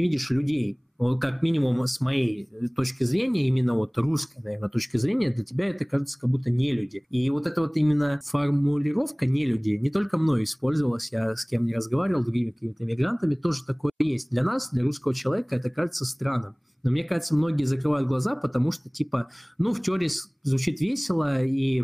видишь людей. Как минимум с моей точки зрения, именно вот русской, наверное, точки зрения, для тебя это кажется как будто не люди. И вот эта вот именно формулировка не люди не только мной использовалась, я с кем не разговаривал, другими какими-то мигрантами, тоже такое есть. Для нас, для русского человека, это кажется странным. Но мне кажется, многие закрывают глаза, потому что, типа, ну, в теории звучит весело, и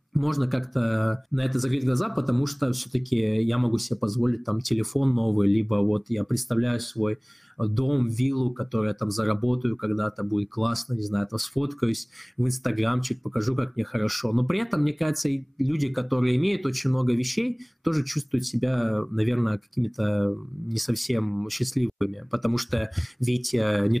можно как-то на это закрыть глаза, потому что все-таки я могу себе позволить там телефон новый, либо вот я представляю свой дом, виллу, которую я там заработаю когда-то, будет классно, не знаю, там сфоткаюсь в инстаграмчик, покажу, как мне хорошо. Но при этом, мне кажется, и люди, которые имеют очень много вещей, тоже чувствуют себя, наверное, какими-то не совсем счастливыми, потому что ведь э, не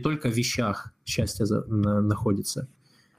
только в вещах счастье находится.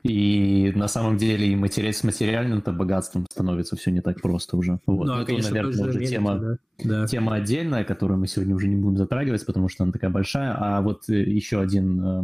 И на самом деле и матери... с материальным-то богатством становится все не так просто уже. Вот. Ну, а, это, конечно, наверное, уже тема, да. Да. тема отдельная, которую мы сегодня уже не будем затрагивать, потому что она такая большая. А вот э, еще один, э,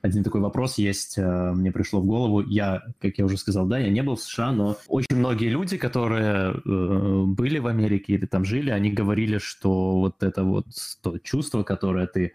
один такой вопрос есть, э, мне пришло в голову. Я, как я уже сказал, да, я не был в США, но очень многие люди, которые были в Америке или там жили, они говорили, что вот это вот то чувство, которое ты Э,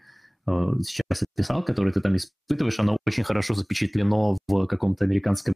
сейчас описал, которое ты там испытываешь, оно очень хорошо запечатлено в каком-то американском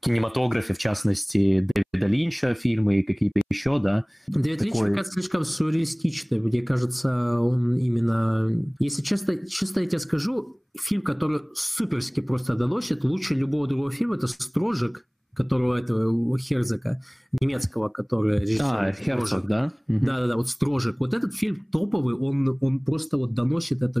кинематографе, в частности, Дэвида Линча фильмы и какие-то еще, да. Дэвид Такой... Линч, кажется, слишком сюрреалистичный. Мне кажется, он именно... Если честно, честно я тебе скажу, фильм, который суперски просто доносит, лучше любого другого фильма, это «Строжик», которого этого Херзека, немецкого, который режиссер. А, Херцог, да? Да-да-да, вот Строжек. Вот этот фильм топовый, он, он просто вот доносит это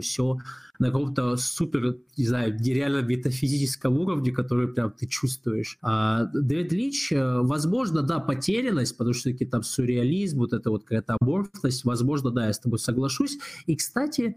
все на каком-то супер, не знаю, реально метафизическом уровне, который прям ты чувствуешь. А Дэвид Линч, э, возможно, да, потерянность, потому что таки там сюрреализм, вот эта вот какая-то аморфность, возможно, да, я с тобой соглашусь. И, кстати,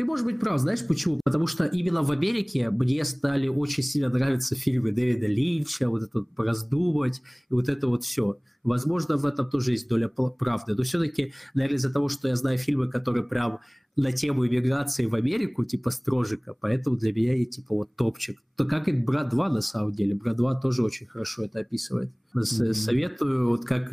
ты можешь быть прав, знаешь почему? Потому что именно в Америке мне стали очень сильно нравиться фильмы Дэвида Линча, вот это вот раздумать, и вот это вот все. Возможно, в этом тоже есть доля правды. Но все-таки, наверное, из-за того, что я знаю фильмы, которые прям на тему иммиграции в Америку, типа Строжика, поэтому для меня и типа вот топчик. То как и Брат 2 на самом деле. Брат 2 тоже очень хорошо это описывает. Mm-hmm. Советую, вот как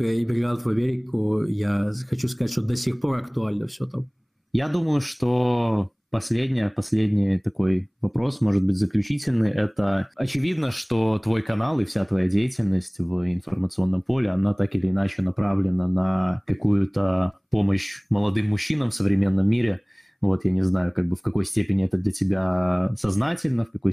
иммигрант в Америку, я хочу сказать, что до сих пор актуально все там. Я думаю, что последний, последний такой вопрос, может быть, заключительный. Это очевидно, что твой канал и вся твоя деятельность в информационном поле, она так или иначе направлена на какую-то помощь молодым мужчинам в современном мире. Вот, я не знаю, как бы в какой степени это для тебя сознательно, в какой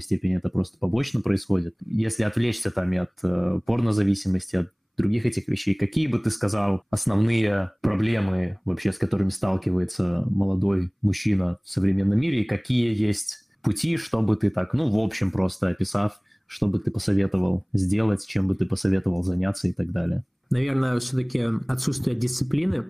степени это просто побочно происходит. Если отвлечься там и от э, порнозависимости, от других этих вещей. Какие бы ты сказал основные проблемы вообще, с которыми сталкивается молодой мужчина в современном мире, и какие есть пути, чтобы ты так, ну, в общем, просто описав, что бы ты посоветовал сделать, чем бы ты посоветовал заняться и так далее? Наверное, все-таки отсутствие дисциплины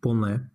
полное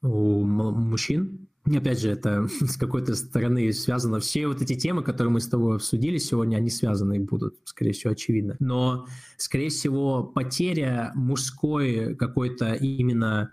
у мужчин, Опять же, это с какой-то стороны связано. Все вот эти темы, которые мы с тобой обсудили сегодня, они связаны будут, скорее всего, очевидно. Но, скорее всего, потеря мужской какой-то именно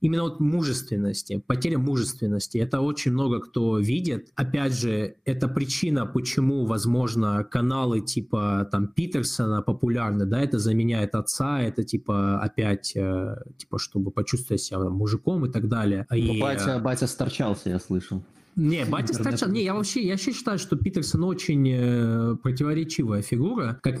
именно вот мужественности, потеря мужественности. Это очень много кто видит. Опять же, это причина, почему, возможно, каналы типа там Питерсона популярны, да, это заменяет отца, это типа опять, э, типа, чтобы почувствовать себя мужиком и так далее. Ну, и, батя, батя сторчался, я слышал. Не, батя сторчал. Не, я вообще, я вообще считаю, что Питерсон очень э, противоречивая фигура, как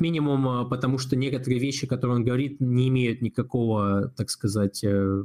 минимум, э, потому что некоторые вещи, которые он говорит, не имеют никакого, так сказать, э,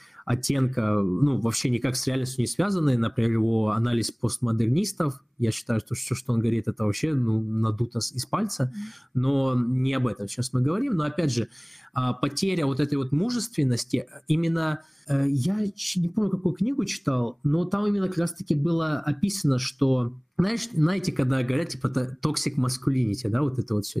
оттенка, ну, вообще никак с реальностью не связаны. Например, его анализ постмодернистов, я считаю, что все, что он говорит, это вообще ну, надуто из пальца, но не об этом сейчас мы говорим. Но, опять же, а, потеря вот этой вот мужественности, именно, э, я не помню, какую книгу читал, но там именно как раз-таки было описано, что знаешь, знаете, когда говорят, типа, toxic masculinity, да, вот это вот все,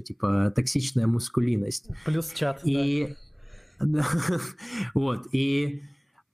типа, токсичная мускулинность. Плюс чат, и, да. вот, и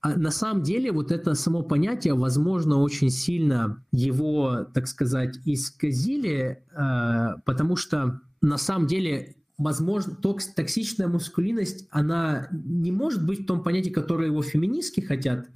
на самом деле вот это само понятие, возможно, очень сильно его, так сказать, исказили, э, потому что на самом деле возможно, токс, токсичная мускулинность, она не может быть в том понятии, которое его феминистки хотят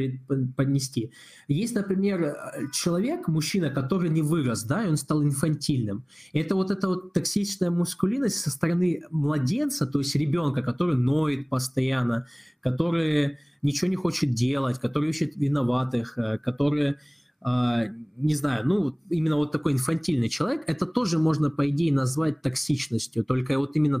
поднести. Есть, например, человек, мужчина, который не вырос, да, и он стал инфантильным. Это вот эта вот токсичная мускулинность со стороны младенца, то есть ребенка, который ноет постоянно, который ничего не хочет делать, который ищет виноватых, э, который а, не знаю, ну, именно вот такой инфантильный человек, это тоже можно, по идее, назвать токсичностью, только вот именно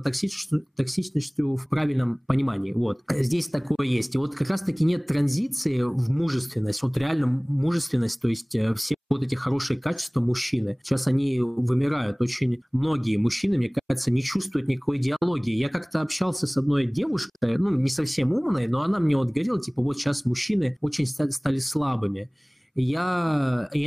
токсичностью, токсичностью в правильном понимании. Вот. Здесь такое есть. И вот как раз-таки нет транзиции в мужественность, вот реально мужественность, то есть э, все вот эти хорошие качества мужчины. Сейчас они вымирают. Очень многие мужчины, мне кажется, не чувствуют никакой идеологии. Я как-то общался с одной девушкой, ну, не совсем умной, но она мне вот говорила, типа, вот сейчас мужчины очень стали слабыми я, и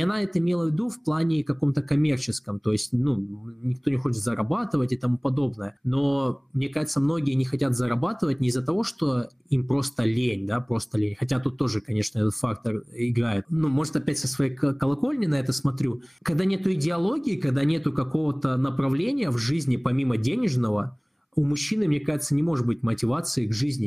она это имела в виду в плане каком-то коммерческом, то есть, ну, никто не хочет зарабатывать и тому подобное, но, мне кажется, многие не хотят зарабатывать не из-за того, что им просто лень, да, просто лень, хотя тут тоже, конечно, этот фактор играет. Ну, может, опять со своей колокольни на это смотрю. Когда нету идеологии, когда нету какого-то направления в жизни помимо денежного, у мужчины, мне кажется, не может быть мотивации к жизни.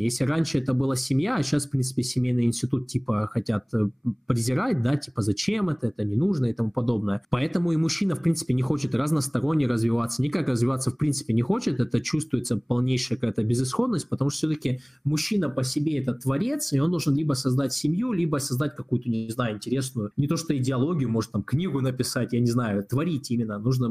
Если раньше это была семья, а сейчас, в принципе, семейный институт типа хотят э, презирать, да, типа зачем это, это не нужно и тому подобное. Поэтому и мужчина, в принципе, не хочет разносторонне развиваться, никак развиваться, в принципе, не хочет. Это чувствуется полнейшая какая-то безысходность, потому что все-таки мужчина по себе это творец, и он должен либо создать семью, либо создать какую-то, не знаю, интересную, не то что идеологию, может там книгу написать, я не знаю, творить именно. Нужно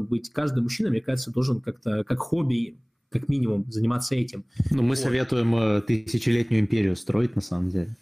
быть, каждый мужчина, мне кажется, должен как-то, как хобби как минимум заниматься этим. Ну, мы вот. советуем э, тысячелетнюю империю строить, на самом деле.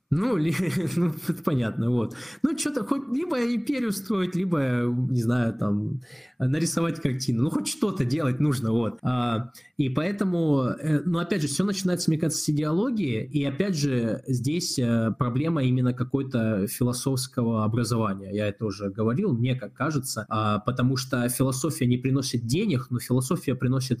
Ну, ли, ну, это понятно, вот. Ну, что-то, хоть либо империю строить, либо, не знаю, там, нарисовать картину. Ну, хоть что-то делать нужно, вот. А, и поэтому, э, ну, опять же, все начинается, мне кажется, с идеологии, и, опять же, здесь э, проблема именно какой-то философского образования. Я это уже говорил, мне как кажется, а, потому что философия не приносит денег, но философия приносит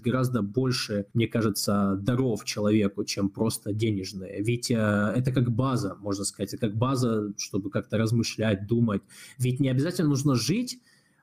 гораздо больше, мне кажется, даров человеку, чем просто денежные. Ведь э, это как база, можно сказать, как база, чтобы как-то размышлять, думать. Ведь не обязательно нужно жить,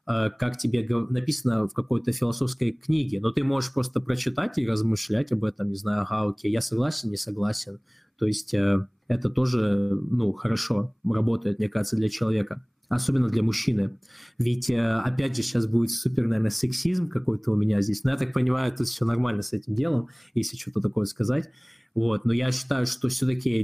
э, как тебе написано в какой-то философской книге, но ты можешь просто прочитать и размышлять об этом, не знаю, ага, окей, я согласен, не согласен. То есть э, это тоже, ну, хорошо работает, мне кажется, для человека особенно для мужчины. Ведь, э, опять же, сейчас будет супер, наверное, сексизм какой-то у меня здесь. Но я так понимаю, тут все нормально с этим делом, если что-то такое сказать. Вот. Но я считаю, что все-таки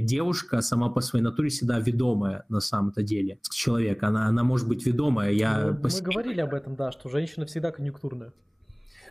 девушка сама по своей натуре всегда ведомая на самом-то деле. Человек, она, она может быть ведомая. Я ну, Мы говорили об этом, да, что женщина всегда конъюнктурная.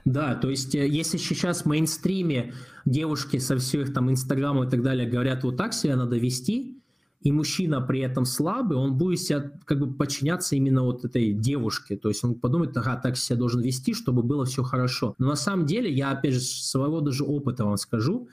Да, то есть э, если сейчас в мейнстриме девушки со всех там инстаграмов и так далее говорят, вот так себя надо вести, и мужчина при этом слабый, он будет себя как бы подчиняться именно вот этой девушке. То есть он подумает, ага, так себя должен вести, чтобы было все хорошо. Но на самом деле, я опять же своего даже опыта вам скажу,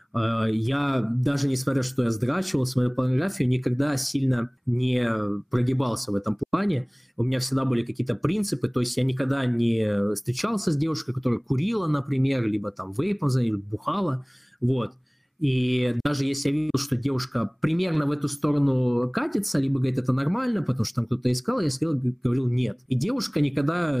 я даже несмотря, что я сдрачивал свою порнографию, никогда сильно не прогибался в этом плане. У меня всегда были какие-то принципы, то есть я никогда не встречался с девушкой, которая курила, например, либо там вейпом или бухала, вот. И даже если я видел, что девушка примерно в эту сторону катится, либо говорит, это нормально, потому что там кто-то искал, я сказал, говорил нет. И девушка никогда,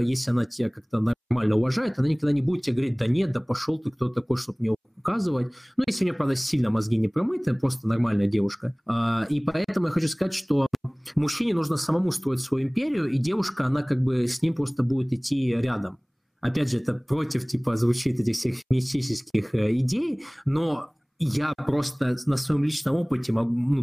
если она тебя как-то нормально уважает, она никогда не будет тебе говорить, да нет, да пошел ты, кто такой, чтобы мне указывать. Ну, если у нее, правда, сильно мозги не промыты, просто нормальная девушка. А, и поэтому я хочу сказать, что мужчине нужно самому строить свою империю, и девушка, она как бы с ним просто будет идти рядом. Опять же, это против, типа, звучит этих всех мистических э, идей, но я просто на своем личном опыте ну,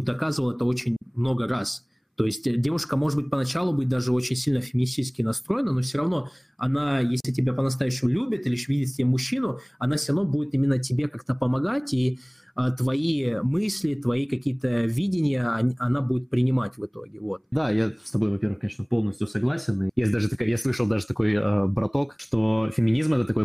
доказывал это очень много раз. То есть девушка может быть поначалу быть даже очень сильно феминистически настроена, но все равно она, если тебя по-настоящему любит или видит тебе мужчину, она все равно будет именно тебе как-то помогать, и а, твои мысли, твои какие-то видения, она будет принимать в итоге. Вот. Да, я с тобой, во-первых, конечно, полностью согласен. Есть даже такая, я слышал даже такой э, браток, что феминизм это такой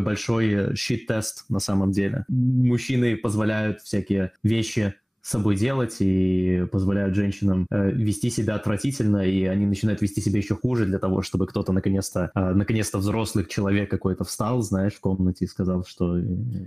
большой щит-тест на самом деле. Мужчины позволяют всякие вещи с собой делать и позволяют женщинам э, вести себя отвратительно, и они начинают вести себя еще хуже для того, чтобы кто-то наконец-то, э, наконец-то взрослый человек какой-то встал, знаешь, в комнате и сказал, что э,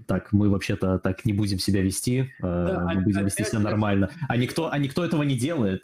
так, мы вообще-то так не будем себя вести, э, да, мы будем вести себя нормально. А никто, а никто этого не делает.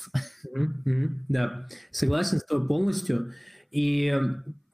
Да, согласен с тобой полностью. И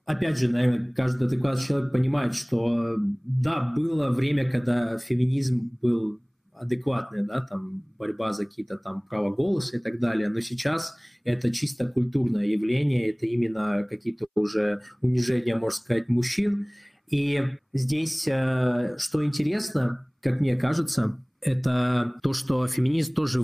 опять же, наверное, каждый адекватный человек понимает, что да, было время, когда феминизм был адекватная, да, там борьба за какие-то там права голоса и так далее, но сейчас это чисто культурное явление, это именно какие-то уже унижения, можно сказать, мужчин. И здесь, э, что интересно, как мне кажется, это то, что феминизм тоже,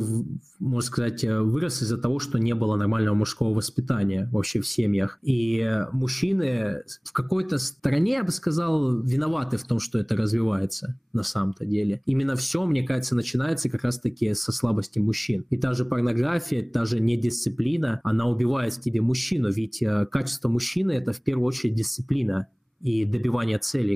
можно сказать, э, вырос из-за того, что не было нормального мужского воспитания вообще в семьях. И мужчины в какой-то стороне, я бы сказал, виноваты в том, что это развивается на самом-то деле. Именно все, мне кажется, начинается как раз-таки со слабости мужчин. И та же порнография, та же недисциплина, она убивает в тебе мужчину, ведь э, качество мужчины — это в первую очередь дисциплина и добивания целей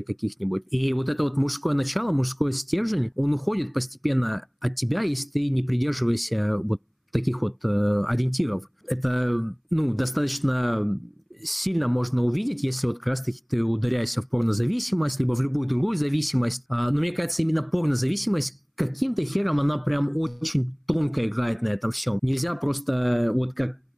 каких-нибудь. И вот это вот мужское начало, мужской стержень, он уходит постепенно от тебя, если ты не придерживаешься вот таких вот э, ориентиров. Это, ну, достаточно сильно можно увидеть, если вот как раз-таки ты ударяешься в порнозависимость, либо в любую другую зависимость. А, но мне кажется, именно порнозависимость каким-то хером она прям очень тонко играет на этом всем. Нельзя просто вот как...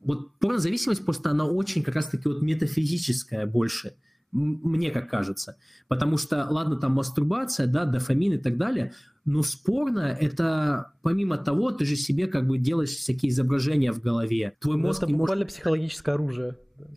Вот порнозависимость просто она очень как раз-таки вот метафизическая больше мне как кажется. Потому что, ладно, там мастурбация, да, дофамин и так далее, но спорно это, помимо того, ты же себе как бы делаешь всякие изображения в голове. Твой ну, мозг это буквально может... психологическое оружие.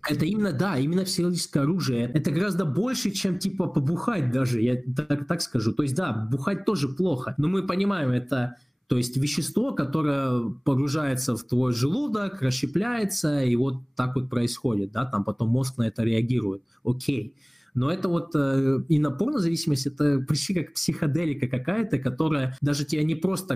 Это именно, да, именно психологическое оружие. Это гораздо больше, чем типа побухать даже, я так, так скажу. То есть, да, бухать тоже плохо, но мы понимаем, это то есть вещество, которое погружается в твой желудок, расщепляется, и вот так вот происходит, да, там потом мозг на это реагирует. Окей. Но это вот э, и на порнозависимость, это почти как психоделика какая-то, которая даже тебя не просто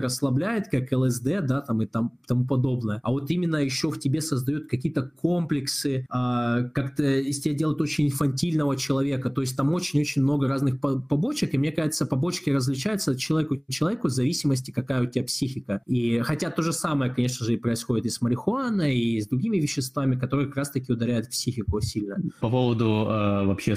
расслабляет, как ЛСД, да, там и там, тому подобное, а вот именно еще в тебе создает какие-то комплексы, э, как-то из тебя делает очень инфантильного человека, то есть там очень-очень много разных побочек, и мне кажется, побочки различаются от человека к человеку в зависимости, какая у тебя психика. И хотя то же самое, конечно же, и происходит и с марихуаной, и с другими веществами, которые как раз-таки ударяют психику сильно. По поводу э, вообще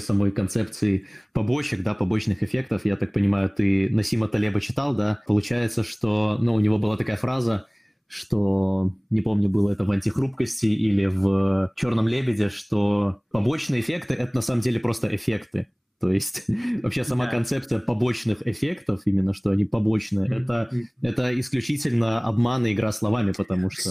самой концепции побочек, да, побочных эффектов. Я так понимаю, ты Насима Талеба читал, да? Получается, что, ну, у него была такая фраза, что, не помню, было это в «Антихрупкости» или в «Черном лебеде», что побочные эффекты — это на самом деле просто эффекты. То есть вообще сама да. концепция побочных эффектов, именно что они побочные, mm-hmm. это, это исключительно обман и игра словами, потому что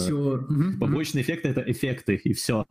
все. побочные mm-hmm. эффекты — это эффекты, и все.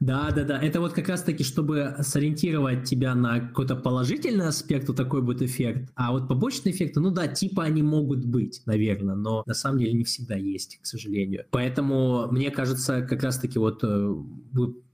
Да-да-да, это вот как раз-таки, чтобы сориентировать тебя на какой-то положительный аспект, вот такой будет эффект, а вот побочные эффекты, ну да, типа они могут быть, наверное, но на самом деле не всегда есть, к сожалению. Поэтому мне кажется, как раз-таки вот э,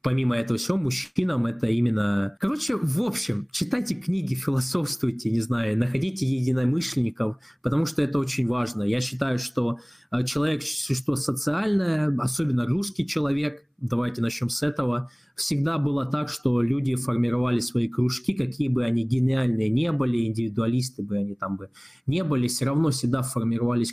помимо этого всего, мужчинам это именно... Короче, в общем, читайте книги, философствуйте, не знаю, находите единомышленников, потому что это очень важно. Я считаю, что э, человек – существо социальное, особенно русский человек, давайте начнем с этого – всегда было так, что люди формировали свои кружки, какие бы они гениальные не были, индивидуалисты бы они там бы не были, все равно всегда формировались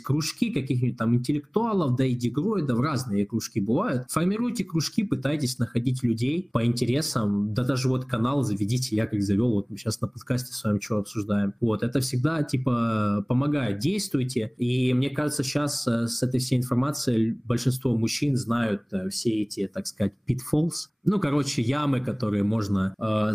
кружки каких-нибудь там интеллектуалов, да и дегроидов, разные кружки бывают. Формируйте кружки, пытайтесь находить людей по интересам, да даже вот канал заведите, я как завел, вот мы сейчас на подкасте с вами что обсуждаем. Вот, это всегда типа помогает, действуйте. И мне кажется, сейчас э, с этой всей информацией большинство мужчин знают э, все эти, так сказать, pitfalls, ну, короче, ямы, которые можно э,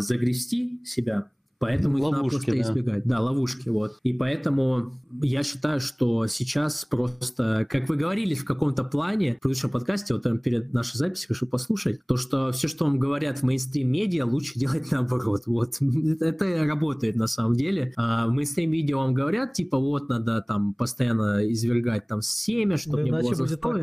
загрести себя Поэтому ловушки, их надо просто да. избегать. Да, ловушки, вот. И поэтому я считаю, что сейчас просто, как вы говорили в каком-то плане, в предыдущем подкасте, вот перед нашей записью, хочу послушать, то, что все, что вам говорят в мейнстрим-медиа, лучше делать наоборот. Вот. Это работает на самом деле. А в мейнстрим-видео вам говорят, типа, вот, надо там постоянно извергать там семя, чтобы да, не иначе было будет так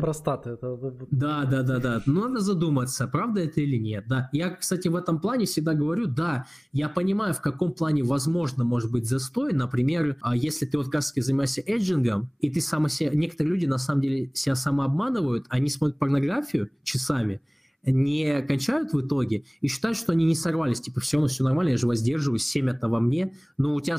простаты. Это... Да, да, да, да. Но надо задуматься, правда это или нет. Да. Я, кстати, в этом плане всегда говорю, да, я понимаю, в каком плане возможно может быть застой. Например, а если ты вот как раз занимаешься эджингом, и ты сам себя... Некоторые люди на самом деле себя самообманывают, они смотрят порнографию часами, не кончают в итоге и считают, что они не сорвались. Типа, все, ну все нормально, я же воздерживаюсь, семя это во мне. Но у тебя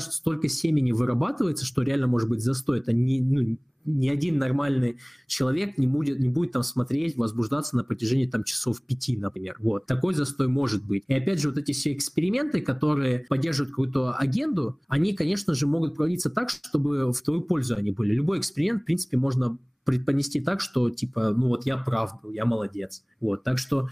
столько семени вырабатывается, что реально может быть застой. Это не, ну, ни один нормальный человек не будет, не будет там смотреть, возбуждаться на протяжении там часов пяти, например. Вот. Такой застой может быть. И опять же, вот эти все эксперименты, которые поддерживают какую-то агенду, они, конечно же, могут проводиться так, чтобы в твою пользу они были. Любой эксперимент, в принципе, можно предпонести так, что типа, ну вот я прав был, я молодец. Вот. Так что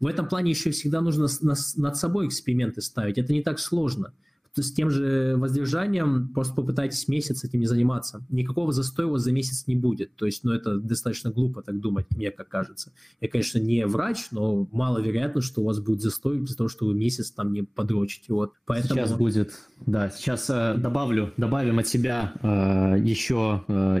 в этом плане еще всегда нужно над собой эксперименты ставить. Это не так сложно с тем же воздержанием просто попытайтесь месяц этим не заниматься. Никакого застоя у вас за месяц не будет. То есть, ну, это достаточно глупо так думать, мне как кажется. Я, конечно, не врач, но маловероятно, что у вас будет застой из-за того, что вы месяц там не подрочите. Вот. Поэтому... Сейчас будет, да, сейчас э, добавлю, добавим от себя э, еще э,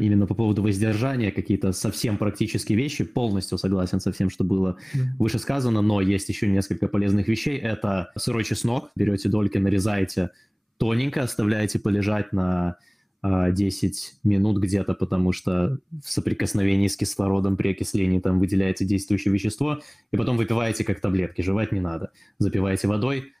именно по поводу воздержания какие-то совсем практические вещи. Полностью согласен со всем, что было mm. выше сказано, но есть еще несколько полезных вещей. Это сырой чеснок, берете дольки, нарезаете, тоненько оставляете полежать на 10 а, минут где-то, потому что в соприкосновении с кислородом при окислении там выделяется действующее вещество, и потом выпиваете как таблетки, жевать не надо. Запиваете водой,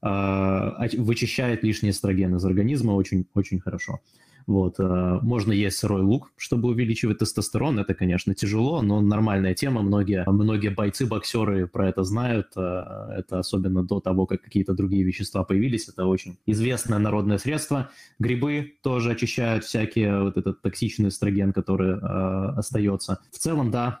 а, вычищает лишний эстроген из организма очень-очень хорошо. Вот. Э, можно есть сырой лук, чтобы увеличивать тестостерон. Это, конечно, тяжело, но нормальная тема. Многие, многие бойцы, боксеры про это знают. Э, это особенно до того, как какие-то другие вещества появились. Это очень известное народное средство. Грибы тоже очищают всякие вот этот токсичный эстроген, который э, остается. В целом, да,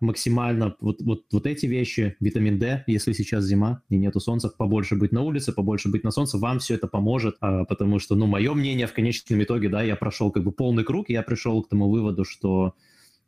максимально вот, вот, вот эти вещи, витамин D, если сейчас зима и нету солнца, побольше быть на улице, побольше быть на солнце, вам все это поможет, э, потому что, ну, мое мнение в конечном итоге, да, я прошел как бы полный круг, и я пришел к тому выводу, что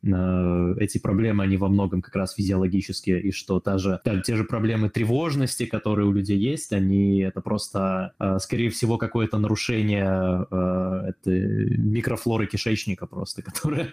эти проблемы, они во многом как раз физиологические, и что та же, та, те же проблемы тревожности, которые у людей есть, они это просто, э, скорее всего, какое-то нарушение э, это микрофлоры кишечника просто, которое...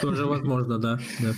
Тоже возможно, да. да.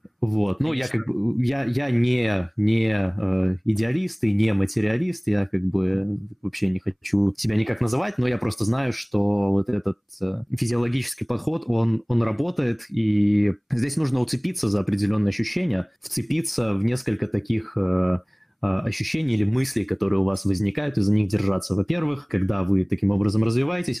Вот, ну я как бы я я не не э, идеалист и не материалист, я как бы вообще не хочу себя никак называть, но я просто знаю, что вот этот э, физиологический подход он он работает, и здесь нужно уцепиться за определенные ощущения, вцепиться в несколько таких э, э ощущений или мыслей, которые у вас возникают, и за них держаться. Во-первых, когда вы таким образом развиваетесь,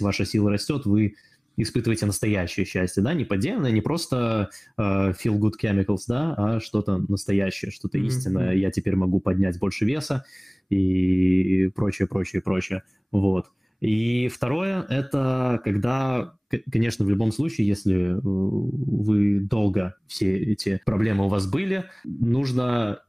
ваша сила растет, вы испытываете настоящее счастье, да, не поддельное, не просто э, feel good chemicals, да, а что-то настоящее, что-то mm-hmm. истинное. Я теперь могу поднять больше веса и прочее, прочее, прочее. Вот. И второе, это когда, конечно, в любом случае, если вы долго все эти проблемы у вас были, нужно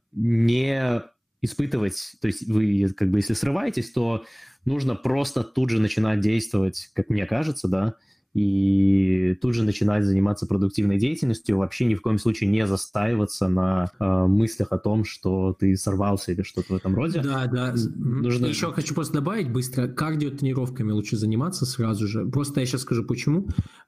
не испытывать, то есть вы как бы если срываетесь, то нужно просто тут же начинать действовать, как мне кажется, да, и тут же начинать заниматься продуктивной деятельностью, вообще ни в коем случае не застаиваться на э, мыслях о том, что ты сорвался или что-то в этом роде. Да, да. Нужно... Еще хочу просто добавить быстро, кардиотренировками лучше заниматься сразу же. Просто я сейчас скажу почему.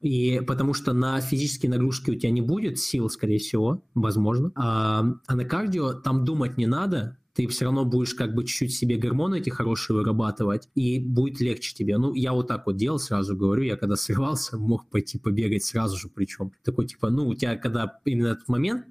И потому что на физические нагрузки у тебя не будет сил, скорее всего, возможно. А, а на кардио там думать не надо, ты все равно будешь как бы чуть-чуть себе гормоны эти хорошие вырабатывать, и будет легче тебе. Ну, я вот так вот делал, сразу говорю, я когда срывался, мог пойти побегать сразу же причем. Такой, типа, ну, у тебя когда именно этот момент,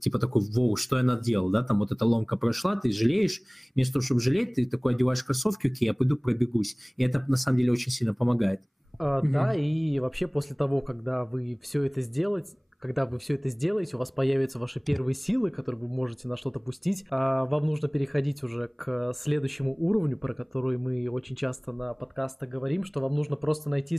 типа такой, воу, что я наделал, да, там вот эта ломка прошла, ты жалеешь, вместо того, чтобы жалеть, ты такой одеваешь кроссовки, окей, я пойду пробегусь. И это на самом деле очень сильно помогает. А, угу. Да, и вообще после того, когда вы все это сделаете, когда вы все это сделаете, у вас появятся ваши первые силы, которые вы можете на что-то пустить, а вам нужно переходить уже к следующему уровню, про который мы очень часто на подкастах говорим, что вам нужно просто найти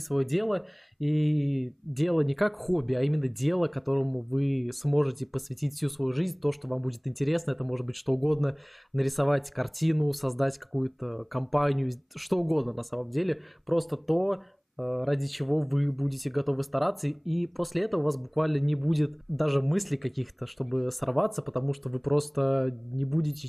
свое дело, и дело не как хобби, а именно дело, которому вы сможете посвятить всю свою жизнь, то, что вам будет интересно, это может быть что угодно, нарисовать картину, создать какую-то компанию, что угодно на самом деле, просто то, ради чего вы будете готовы стараться, и после этого у вас буквально не будет даже мыслей каких-то, чтобы сорваться, потому что вы просто не будете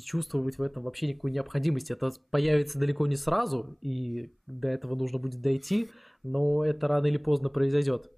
чувствовать в этом вообще никакой необходимости. Это появится далеко не сразу, и до этого нужно будет дойти, но это рано или поздно произойдет.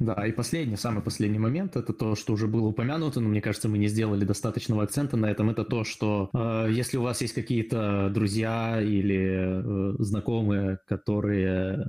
Да, и последний, самый последний момент, это то, что уже было упомянуто, но мне кажется, мы не сделали достаточного акцента на этом, это то, что э, если у вас есть какие-то друзья или э, знакомые, которые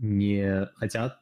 не хотят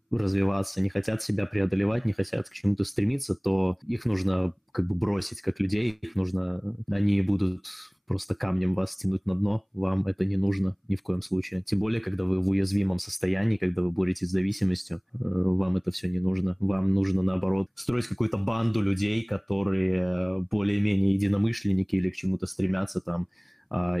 развиваться, не хотят себя преодолевать, не хотят к чему-то стремиться, то их нужно как бы бросить как людей, их нужно, они будут просто камнем вас тянуть на дно, вам это не нужно ни в коем случае. Тем более, когда вы в уязвимом состоянии, когда вы боретесь с зависимостью, э, вам это все не нужно. Вам нужно, наоборот, строить какую-то банду людей, которые более-менее единомышленники или к чему-то стремятся там, а,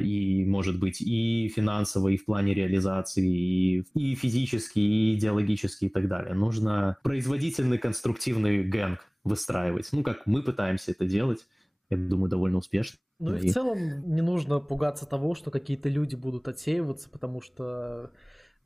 и, может быть, и финансово, и в плане реализации, и, и физически, и идеологически, и так далее. Нужно производительный, конструктивный гэнг выстраивать. Ну, как мы пытаемся это делать, я думаю, довольно успешно. Ну и в целом не нужно пугаться того, что какие-то люди будут отсеиваться, потому что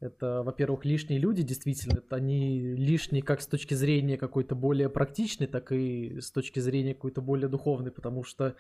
это, во-первых, лишние люди, действительно, это они лишние как с точки зрения какой-то более практичной, так и с точки зрения какой-то более духовной, потому что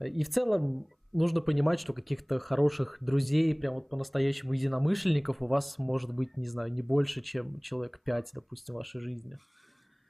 э, и в целом нужно понимать, что каких-то хороших друзей, прям вот по-настоящему единомышленников у вас может быть, не знаю, не больше, чем человек пять, допустим, в вашей жизни.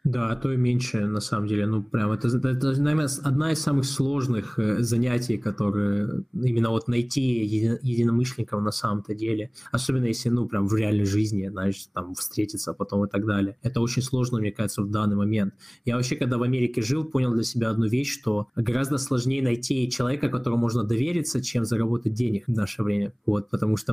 Да, а то и меньше, на самом деле. Ну, прям это, это, наверное, одна из самых сложных э, занятий, которые именно вот найти еди, единомышленников на самом-то деле. Особенно если, ну, прям в реальной жизни, знаешь, там встретиться потом и так далее. Это очень сложно, мне кажется, в данный момент. Я вообще, когда в Америке жил, понял для себя одну вещь, что гораздо сложнее найти человека, которому можно довериться, чем заработать денег в наше время. Вот, потому что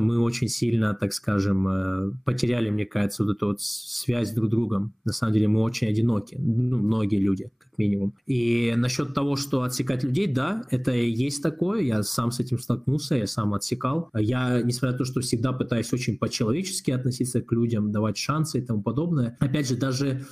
мы очень сильно, так скажем, э, потеряли, мне кажется, вот эту вот связь друг с другом. На самом деле мы очень одиноки, ну, многие люди, как минимум. И насчет того, что отсекать людей, да, это есть такое, я сам с этим столкнулся, я сам отсекал. Я, несмотря на то, что всегда пытаюсь очень по-человечески относиться к людям, давать шансы и тому подобное, опять же, даже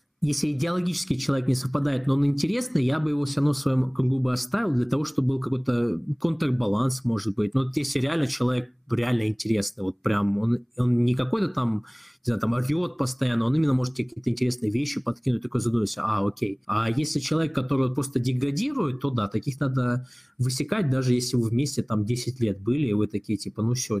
если идеологически человек не совпадает, но он интересный, я бы его все равно в своем кругу бы оставил для того, чтобы был какой-то контрбаланс, может быть. Но вот если реально человек реально интересный, вот прям он, он не какой-то там, не знаю, там орет постоянно, он именно может тебе какие-то интересные вещи подкинуть, такой задумайся, а, окей. А если человек, который просто деградирует, то да, таких надо высекать, даже если вы вместе там 10 лет были, и вы такие, типа, ну все,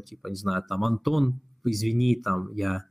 типа, не знаю, там, Антон, извини, там, я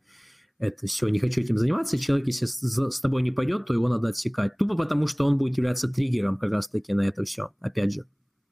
это все, не хочу этим заниматься. Человек, если с, тобой не пойдет, то его надо отсекать. Тупо потому, что он будет являться триггером как раз-таки на это все, опять же.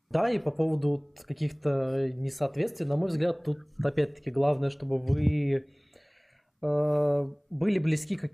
Да, и по поводу каких-то несоответствий, на мой взгляд, тут опять-таки главное, чтобы вы э, были близки к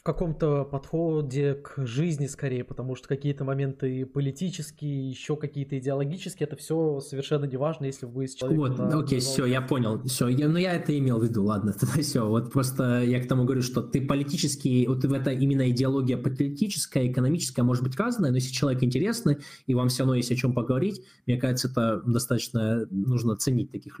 в каком-то подходе к жизни скорее, потому что какие-то моменты политические, еще какие-то идеологические, это все совершенно не важно, если вы с человеком... Вот, окей, все, я понял, все, я, ну я это имел в виду, ладно, тогда все, вот просто я к тому говорю, что ты политический, вот в это именно идеология политическая, экономическая может быть разная, но если человек интересный, и вам все равно есть о чем поговорить, мне кажется, это достаточно нужно ценить таких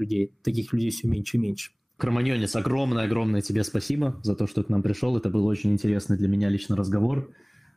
людей, таких людей все меньше и меньше. Кроманьонис, огромное-огромное тебе спасибо за то, что к нам пришел. Это был очень интересный для меня лично разговор.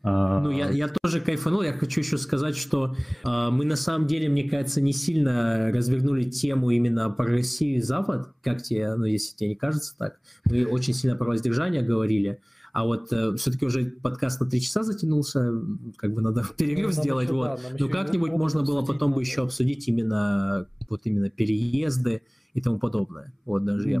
А, ну, я, я тоже кайфанул. Я хочу еще сказать, что э, мы на самом деле, мне кажется, не сильно развернули тему именно про Россию и Запад, как тебе, ну, если тебе не кажется так. Мы очень сильно про воздержание говорили. А вот э, все-таки уже подкаст на три часа затянулся, как бы надо перерыв ну, сделать. Еще, вот. Да, Но как-нибудь можно было потом бы еще обсудить именно вот именно переезды, и тому подобное. Вот даже я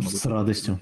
могу... С радостью.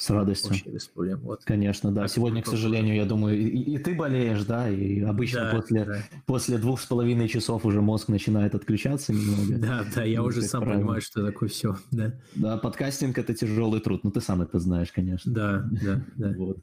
С радостью. Вообще без проблем. Вот. Конечно, да. Сегодня, к сожалению, я думаю, и, и ты болеешь, да, и обычно да, после, да. после двух с половиной часов уже мозг начинает отключаться немного. Да, да, я уже сам понимаю, что такое все, да. Да, подкастинг это тяжелый труд, ну ты сам это знаешь, конечно. Да, да, да. Вот.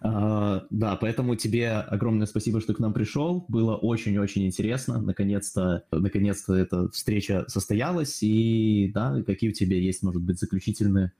А, да, поэтому тебе огромное спасибо, что к нам пришел. Было очень-очень интересно. Наконец-то, наконец-то эта встреча состоялась. И да, какие у тебя есть, может быть, заключительные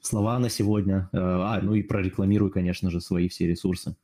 слова на сегодня? А, ну и прорекламируй, конечно же, свои все ресурсы.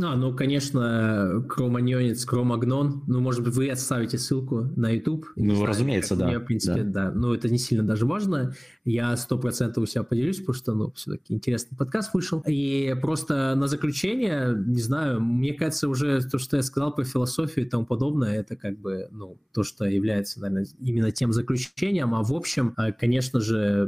А, ну, конечно, Кроманьонец, Кромагнон. Ну, может быть, вы оставите ссылку на YouTube. Ну, знаю, разумеется, да. Мне, в принципе, да. да. Ну, это не сильно даже важно. Я сто процентов у себя поделюсь, потому что, ну, все-таки интересный подкаст вышел. И просто на заключение, не знаю, мне кажется, уже то, что я сказал про философию и тому подобное, это как бы, ну, то, что является, наверное, именно тем заключением. А в общем, э, конечно же,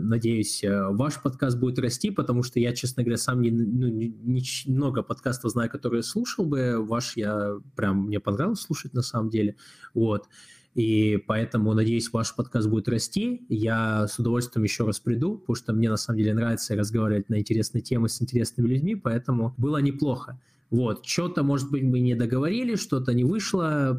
надеюсь, э, ваш подкаст будет расти, потому что я, честно говоря, сам не, ну, не, не много подкастов знаю, которые слушал бы, ваш я прям, мне понравилось слушать на самом деле, вот. И поэтому, надеюсь, ваш подкаст будет расти. Я с удовольствием еще раз приду, потому что мне на самом деле нравится разговаривать на интересные темы с интересными людьми, поэтому было неплохо. Вот, что-то, может быть, мы не договорили, что-то не вышло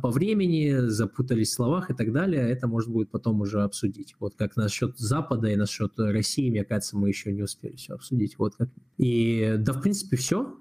по времени, запутались в словах и так далее. Это, может, будет потом уже обсудить. Вот как насчет Запада и насчет России, мне кажется, мы еще не успели все обсудить. Вот как. И да, в принципе, все.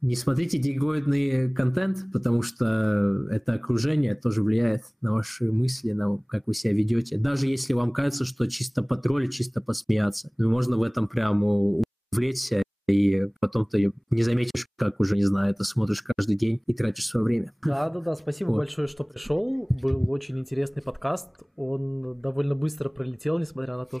Не смотрите дигоидный контент, потому что это окружение тоже влияет на ваши мысли, на как вы себя ведете. Даже если вам кажется, что чисто потроллить, чисто посмеяться. Ну, можно в этом прям увлечься и потом ты не заметишь, как уже, не знаю, это смотришь каждый день и тратишь свое время. Да-да-да, спасибо вот. большое, что пришел. Был очень интересный подкаст. Он довольно быстро пролетел, несмотря на то,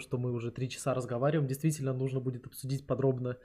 что мы уже три часа разговариваем. Действительно, нужно будет обсудить подробно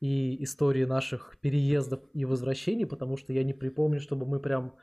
и истории наших переездов и возвращений, потому что я не припомню, чтобы мы прям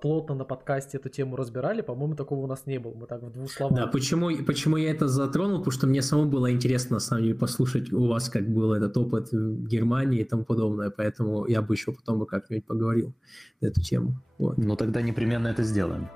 плотно на подкасте эту тему разбирали, по-моему, такого у нас не было. Мы так в двух словах. Да, почему, почему я это затронул? Потому что мне самому было интересно, на самом деле, послушать у вас, как был этот опыт в Германии и тому подобное. Поэтому я бы еще потом бы как-нибудь поговорил на эту тему. Вот. Ну, тогда непременно это сделаем.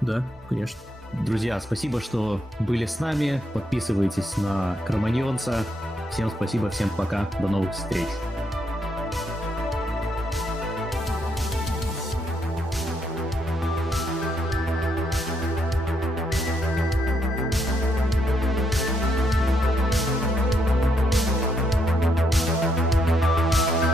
Да, конечно. Друзья, спасибо, что были с нами. Подписывайтесь на Кроманьонца. Всем спасибо, всем пока. До новых встреч.